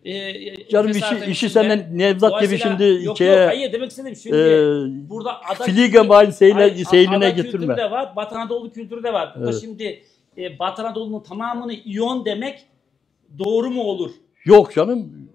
E, Canım işi, işi senden Nevzat gibi şimdi yok, şeye, yok, hayır demek istedim şimdi e, burada ada Hayır, seyline ada getirme. kültürü de var, Batı Anadolu kültürü de var. Burada Evet. şimdi e, Batı Anadolu'nun tamamını İyon demek doğru mu olur? Yok canım.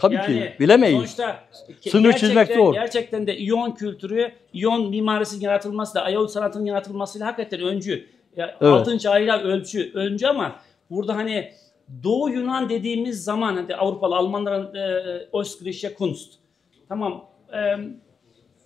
Tabii ki. Yani Bilemeyiz. Sonuçta Sınır çizmek zor. Gerçekten de İyon kültürü, İyon mimarisinin yaratılması da Ayol sanatının yaratılmasıyla hakikaten öncü. Ya, Evet. Altın çağıyla ölçü, öncü ama burada hani Doğu Yunan dediğimiz zaman hani Avrupalı Almanların e, Ostgrische Kunst. Tamam. e,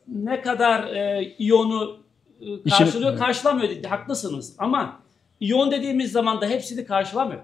ne kadar e, İyon'u e, karşılıyor, karşılamıyor dedi. Haklısınız. Ama İyon dediğimiz zaman da hepsini karşılamıyor.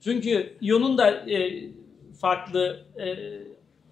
Çünkü İyon'un da e, farklı e,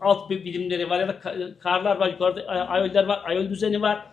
alt bir bilimleri var ya da ka- karlar var, yukarıda ay- ayoller var, ayol düzeni var.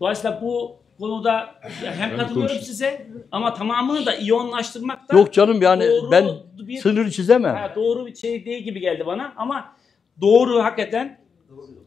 Dolayısıyla bu konuda hem katılıyorum size ama tamamını da iyonlaştırmak da Yok canım yani doğru ben bir- sınır çizemem. Ha, doğru bir şey değil gibi geldi bana ama doğru hakikaten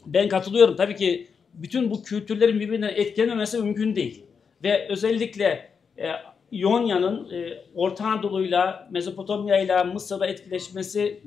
ben katılıyorum. Tabii ki bütün bu kültürlerin birbirine etkilememesi mümkün değil. Ve özellikle e, İonya'nın e, Orta Anadolu'yla, Mezopotamya'yla, Mısır'la etkileşmesi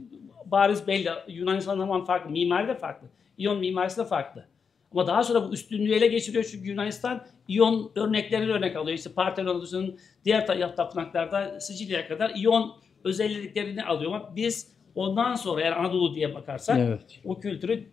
bariz belli. Yunanistan tamamen farklı. Mimari de farklı. İyon mimarisi de farklı. Ama daha sonra bu üstünlüğü ele geçiriyor çünkü Yunanistan İyon örneklerini örnek alıyor. İşte Parthenon adasının diğer ta- tapınaklarda Sicilya'ya kadar İyon özelliklerini alıyor. Ama biz ondan sonra yani Anadolu diye bakarsak Evet. o kültürü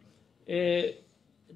e,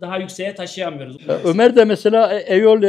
daha yükseğe taşıyamıyoruz. Ya Ömer de mesela E- Eyol,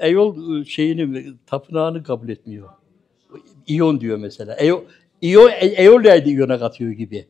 Eyol şeyini, tapınağını kabul etmiyor. İyon diyor mesela. Eyol, İyon, Eolya'yı İyon'a katıyor gibi.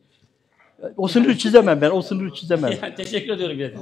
O sınırı çizemem ben, o sınırı çizemem. Yani teşekkür ediyorum.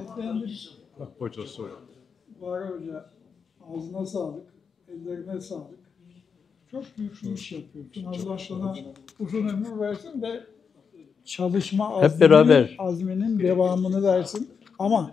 Bak hoca sor. Var Hoca, ağzına sağlık, ellerine sağlık. Çok büyük bir iş yapıyorsun. Allah sana uzun ömür versin de çalışma Hep azminin, beraber. azminin devamını versin. Ama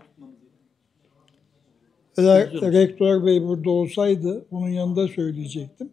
eğer rektör bey burada olsaydı onun yanında söyleyecektim.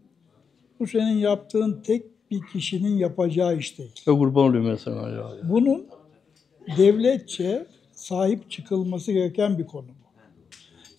Bu senin yaptığın tek bir kişinin yapacağı iş değil. Ya kurban olayım ben sana ya. Bunun devletçe sahip çıkılması gereken bir konu bu.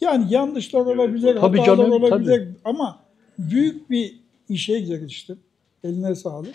Yani yanlışlar olabilir, Tabii hatalar canım, olabilir ama büyük bir işe giriştim. Eline sağlık.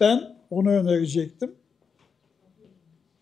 Ben onu önerecektim.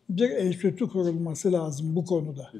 Bir enstitü kurulması lazım bu konuda.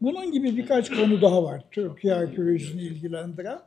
Bunun gibi birkaç konu daha var Türkiye arkeolojisini ilgilendiren.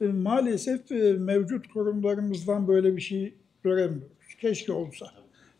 E, Maalesef e, mevcut kurumlarımızdan böyle bir şey göremiyoruz. Keşke olsa.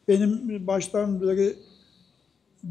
Benim baştan beri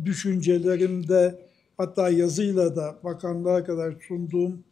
düşüncelerimde hatta yazıyla da bakanlığa kadar sunduğum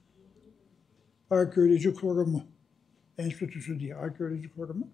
arkeoloji kurumu, enstitüsü diye arkeoloji kurumu,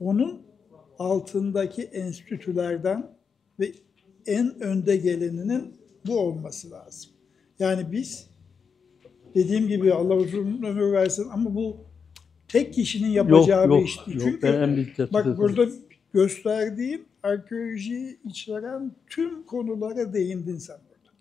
onun altındaki enstitülerden ve en önde geleninin bu olması lazım. Yani biz dediğim gibi Allah uzun ömür versin ama bu tek kişinin yapacağı yok, bir iş değil. yok Çünkü Bak burada gösterdiğim arkeolojiyi içeren tüm konulara değindin sen burada.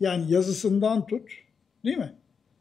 Yani yazısından tut, değil mi?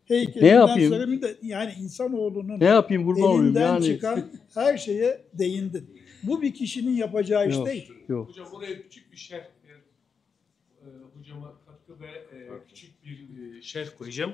Heykelinden Ne yapayım? seramiğine, yani insanoğlunun Ne yapayım olayım elinden yani. çıkan her şeye değindin. Bu bir kişinin yapacağı iş Yok, değil. yok. Hocam oraya küçük bir şerh, e, hocama katkı ve e, küçük bir e, şerh koyacağım.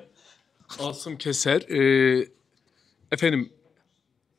Asım Keser. E, efendim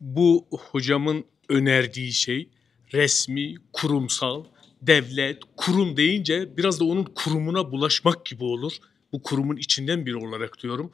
bu hocamın önerdiği şey resmi, kurumsal, devlet, kurum deyince biraz da onun kurumuna bulaşmak gibi olur. Bu kurumun içinden biri olarak diyorum.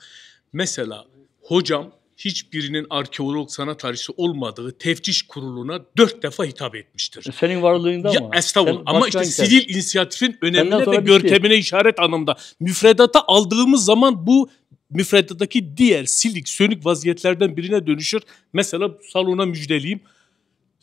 Mesela hocam hiçbirinin arkeolog sanat tarihçisi olmadığı teftiş kuruluna dört defa hitap etmiştir. Senin varlığında Ya mı? estağfurullah Sen ama işte sivil inisiyatifin önemine ve görkemine işaret anlamda. Müfredata aldığımız zaman bu müfredattaki diğer silik sönük vaziyetlerden birine dönüşür. Mesela salona müjdeleyeyim.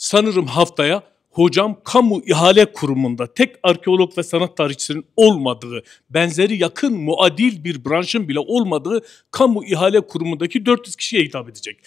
Sanırım haftaya hocam kamu ihale kurumunda tek arkeolog ve sanat tarihçisinin olmadığı, benzeri yakın muadil bir branşın bile olmadığı kamu ihale kurumundaki 400 kişiye hitap edecek.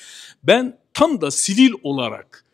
Ben tam da sivil olarak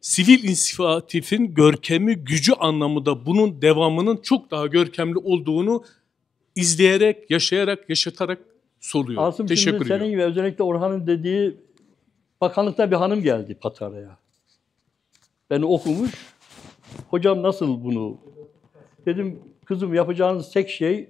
sivil inisiyatifin görkemi, gücü anlamında bunun devamının çok daha görkemli olduğunu izleyerek, yaşayarak, yaşatarak soluyorum. Asım Teşekkür şimdi senin gibi özellikle Orhan'ın dediği bakanlıkta bir hanım geldi Patara'ya. Beni okumuş. Hocam nasıl bunu? Dedim kızım yapacağınız tek şey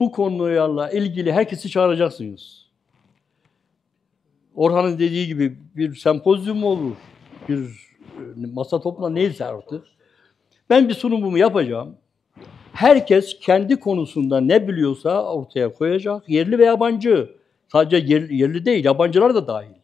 bu konuyla ilgili herkesi çağıracaksınız. Orhan'ın dediği gibi bir sempozyum olur, bir e, masa topla neyse artık. Ben bir sunumumu yapacağım. Herkes kendi konusunda ne biliyorsa ortaya koyacak. Yerli ve yabancı. Sadece yer- yerli değil, yabancılar da dahil.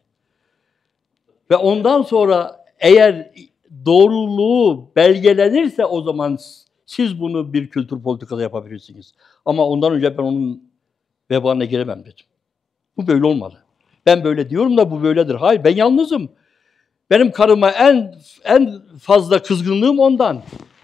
Ve ondan sonra eğer doğruluğu belgelenirse o zaman siz bunu bir kültür politikada yapabilirsiniz. Ama ondan önce ben onun vebaline giremem dedim. Bu böyle olmalı. Ben böyle diyorum da bu böyledir. Hayır ben yalnızım. Benim karıma en en fazla kızgınlığım ondan.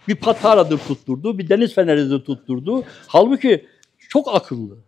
Bir pataradır tutturdu, bir deniz feneridir tutturdu. Halbuki çok akıllı.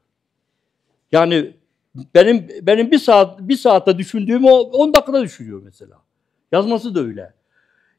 Yani benim benim bir saat bir saatte düşündüğümü o 10 dakikada düşünüyor mesela. Yazması da öyle.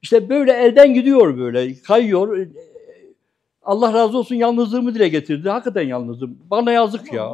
İşte böyle elden gidiyor böyle, kayıyor. Allah razı olsun yalnızlığımı dile getirdi. Hakikaten yalnızım. Bana yazık ya.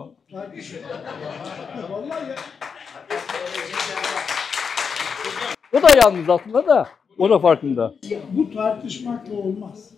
O da yalnız aslında da. O da farkında. Bu tartışmakla olmaz.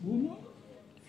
Bunu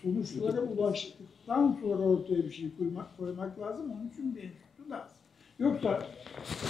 sonuçlara ulaştıktan sonra ortaya bir şey koymak, koymak lazım. Onun için bir. Yoksa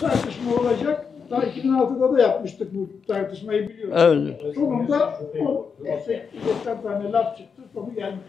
tartışma olacak. Daha 2006'da da yapmıştık bu tartışmayı biliyoruz. Evet. Sonunda o 80 tane laf çıktı. Sonu gelmedi.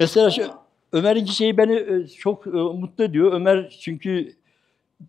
Mesela şu Ömer'inki şeyi beni e, çok e, mutlu ediyor. Ömer çünkü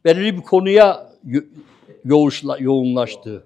belirli bir konuya yo- yoğuşla, yoğunlaştı.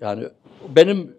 Yani benim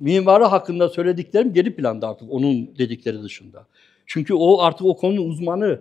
mimari hakkında söylediklerim geri planda artık onun dedikleri dışında. Çünkü o artık o konunun uzmanı.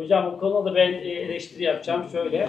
Hocam bu konuda ben e, eleştiri yapacağım şöyle.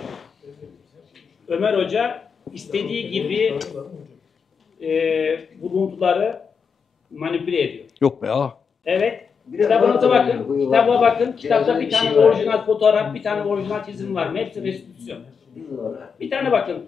Ömer Hoca istediği gibi e, buluntuları manipüle ediyor. Yok be ya. Evet. Daha bakın. Kitaba bakın. Kitapta bir da tane bir şey orijinal fotoğraf, bir tane orijinal çizim var. Hepsi restitüsyon. Bir tane bakın.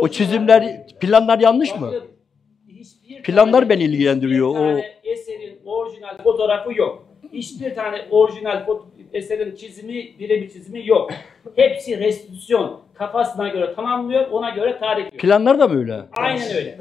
O çizimler, planlar yanlış mı? Bakın, Planlar beni ilgilendiriyor. hiçbir tane eserin orijinal fotoğrafı yok. Hiçbir tane orijinal fot- eserin çizimi, birebir çizimi yok. Hepsi restitüsyon. Kafasına göre tamamlıyor, ona göre tarih veriyor. Planlar da mı öyle? Aynen öyle.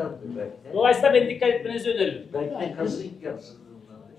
Dolayısıyla ben dikkat etmenizi öneririm. Belki de kazık yapsın.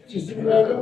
Çizimlerde.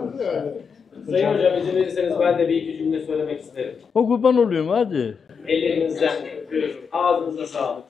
Sayın Hocam izin verirseniz ben de bir iki cümle söylemek isterim. O kurban oluyorum hadi. Ellerinizden öpüyorum. Ağzınıza sağlık.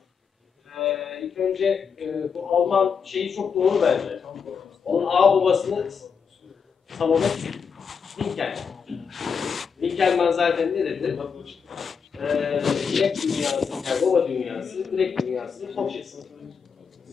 Ee, ilk önce e, bu Alman şeyi çok doğru bence. Onun ağ babasını Salome Winkel. Winkelmann zaten ne dedi? Ee, Direkt dünyası, yani baba dünyası, direkt dünyasının kopyası.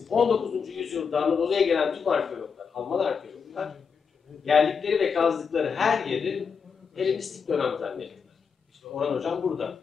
19. yüzyılda Anadolu'ya gelen tüm arkeologlar, Alman arkeologlar geldikleri ve kazdıkları her yeri Helenistik dönem zannettiler. İşte Orhan Hocam burada.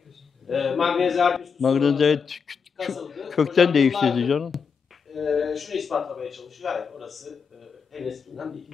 Ee, Arbustus Magnezya'yı kasıldı. kökten değiştirdi canım. e, şunu ispatlamaya çalışıyor. Hayır orası e, Helenistik dönem değil.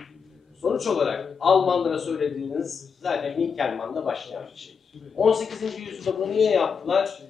Sonuç olarak Almanlara söylediğiniz zaten Winkelmann'la başlayan bir şey. 18. yüzyılda bunu niye yaptılar?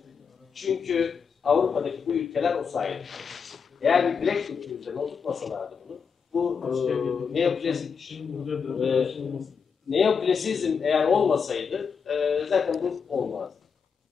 Çünkü Avrupa'daki bu ülkeler o sayede. Eğer bir Black kültürü üzerine oturtmasalardı bunu, bu e, neoklasik e, neoklasizm eğer olmasaydı e, zaten bu olmazdı.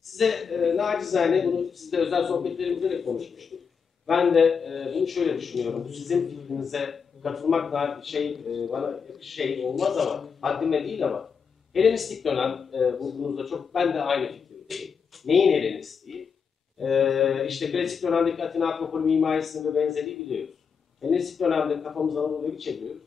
Size e, nacizane bunu sizde özel sohbetlerimizde de konuşmuştuk. Ben de e, bunu şöyle düşünüyorum. Bu sizin fikrinize katılmak da şey e, bana şey olmaz ama haddime değil ama Helenistik dönem e, bulduğunuzda çok ben de aynı fikirdeyim. Neyin Helenistiği? E, işte klasik dönemdeki Atina Akropoli mimarisini ve benzeri biliyoruz. Helenistik dönemde kafamızı Anadolu'ya çeviriyoruz.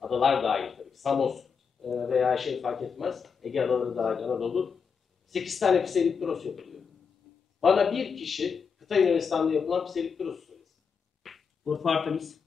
Adalar dahil tabii. Samos e, veya şey fark etmez. Ege adaları dahil Anadolu. 8 tane Pseudipteros yapılıyor. Bana bir kişi kıta Yunanistan'da yapılan Pseudipteros söylesin. Urfa Artemis.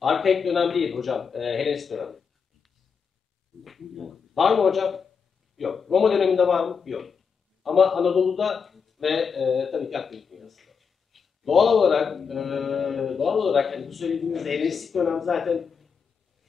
Arkaik dönem değil hocam. E, Helenistik dönem. Var mı hocam? Yok. Roma döneminde var mı? Yok. Ama Anadolu'da ve e, tabii ki Akdeniz dünyasında. Doğal olarak e, doğal olarak hani bu söylediğiniz Helenistik dönem zaten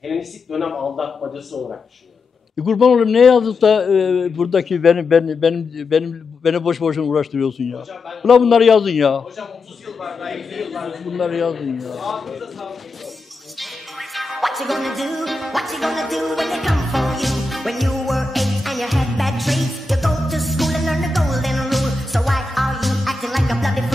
Helenistik dönem aldatmacası olarak düşünüyorum. E kurban olayım ne yazıp da e, buradaki benim benim benim benim beni boş boşuna uğraştırıyorsun ya. Hocam ben Ulan bunları yazın ya. Hocam 30 yıl var, daha 50 yıl var. Bunları yazın ya. Ağzınıza sağlık. What you gonna do? What you gonna do when they come for you? When you